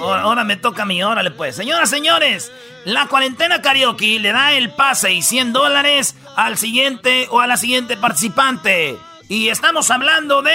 Ahora, ahora me toca a mí, órale pues. Señoras, señores, la cuarentena karaoke le da el pase y 100 dólares al siguiente o a la siguiente participante. Y estamos hablando de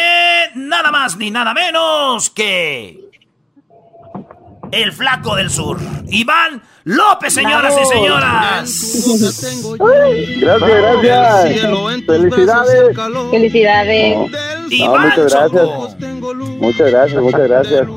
nada más ni nada menos que... El flaco del sur. Iván López, señoras y señoras. Gracias, gracias. Felicidades. Felicidades. No, muchas gracias. Muchas gracias, muchas gracias.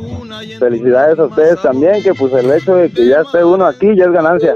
Felicidades a ustedes también, que pues el hecho de que ya esté uno aquí ya es ganancia.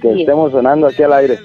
Que estemos sonando aquí al aire.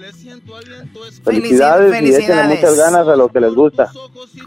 Felicidades, y échenle felicidades. muchas ganas a lo que les gusta.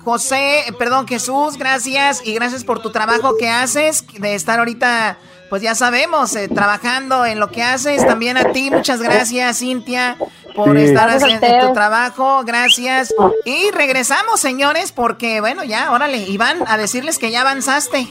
José, perdón, Jesús, gracias y gracias por tu trabajo que haces, de estar ahorita, pues ya sabemos, eh, trabajando en lo que haces. También a ti, muchas gracias, Cintia, por Sí. estar haciendo tu trabajo. Gracias. Y regresamos, señores, porque bueno, ya, órale, Iván, a decirles que ya avanzaste.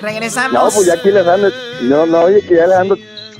Regresamos. No, pues ya aquí les ando, no, no, oye, que ya les ando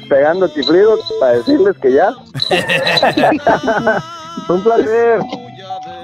pegando chiflidos para decirles que ya. Un placer.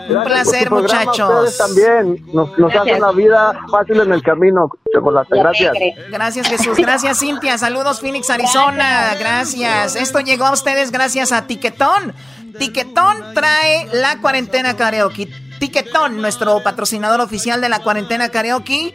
Un placer, muchachos. Ustedes también nos, nos hacen la vida fácil en el camino, chocolate. Gracias. Gracias, Jesús. Gracias, Cintia. Saludos, Phoenix, Arizona. Gracias. Esto llegó a ustedes gracias a Tiquetón. Tiquetón trae la cuarentena karaoke. Tiquetón, nuestro patrocinador oficial de la cuarentena karaoke,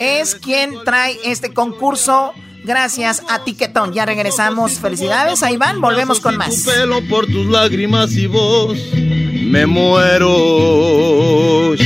es quien trae este concurso. Gracias a Tiquetón. Ya regresamos. Felicidades, ahí van. Volvemos con más. pelo por tus lágrimas y vos me muero. Uh,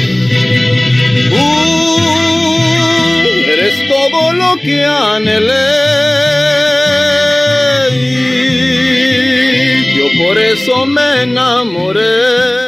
eres todo lo que anhelé. Yo por eso me enamoré.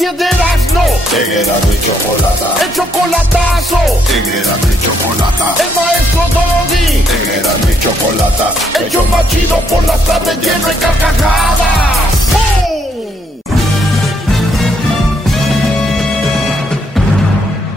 La piedras no. En Erasmo y Chocolata. El chocolatazo. En Erasmo y Chocolata. El maestro Doggy. En Erasmo y Chocolata. El show más chido por las tardes lleno de carcajadas. ¡Bum!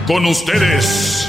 Con ustedes.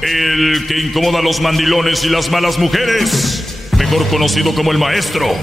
El que incomoda a los mandilones y las malas mujeres. Mejor conocido como el maestro.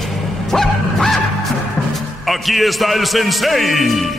Aquí está el sensei.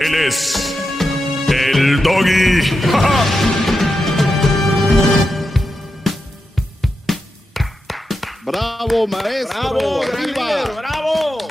Él es el doggy. Bravo, maestro. Bravo, arriba. bravo.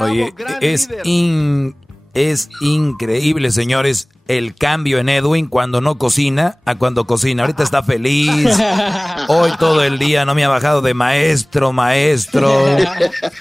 Oye, es, in- es increíble, señores, el cambio en Edwin cuando no cocina a cuando cocina. Ahorita está feliz. Hoy todo el día no me ha bajado de maestro, maestro.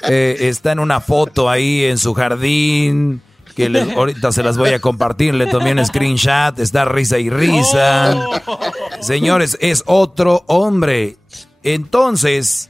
Eh, está en una foto ahí en su jardín. Que ahorita se las voy a compartir. Le tomé un screenshot. Está risa y risa. Señores, es otro hombre. Entonces,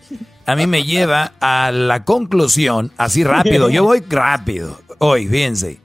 a mí me lleva a la conclusión, así rápido, yo voy rápido, hoy, fíjense.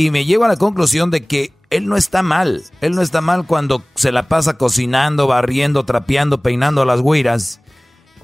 Y me llevo a la conclusión de que él no está mal. Él no está mal cuando se la pasa cocinando, barriendo, trapeando, peinando a las güiras.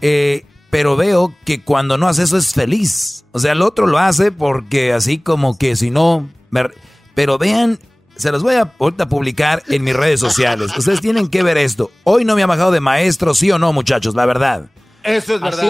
Eh, pero veo que cuando no hace eso es feliz. O sea, el otro lo hace porque así como que si no... me- Pero vean, se los voy a ahorita publicar en mis redes sociales. Ustedes tienen que ver esto. Hoy no me ha bajado de maestro, sí o no, muchachos, la verdad. Eso es verdad.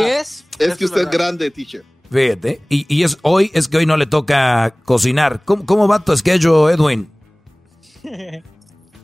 Es que usted es grande, teacher. Fíjate. Y, y es hoy, es que hoy no le toca cocinar. ¿Cómo, cómo va tu schedule, Edwin?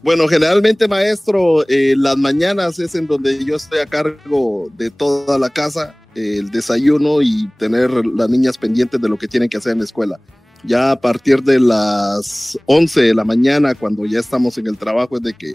Bueno, generalmente, maestro, eh, las mañanas es en donde yo estoy a cargo de toda la casa, eh, el desayuno y tener las niñas pendientes de lo que tienen que hacer en la escuela. Ya a partir de las 11 de la mañana, cuando ya estamos en el trabajo, es de que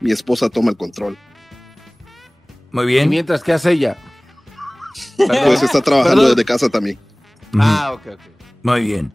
mi esposa toma el control. Muy bien. ¿Y mientras qué hace ella? Pues está trabajando Perdón. desde casa también. Ah, ok, ok. Muy bien.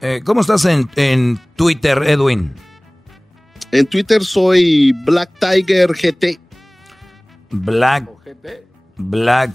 Eh, ¿Cómo estás en, en Twitter, Edwin? En Twitter soy Black Tiger GT. Black. Black.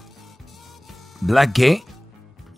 ¿Black qué?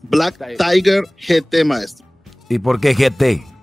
Black Tiger GT, maestro. ¿Y por qué GT?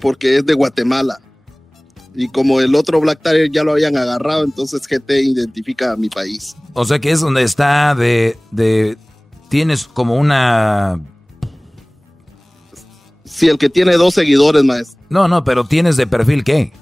porque es de Guatemala. Y como el otro Black Tiger ya lo habían agarrado, entonces GT identifica a mi país. O sea que es donde está de. de tienes como una. Sí, el que tiene dos seguidores, maestro. No, no, pero tienes de perfil qué?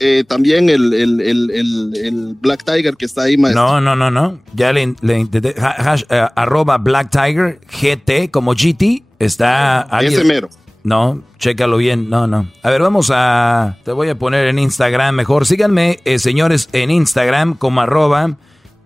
Eh, también el, el- el- el- Black Tiger que está ahí, maestro. No, no, no, no. Ya le, le hash- eh, arroba Black Tiger GT como GT. Está. alguien- Ese mero. No, chécalo bien. No, no. A ver, vamos a. Te voy a poner en Instagram mejor. Síganme, eh, señores, en Instagram como arroba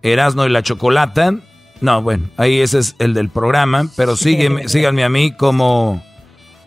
Erasno y la Chocolata. No, bueno, ahí ese es el del programa. Pero sígueme, síganme a mí como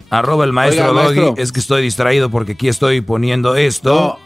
arroba el maestro Oiga, Doggy. maestro. Es que estoy distraído porque aquí estoy poniendo esto. No,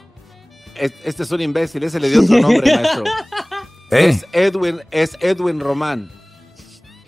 es- este es un imbécil, ese le dio otro nombre, maestro. ¿Eh? Es Edwin, es Edwin Román.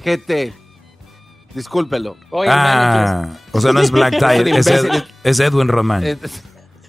GT. Discúlpelo. ah, o sea, no es Black Tiger, es, Ed- Imbécil. es Edwin Román. Es,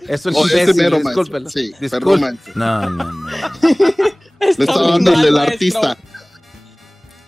es un Oh, ese imbécil, discúlpelo. Sí, maestro. No, no, no. Le estaba dando el del artista.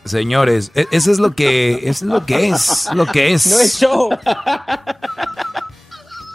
Señores, e- eso es lo que eso es lo que es, lo que es. No es show.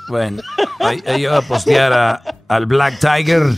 Bueno, ahí, ahí yo voy a postear a- al Black Tiger.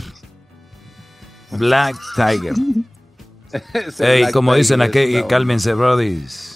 Black Tiger. Ey, como Tiger dicen aquí, está- cálmense, brodis.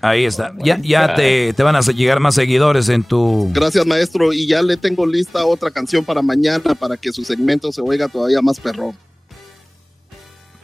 Ahí está. Ya, ya te, te van a llegar más seguidores en tu... Gracias, maestro. Y ya le tengo lista otra canción para mañana para que su segmento se oiga todavía más perrón.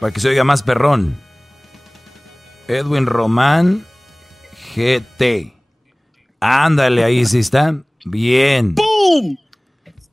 Para que se oiga más perrón. Edwin Román GT. Ándale, ahí sí está. Bien. ¡Pum!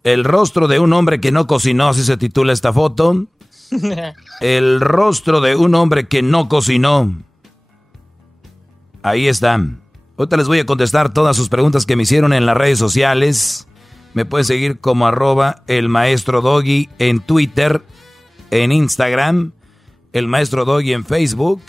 El rostro de un hombre que no cocinó, así se titula esta foto. El rostro de un hombre que no cocinó. Ahí están. Ahorita les voy a contestar todas sus preguntas que me hicieron en las redes sociales. Me pueden seguir como arroba el maestro Doggy en Twitter, en Instagram, el maestro Doggy en Facebook.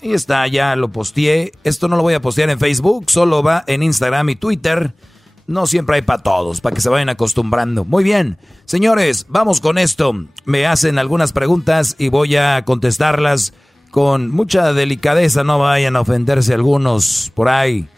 Y está, ya lo posteé. Esto no lo voy a postear en Facebook, solo va en Instagram y Twitter. No siempre hay para todos, para que se vayan acostumbrando. Muy bien, señores, vamos con esto. Me hacen algunas preguntas y voy a contestarlas con mucha delicadeza. No vayan a ofenderse algunos por ahí.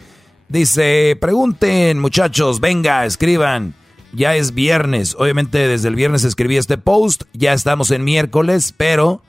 Dice, pregunten muchachos, venga, escriban. Ya es viernes. Obviamente desde el viernes escribí este post. Ya estamos en miércoles, pero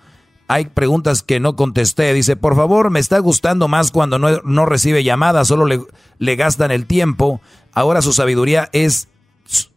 hay preguntas que no contesté. Dice, por favor, me está gustando más cuando no, recibe llamadas, solo le, le gastan el tiempo. Ahora su sabiduría es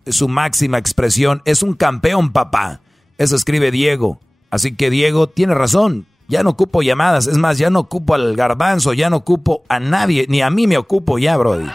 su, máxima expresión. Es un campeón, papá. Eso escribe Diego. Así que Diego tiene razón. Ya no ocupo llamadas. Es más, ya no ocupo al garbanzo, ya no ocupo a nadie. Ni a mí me ocupo ya, Brody.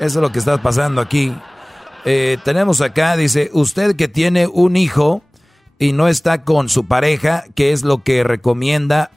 Eso es lo que está pasando aquí. Eh, tenemos acá, dice, usted que tiene un hijo y no está con su pareja, ¿qué es lo que recomienda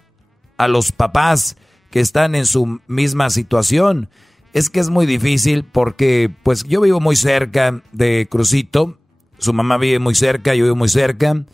a los papás que están en su misma situación? Es que es muy difícil porque pues yo vivo muy cerca de Crucito, su mamá vive muy cerca, yo vivo muy cerca.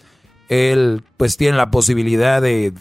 Él pues tiene la posibilidad de,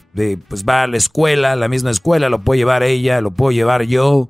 pues va a la escuela, la misma escuela, lo puedo llevar ella, lo puedo llevar yo.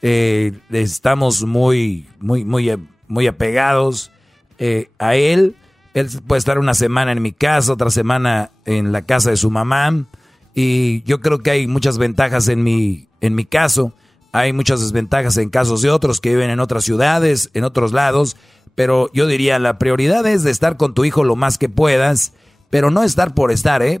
Eh, estamos muy, muy, muy, muy apegados eh, a él. Él puede estar una semana en mi casa, otra semana en la casa de su mamá. Y yo creo que hay muchas ventajas en mi, en mi caso. Hay muchas desventajas en casos de otros que viven en otras ciudades, en otros lados, pero yo diría la prioridad es de estar con tu hijo lo más que puedas, pero no estar por estar, ¿eh?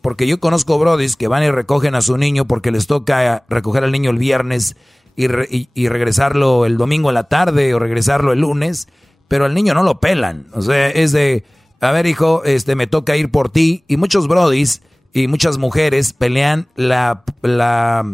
Porque yo conozco brodis que van y recogen a su niño porque les toca recoger al niño el viernes y, y, regresarlo el domingo en la tarde o regresarlo el lunes, pero al niño no lo pelan. O sea, es de, a ver hijo, este me toca ir por ti y muchos brodis y muchas mujeres pelean la, la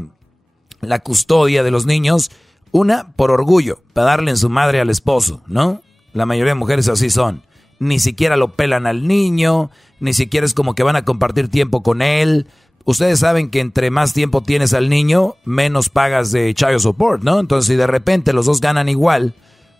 la custodia de los niños, una por orgullo, para darle en su madre al esposo, ¿no? La mayoría de mujeres así son. Ni siquiera lo pelan al niño, ni siquiera es como que van a compartir tiempo con él. Ustedes saben que entre más tiempo tienes al niño, menos pagas de child support, ¿no? Entonces, si de repente los dos ganan igual,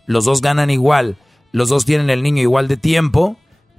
los dos ganan igual, los dos tienen el niño igual de tiempo,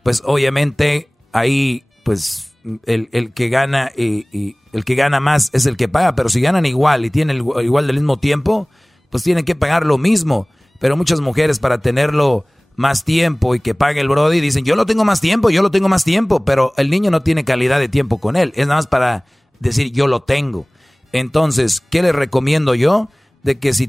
pues obviamente ahí, pues el, que gana y, el que gana más es el que paga, pero si ganan igual y tienen igual del mismo tiempo, pues tienen que pagar lo mismo. Pero muchas mujeres para tenerlo más tiempo y que pague el Brody dicen, yo lo tengo más tiempo, yo lo tengo más tiempo, pero el niño no tiene calidad de tiempo con él, es nada más para decir yo lo tengo. Entonces, ¿qué les recomiendo yo? De que si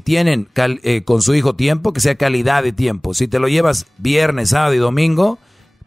tienen eh, con su hijo tiempo, que sea calidad de tiempo. Si te lo llevas viernes, sábado y domingo,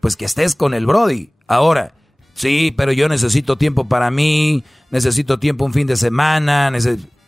pues que estés con el Brody. Ahora, Sí, pero yo necesito tiempo para mí, necesito tiempo un fin de semana.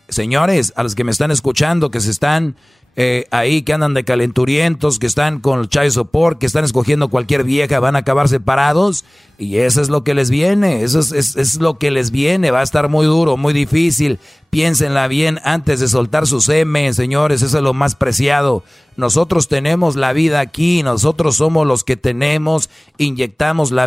Señores, a los que me están escuchando, que se están eh, ahí, que andan de calenturientos, que están con el child support, que están escogiendo cualquier vieja, van a acabar separados. Y eso es lo que les viene, eso es, es, lo que les viene. Va a estar muy duro, muy difícil. Piénsenla bien antes de soltar su semen, señores, eso es lo más preciado. Nosotros tenemos la vida aquí, nosotros somos los que tenemos, inyectamos la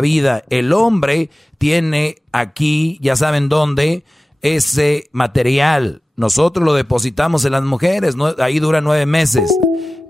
vida. El hombre tiene aquí, ya saben dónde, ese material nosotros lo depositamos en las mujeres, ahí dura nueve meses.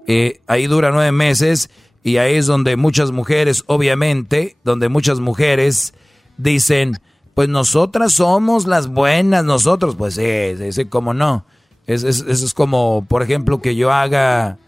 Eh, ahí dura nueve meses y ahí es donde muchas mujeres, obviamente, donde muchas mujeres dicen, pues nosotras somos las buenas, nosotros, pues sí, sí, como no. Eso es, es, como, por ejemplo, que yo haga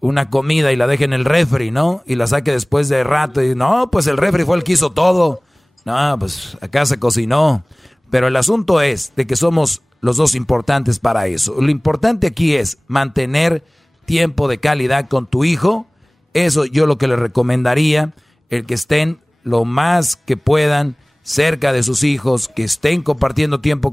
una comida y la deje en el refri, ¿no? Y la saque después de rato y no, pues el refri fue el que hizo todo. No, pues acá se cocinó. Pero el asunto es de que somos los dos importantes para eso. Lo importante aquí es mantener tiempo de calidad con tu hijo. Eso yo lo que le recomendaría, el que estén lo más que puedan cerca de sus hijos, que estén compartiendo tiempo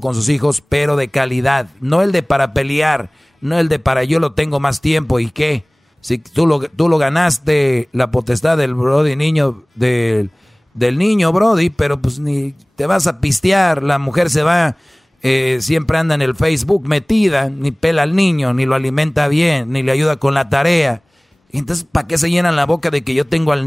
con sus hijos, pero de calidad, no el de para pelear, no el de para yo lo tengo más tiempo y qué. Si tú lo, tú lo ganaste la potestad del brody niño del, del niño brody, pero pues ni te vas a pistear, la mujer se va eh, siempre anda en el Facebook metida, ni pela al niño, ni lo alimenta bien, ni le ayuda con la tarea. Entonces, ¿para qué se llenan la boca de que yo tengo al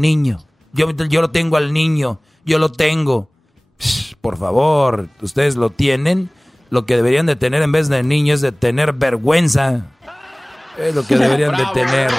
niño? Yo, yo lo tengo al niño, yo lo tengo. por favor, ustedes lo tienen. Lo que deberían de tener en vez de niños es de tener vergüenza. Es lo que deberían de tener.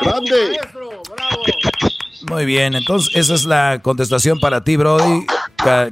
¡Grande! Muy bien, entonces esa es la contestación para ti, Brody.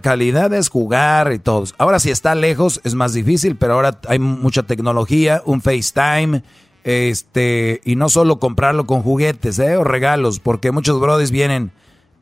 calidad es jugar y todo. Ahora si está lejos es más difícil, pero ahora hay mucha tecnología, un FaceTime, este, y no solo comprarlo con juguetes, ¿eh? O regalos, porque muchos Brodis vienen,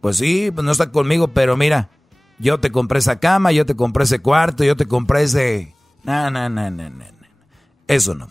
pues sí, pues no está conmigo, pero mira, yo te compré esa cama, yo te compré ese cuarto, yo te compré ese... No, no, no, no, no. Eso no.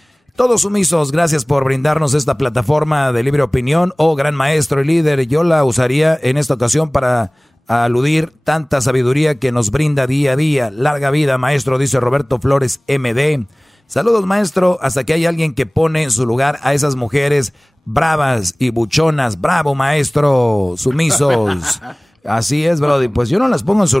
Todos sumisos, gracias por brindarnos esta plataforma de libre opinión. Oh, gran maestro y líder, yo la usaría en esta ocasión para aludir tanta sabiduría que nos brinda día a día. Larga vida, maestro, dice Roberto Flores MD. Saludos, maestro, hasta que hay alguien que pone en su lugar a esas mujeres bravas y buchonas. Bravo, maestro, sumisos. Así es, Brody. Pues yo no las pongo en su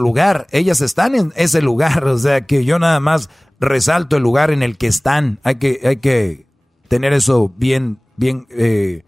lugar. Ellas están en ese lugar. O sea que yo nada más resalto el lugar en el que están. Hay que, hay que tener eso bien, bien, eh,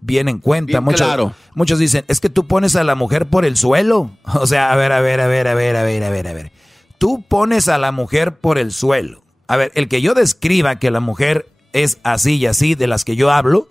bien en cuenta. muchos, muchos dicen, es que tú pones a la mujer por el suelo. O sea, a ver, a ver, a ver, a ver, a ver, a ver, a ver. Tú pones a la mujer por el suelo. A ver, el que yo describa que la mujer es así y así, de las que yo hablo,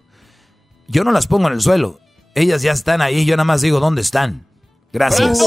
yo no las pongo en el suelo. Ellas ya están ahí, yo nada más digo dónde están. Gracias.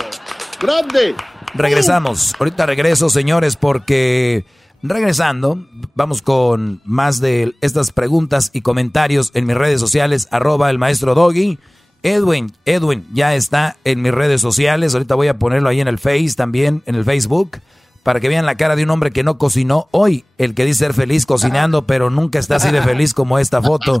¡Grande! Regresamos. Ahorita regreso, señores, porque regresando, vamos con más de estas preguntas y comentarios en mis redes sociales, arroba el maestro Doggy. Edwin, Edwin ya está en mis redes sociales. Ahorita voy a ponerlo ahí en el Face también, en el Facebook para que vean la cara de un hombre que no cocinó hoy, el que dice ser feliz cocinando, pero nunca está así de feliz como esta foto.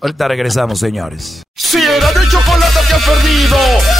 Ahorita regresamos, señores. Si era de chocolate que has perdido,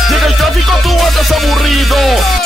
llega el tráfico tú andas aburrido.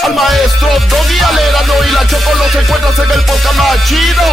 Al maestro Doggy Alerano y la Choco los encuentras en el podcast más chido.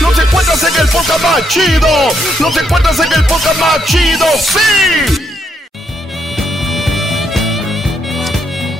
Los encuentras en el podcast más chido. Los encuentras en el podcast más chido. ¡Sí!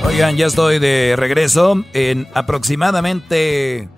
Oigan, ya estoy de regreso. En aproximadamente,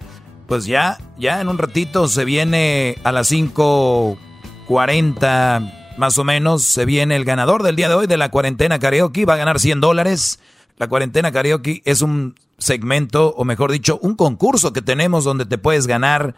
pues ya, ya en un ratito se viene a las 5.40 más o menos, se viene el ganador del día de hoy de la cuarentena karaoke. Va a ganar 100 dólares. La cuarentena karaoke es un segmento, o mejor dicho, un concurso que tenemos donde te puedes ganar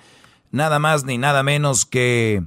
nada más ni nada menos que,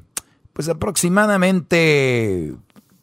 pues aproximadamente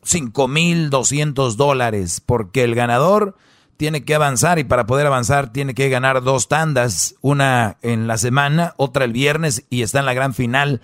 5.200 dólares. Porque el ganador tiene que avanzar y para poder avanzar tiene que ganar dos tandas, una en la semana, otra el viernes y está en la gran final.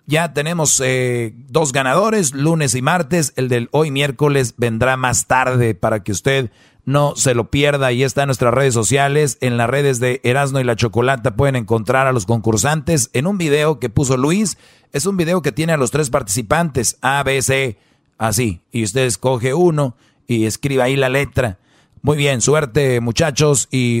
Ya tenemos eh, dos ganadores, lunes y martes. El del hoy miércoles vendrá más tarde para que usted no se lo pierda y está en nuestras redes sociales. En las redes de Erasno y la Chocolata pueden encontrar a los concursantes en un video que puso Luis. Es un video que tiene a los tres participantes, A, B, C, así. Y usted escoge uno y escribe ahí la letra. Muy bien, suerte muchachos. Y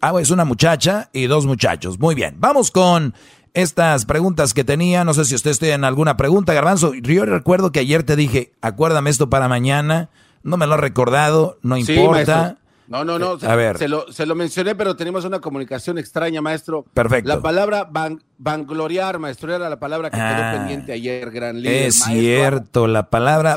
ah, es una muchacha y dos muchachos. Muy bien, vamos con estas preguntas que tenía. No sé si usted tiene alguna pregunta, Garbanzo. Yo recuerdo que ayer te dije, acuérdame esto para mañana. No me lo ha recordado, no importa. no, no, no. a ver. Se lo, se lo, mencioné, pero tenemos una comunicación extraña, maestro. Perfecto. La palabra van, vangloriar, maestro, era la palabra que quedó ah, pendiente ayer, gran líder. Es cierto, la palabra.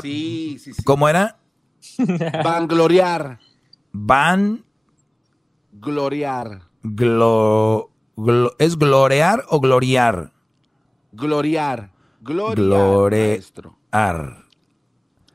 Sí, sí, sí. ¿Cómo era? Vangloriar. Van. Gloriar. Glo, ¿Es gloriar o gloriar? Gloriar. Gloriar.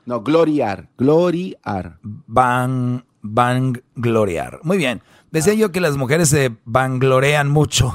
No, gloriar. Gloriar. Van. Van gloriar. Muy bien. Decía yo que las mujeres se vanglorean mucho.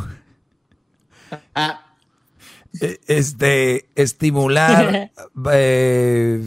E, este, estimular, eh,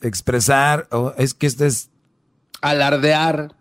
expresar, es que este es Alardear.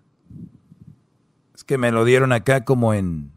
Es que me lo dieron acá como en,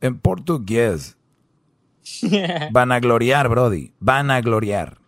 en portugués. Van a gloriar, Brody. Van a gloriar.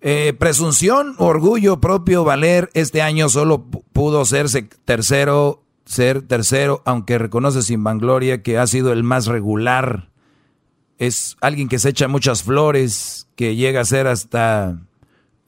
Eh, presunción, orgullo propio, valer. Este año solo pudo ser tercero, ser tercero, aunque reconoce sin vangloria que ha sido el más regular. Es alguien que se echa muchas flores, que llega a ser hasta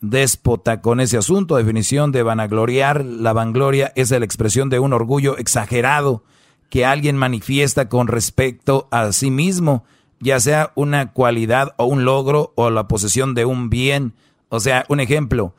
déspota con ese asunto. Definición de vanagloriar. La vangloria es la expresión de un orgullo exagerado que alguien manifiesta con respecto a sí mismo, ya sea una cualidad o un logro o la posesión de un bien. O sea, un ejemplo,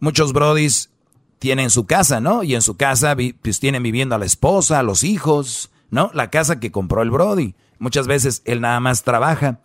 muchos brodis tienen su casa, ¿no? Y en su casa pues tienen viviendo a la esposa, a los hijos, ¿no? La casa que compró el Brody. Muchas veces él nada más trabaja.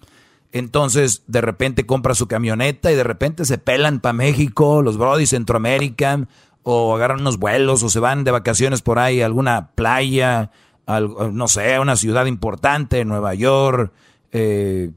Entonces, de repente compra su camioneta y de repente se pelan para México, los Brody Centroamérica, o agarran unos vuelos, o se van de vacaciones por ahí a alguna playa, no sé, una ciudad importante, Nueva York, eh,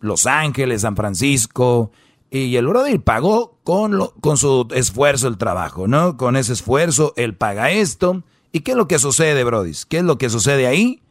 Los Ángeles, San Francisco. Y el Brody pagó con, lo, con su esfuerzo el trabajo, ¿no? Con ese esfuerzo él paga esto. ¿Y qué es lo que sucede, Brody? ¿Qué es lo que sucede ahí?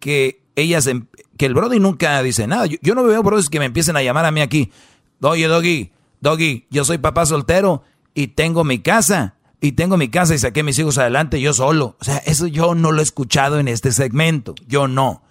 Que ellas, em, que el Brody nunca dice nada. Yo, no veo Brody que me empiecen a llamar a mí aquí. Oye, Doggy, Doggy, yo soy papá soltero y tengo mi casa. Y tengo mi casa y saqué mis hijos adelante yo solo. O sea, eso yo no lo he escuchado en este segmento. Yo no.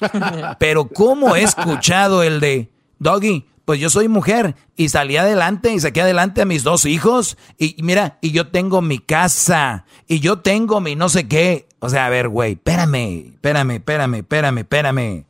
Pero ¿cómo he escuchado el de, Doggy, pues yo soy mujer y salí adelante y saqué adelante a mis dos hijos y, mira, y yo tengo mi casa y yo tengo mi no sé qué. O sea, a ver, güey, espérame, espérame, espérame, espérame, espérame.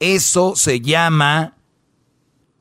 Eso se llama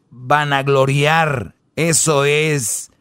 vanagloriar. Eso es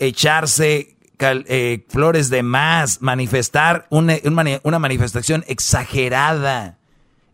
echarse eh, flores de más, manifestar una, una manifestación exagerada.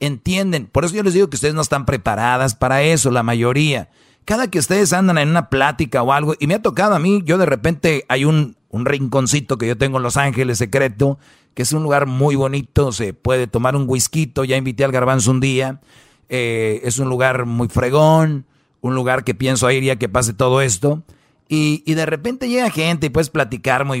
¿Entienden? Por eso yo les digo que ustedes no están preparadas para eso, la mayoría cada que ustedes andan en una plática o algo, y me ha tocado a mí, yo de repente hay un, un rinconcito que yo tengo en Los Ángeles secreto, que es un lugar muy bonito, se puede tomar un whisky, ya invité al garbanzo un día, eh, es un lugar muy fregón, un lugar que pienso ir ya que pase todo esto, y, y de repente llega gente y puedes platicar muy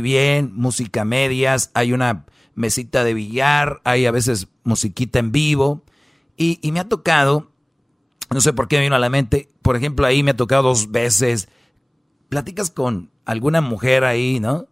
bien, música medias, hay una mesita de billar, hay a veces musiquita en vivo, y, y me ha tocado no sé por qué me vino a la mente. Por ejemplo, ahí me ha tocado dos veces. Platicas con alguna mujer ahí, ¿no?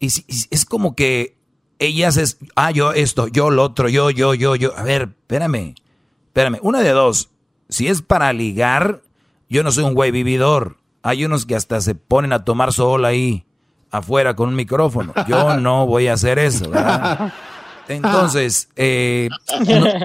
Y, es como que ellas es, ah, yo esto, yo lo otro, yo, yo, yo, yo. A ver, espérame, espérame. Una de dos. Si es para ligar, yo no soy un güey vividor. Hay unos que hasta se ponen a tomar sol ahí afuera con un micrófono. Yo no voy a hacer eso. ¿verdad? Entonces, eh,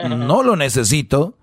no, lo necesito.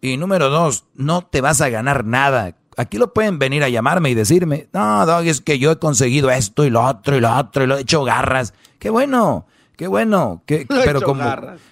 Y número dos, no te vas a ganar nada. Aquí lo pueden venir a llamarme y decirme, no, Dog, es que yo he conseguido esto y lo otro y lo otro y lo he hecho garras. Qué bueno, qué bueno. Que, pero como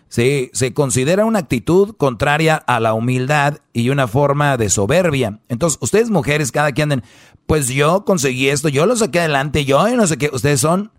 sí, se considera una actitud contraria a la humildad y una forma de soberbia. Entonces, ustedes mujeres, cada quien anden, pues yo conseguí esto, yo lo saqué adelante, yo y no sé qué. Ustedes son,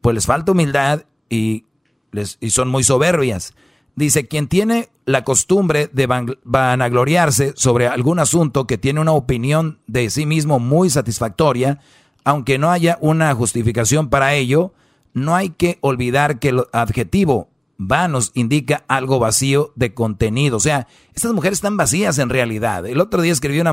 pues les falta humildad y, les, y son muy soberbias. Dice, quien tiene la costumbre de vanagloriarse sobre algún asunto que tiene una opinión de sí mismo muy satisfactoria, aunque no haya una justificación para ello, no hay que olvidar que el adjetivo vanos indica algo vacío de contenido. O sea, estas mujeres están vacías en realidad. El otro día escribió una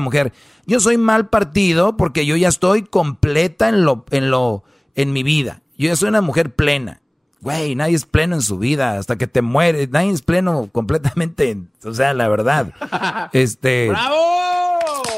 mujer, yo soy mal partido porque yo ya estoy completa en lo, en lo, en mi vida. Yo ya soy una mujer plena. Güey, nadie es pleno en su vida hasta que te mueres. Nadie es pleno completamente. O sea, la verdad. Este. ¡Bravo!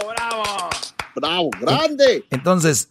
¡Bravo! ¡Bravo! ¡Grande! Entonces,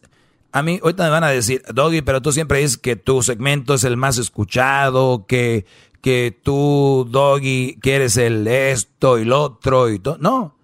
a mí, ahorita me van a decir, Doggy, pero tú siempre dices que tu segmento es el más escuchado, que, que tú, Doggy, quieres el esto y lo otro y todo. No.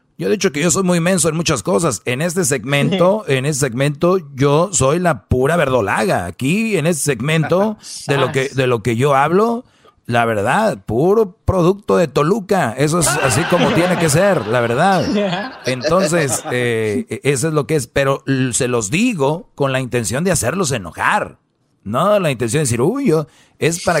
Yo he dicho que yo soy muy inmenso en muchas cosas. En este segmento, en este segmento, yo soy la pura verdolaga. Aquí, en este segmento, de lo que, de lo que yo hablo, la verdad, puro producto de Toluca. Eso es así como tiene que ser, la verdad. Entonces, eh, eso es lo que es. Pero se los digo con la intención de hacerlos enojar. No, la intención de decir, uy, yo, es para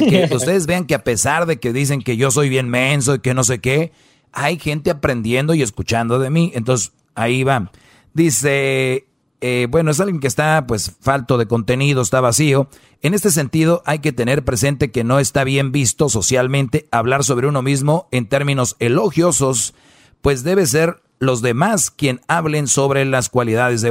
que ustedes vean que a pesar de que dicen que yo soy bien menso y que no sé qué, hay gente aprendiendo y escuchando de mí. Entonces, ahí va. Dice, eh, bueno, es alguien que está pues falto de contenido, está vacío. En este sentido, hay que tener presente que no está bien visto socialmente hablar sobre uno mismo en términos elogiosos, pues debe ser los demás quien hablen sobre las cualidades de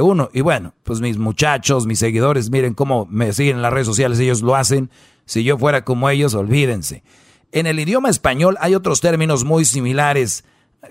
uno. Y bueno, pues mis muchachos, mis seguidores, miren cómo me siguen en las redes sociales, ellos lo hacen. Si yo fuera como ellos, olvídense. En el idioma español hay otros términos muy similares.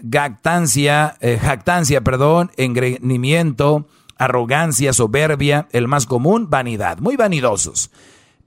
Gactancia, eh, jactancia, perdón, engreimiento, arrogancia, soberbia, el más común, vanidad, muy vanidosos.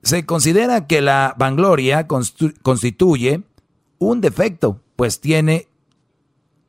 Se considera que la vangloria constituye un defecto, pues tiene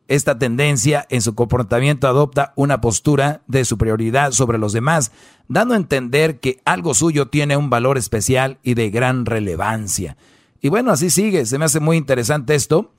esta tendencia en su comportamiento adopta una postura de superioridad sobre los demás, dando a entender que algo suyo tiene un valor especial y de gran relevancia. Y bueno, así sigue, se me hace muy interesante esto.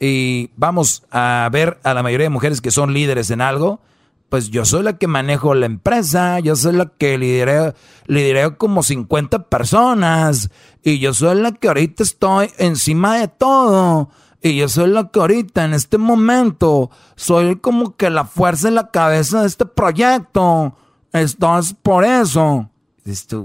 Y vamos a ver a la mayoría de mujeres que son líderes en algo. Pues yo soy la que manejo la empresa, yo soy la que lideré, lideré como 50 personas y yo soy la que ahorita estoy encima de todo y yo soy la que ahorita, en este momento, soy como que la fuerza en la cabeza de este proyecto. Estás por eso. Dices tú,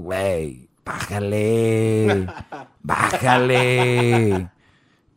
güey, bájale, bájale.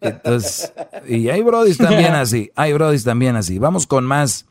Entonces, y hay brodis también así, hay brodis también así. Vamos con más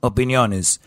opiniones.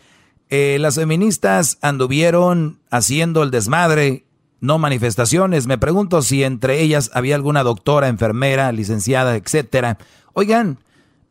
Eh, las feministas anduvieron haciendo el desmadre no manifestaciones. Me pregunto si entre ellas había alguna doctora, enfermera, licenciada, etcétera. Oigan,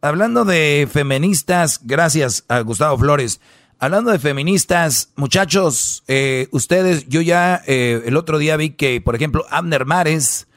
hablando de feministas, gracias a Gustavo Flores. Hablando de feministas, muchachos, eh, ustedes, yo ya eh, el otro día vi que, por ejemplo, Abner Mares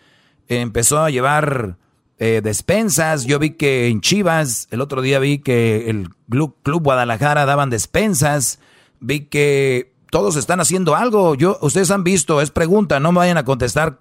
empezó a llevar eh, despensas. Yo vi que en Chivas, el otro día vi que el Club Guadalajara daban despensas. Vi que todos están haciendo algo. Yo, ustedes han visto, es pregunta, no me vayan a contestar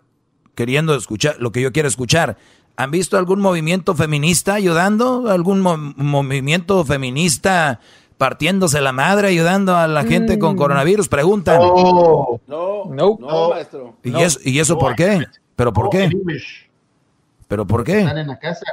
queriendo escuchar lo que yo quiero escuchar. ¿Han visto algún movimiento feminista ayudando? ¿Algún movimiento feminista partiéndose la madre ayudando a la gente con mm. coronavirus? Preguntan. No, no, no, maestro. ¿Y, Eso, ¿Y eso por qué? ¿Pero por qué? ¿Pero por qué? Están en la casa.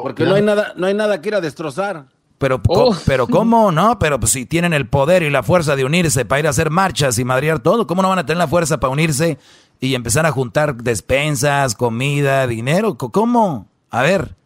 Porque no hay nada, no hay nada que ir a destrozar. Pero, pero ¿cómo? No, pero pues, si tienen el poder y la fuerza de unirse para ir a hacer marchas y madrear todo, ¿cómo no van a tener la fuerza para unirse y empezar a juntar despensas, comida, dinero? ¿Cómo? A ver.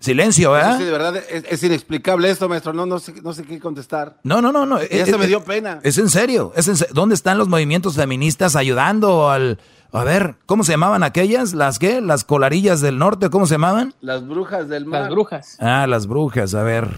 Silencio, ¿verdad? Sí, de verdad es, inexplicable esto, maestro. No, no, sé, no sé qué contestar. No, no, no. no. Ya se me dio pena. Es en serio. Es en ¿Dónde están los movimientos feministas ayudando al, a ver, ¿cómo se llamaban aquellas? ¿Las qué? ¿Las colarillas del norte? ¿Cómo se llamaban? Las brujas del mar. Las brujas. Ah, las brujas, a ver.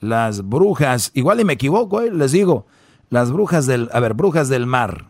Las brujas. Igual y me equivoco, ¿eh? les digo. Las brujas del... A ver, brujas del mar.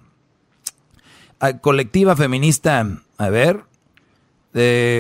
Ah, colectiva feminista. A ver.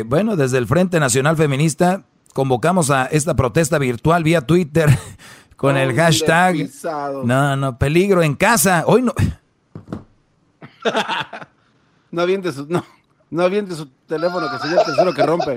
bueno, desde el Frente Nacional Feminista convocamos a esta protesta virtual vía Twitter con el hashtag... No, no, peligro en casa. Hoy no... No aviente su, no, no aviente su teléfono que sería el tercero que rompe.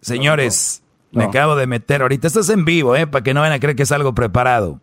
Señores, me acabo de meter ahorita. Esto es en vivo, ¿eh? Para que no vayan a creer que es algo preparado.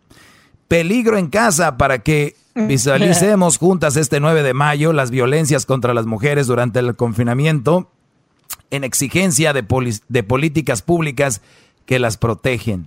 Peligro en casa para que visualicemos juntas este 9 de mayo las violencias contra las mujeres durante el confinamiento en exigencia de, de políticas públicas que las protegen.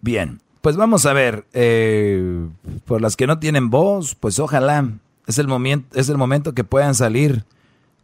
Bien, pues vamos a ver. Eh, por las que no tienen voz, pues ojalá. Es el, momento, es el momento que puedan salir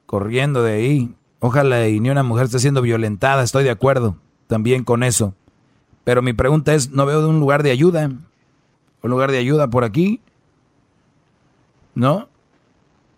corriendo de ahí. Ojalá y ni una mujer esté siendo violentada, estoy de acuerdo también con eso. Pero mi pregunta es, ¿no veo de un lugar de ayuda? ¿Un lugar de ayuda por aquí? ¿No?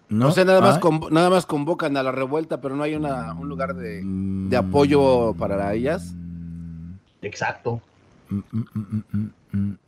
No, sé, nada más, nada más convocan a la revuelta, pero no hay una, un lugar de, de apoyo para ellas. Exacto.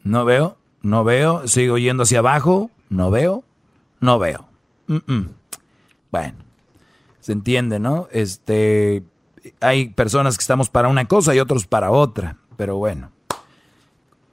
No veo, no veo, sigo yendo hacia abajo, no veo, no veo. Bueno, se entiende, ¿no? Este, hay personas que estamos para una cosa y otros para otra, pero bueno.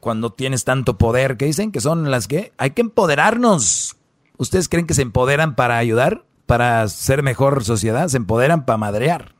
Cuando tienes tanto poder, que dicen que son las que hay que empoderarnos. ¿Ustedes creen que se empoderan para ayudar? ¿Para ser mejor sociedad? ¿Se empoderan para madrear?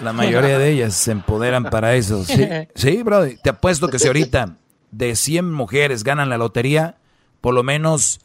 La mayoría de ellas se empoderan para eso. Sí, sí bro. Te apuesto que si ahorita de 100 mujeres ganan la lotería, por lo menos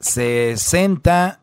60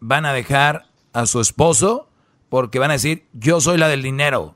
van a dejar a su esposo porque van a decir, yo soy la del dinero,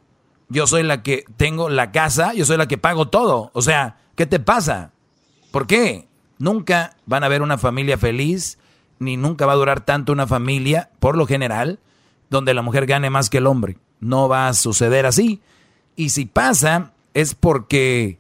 yo soy la que tengo la casa, yo soy la que pago todo. O sea, ¿qué te pasa? ¿Por qué? Nunca van a ver una familia feliz, ni nunca va a durar tanto una familia, por lo general, donde la mujer gane más que el hombre no va a suceder así. Y si pasa, es porque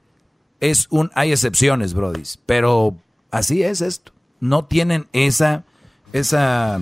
es un, hay excepciones, brodis, pero así es esto. No tienen esa, esa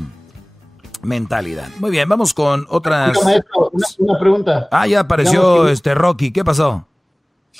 mentalidad. Muy bien, vamos con otras. una, pregunta. Ah, ya apareció este Rocky. ¿Qué pasó?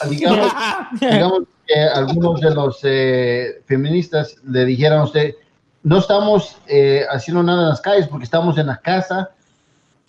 digamos, digamos que algunos de los eh, feministas le dijeron a usted, no estamos eh, haciendo nada en las calles porque estamos en la casa,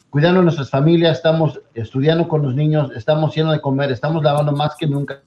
cuidando a nuestras familias, estamos estudiando con los niños, estamos haciendo de comer, estamos lavando más que nunca.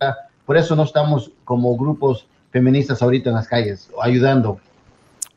Por eso no estamos como grupos feministas ahorita en las calles, ayudando.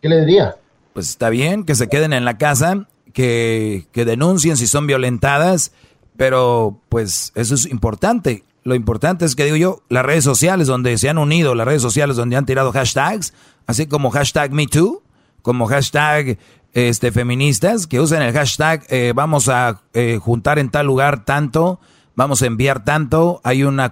¿Qué le diría? Pues está bien que se queden en la casa, que, que denuncien si son violentadas, pero pues eso es importante. Lo importante es que digo yo, las redes sociales donde se han unido, las redes sociales donde han tirado hashtags, así como hashtag MeToo, como hashtag este, feministas, que usen el hashtag eh, vamos a eh, juntar en tal lugar tanto, vamos a enviar tanto, hay una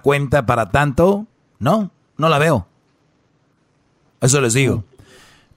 cuenta para tanto. No, no la veo. Eso les digo.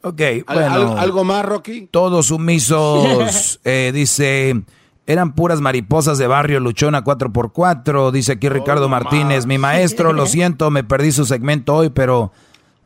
Ok, bueno. ¿Algo más, Rocky? Todos sumisos, eh, dice... Eran puras mariposas de barrio luchona 4x4, dice aquí Ricardo Martínez. Mi maestro, lo siento, me perdí su segmento hoy, pero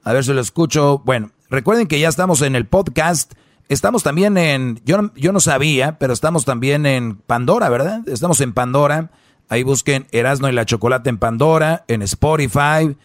a ver si lo escucho. Bueno, recuerden que ya estamos en el podcast. Estamos también en, yo, yo no sabía, pero estamos también en Pandora, ¿verdad? Estamos en Pandora. Ahí busquen Erasno y la Chocolate en Pandora, en Spotify,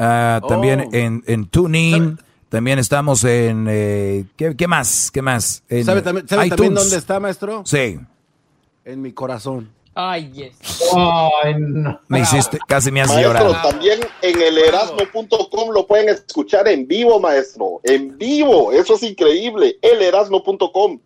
ah, también oh. en, en TuneIn. También estamos en... Eh, ¿qué, más? ¿Qué más? ¿Sabe, también, dónde está, maestro? Sí en mi corazón. Ay, yes. No. Me hiciste, casi me has maestro, llorado. también en el erasmo.com lo pueden escuchar en vivo, maestro. En vivo. Eso es increíble. Elerasmo.com.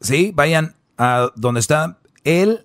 Sí, vayan a donde está el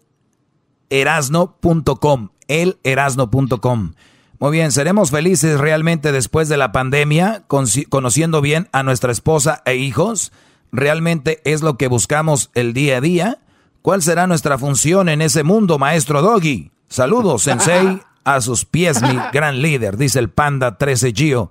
erasno.com. El erasno.com. Muy bien, seremos felices realmente después de la pandemia, conociendo bien a nuestra esposa e hijos. Realmente es lo que buscamos el día a día ¿Cuál será nuestra función en ese mundo, maestro Doggy? Saludos, Sensei, a sus pies, mi gran líder, dice el Panda 13 Gio.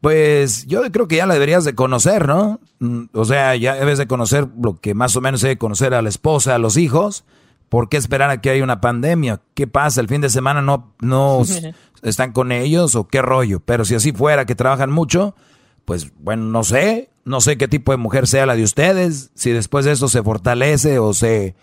Pues yo creo que ya la deberías de conocer, ¿no? Mm, o sea, ya debes de conocer lo que más o menos debe conocer a la esposa, a los hijos. ¿Por qué esperar a que haya una pandemia? ¿Qué pasa? ¿El fin de semana no, no están con ellos o qué rollo? Pero si así fuera, que trabajan mucho, pues bueno, no sé, no sé qué tipo de mujer sea la de ustedes, si después de eso se fortalece o se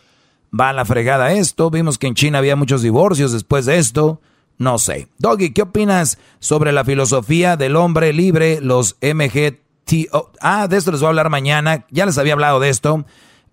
va a la fregada esto. Vimos que en China había muchos divorcios después de esto. No sé. Doggy, ¿qué opinas sobre la filosofía del hombre libre, los MGTO? Ah, de esto les voy a hablar mañana. Ya les había hablado de esto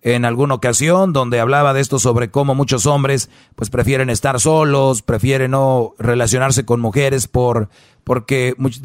en alguna ocasión donde hablaba de esto sobre cómo muchos hombres pues prefieren estar solos, prefieren no relacionarse con mujeres por porque pues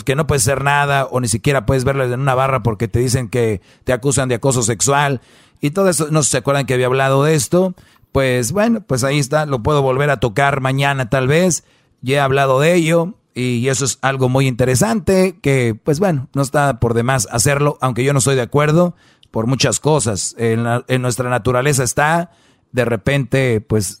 no puedes ser nada o ni siquiera puedes verles en una barra porque te dicen que te acusan de acoso sexual y todo eso, no se acuerdan que había hablado de esto, pues bueno, pues ahí está, lo puedo volver a tocar mañana tal vez, ya he hablado de ello y eso es algo muy interesante que pues bueno, no está por demás hacerlo, aunque yo no estoy de acuerdo, por muchas cosas. En, nuestra naturaleza está, de repente, pues,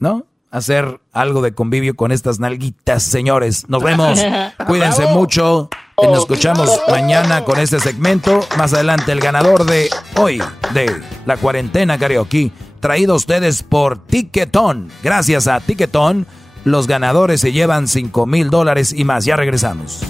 ¿no? Hacer algo de convivio con estas nalguitas, señores. Nos vemos. Cuídense mucho. Y nos escuchamos mañana con este segmento. Más adelante, el ganador de hoy, de la cuarentena karaoke, traído a ustedes por Tiquetón. Gracias a Tiquetón, los ganadores se llevan 5 mil dólares y más. Ya regresamos.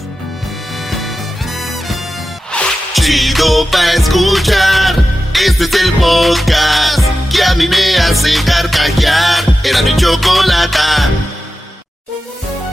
Chido pa' escuchar. Este es el podcast que a mí me hace carcajear. Era mi chocolata.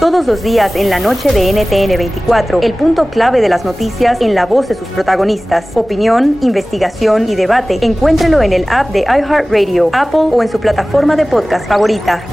Todos los días en la noche de NTN 24, el punto clave de las noticias en la voz de sus protagonistas. Opinión, investigación y debate. Encuéntrelo en el app de iHeartRadio, Apple o en su plataforma de podcast favorita.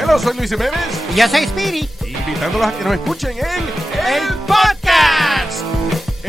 Hola, soy Luis Jiménez. Y yo soy Spirit invitándolos a que nos escuchen en el podcast.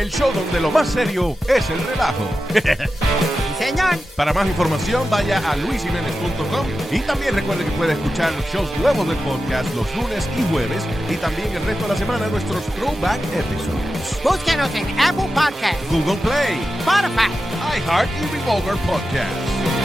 El show donde lo más serio es el relajo. señor. Para más información vaya a luisimenez.com y también recuerde que puede escuchar shows nuevos del podcast los lunes y jueves y también el resto de la semana nuestros throwback episodes. Búsquenos en Apple Podcast, Google Play, Spotify, iHeart y Revolver Podcast.